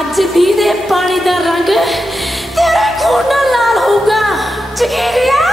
ਅੱਜ ਵੀ ਦੇ ਪਾਣੀ ਦਾ ਰੰਗ ਤੇਰਾ ਖੂਨ ਨਾਲ ਲਾਲ ਹੋਊਗਾ। ਜਗੀਰਿਆ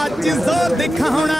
ਅੱਜ ਜ਼ੋਰ ਦਿਖਾਉਣਾ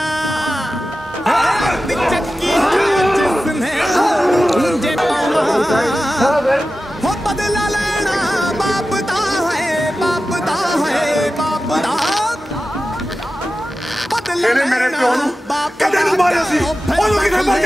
ਹੈ ਦੀ ਚੱਕੀ ਹੈ ਜਿਸਨੇ ਮੁੰਜੇ ਪਾਉਣਾ ਹੋ ਬਦਲਾ ਲੈਣਾ ਬਾਪ ਦਾ ਹੈ ਬਾਪ ਦਾ ਹੈ ਬਾਪ ਦਾ ਬਦਲਾ ਲੈਣਾ ਮੇਰੇ ਪਿਓ ਨੂੰ ਕਦੇ ਨੂੰ ਮਾਰਿਆ ਸੀ ਉਹਨੂੰ ਕਿੱਥੇ ਮਾਰ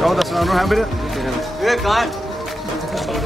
ਜਾਓ ਦੱਸਣਾ ਉਹਨੂੰ ਹੈ ਵੀਰੇ ਇਹ ਕਾਂ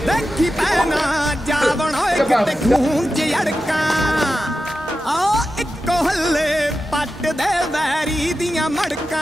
ਦੇਖੀ ਪੈਣਾ ਜਾਵਣ ਓਏ ਕਿਤੇ ਖੂਨ ਚ ਅੜਕਾਂ ਇੱਕੋ ਹੱਲੇ ਪੱਟ ਦੇ ਵੈਰੀ ਦੀਆਂ ਮੜਕਾਂ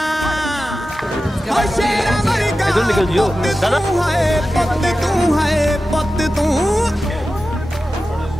ਓ ਸ਼ੇਰਾ ਵਰਗਾ ਇੱਧਰ ਨਿਕਲ ਜਿਓ। ਪੁੱਤ ਤੂੰ ਹੈ ਪੁੱਤ ਤੂੰ ਹੈ ਪੁੱਤ ਤੂੰ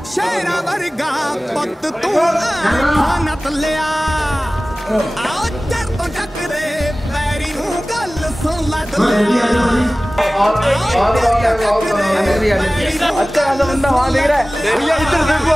ਸ਼ੇਰਾ ਵਰਗਾ ਪੁੱਤ ਤੂੰ ਖਾਨਾ ਤਲਿਆ ਆਓ ਚਰ ਤੋਂ ਟੱਕਰੇ ਵੈਰੀ ਨੂੰ ਗੱਲ ਸੁਣ ਲੈ अच्छा वाला बंदा वहाँ देख रहा है भैया इधर देखो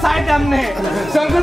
फंसाए थे हमने सर को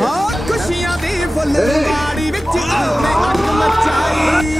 ਹਾਂ ਖੁਸ਼ੀਆਂ ਦੀ ਫੁੱਲਵਾੜੀ ਵਿੱਚ ਉਹਨੇ ਅੱਗ ਮਚਾਈ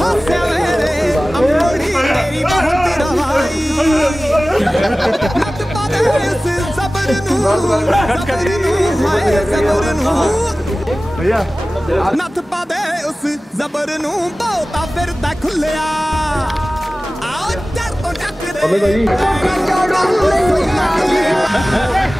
ਹਾਸਿਆ ਵੇਲੇ ਅੰਬੜੀ ਤੇਰੀ ਬਹੁਤ ਰਵਾਈ ਨੱਤ ਪਾਦੇ ਇਸ ਜ਼ਬਰ ਨੂੰ ਜ਼ਬਰ ਨੂੰ ਹਾਏ ਜ਼ਬਰ ਨੂੰ भैया ਨੱਥ ਪਾਦੇ ਉਸ ਜ਼ਬਰ ਨੂੰ ਬਹੁਤਾ ਫਿਰਦਾ ਖੁੱਲਿਆ ਆਓ ਅਬੇ ਭਾਈ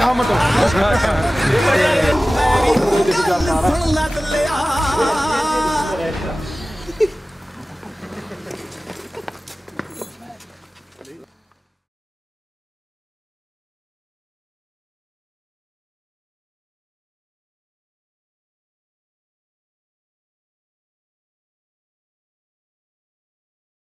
ਆ ਮਤੋ ਇਹ ਜਿਹੜਾ ਨਾਰਾ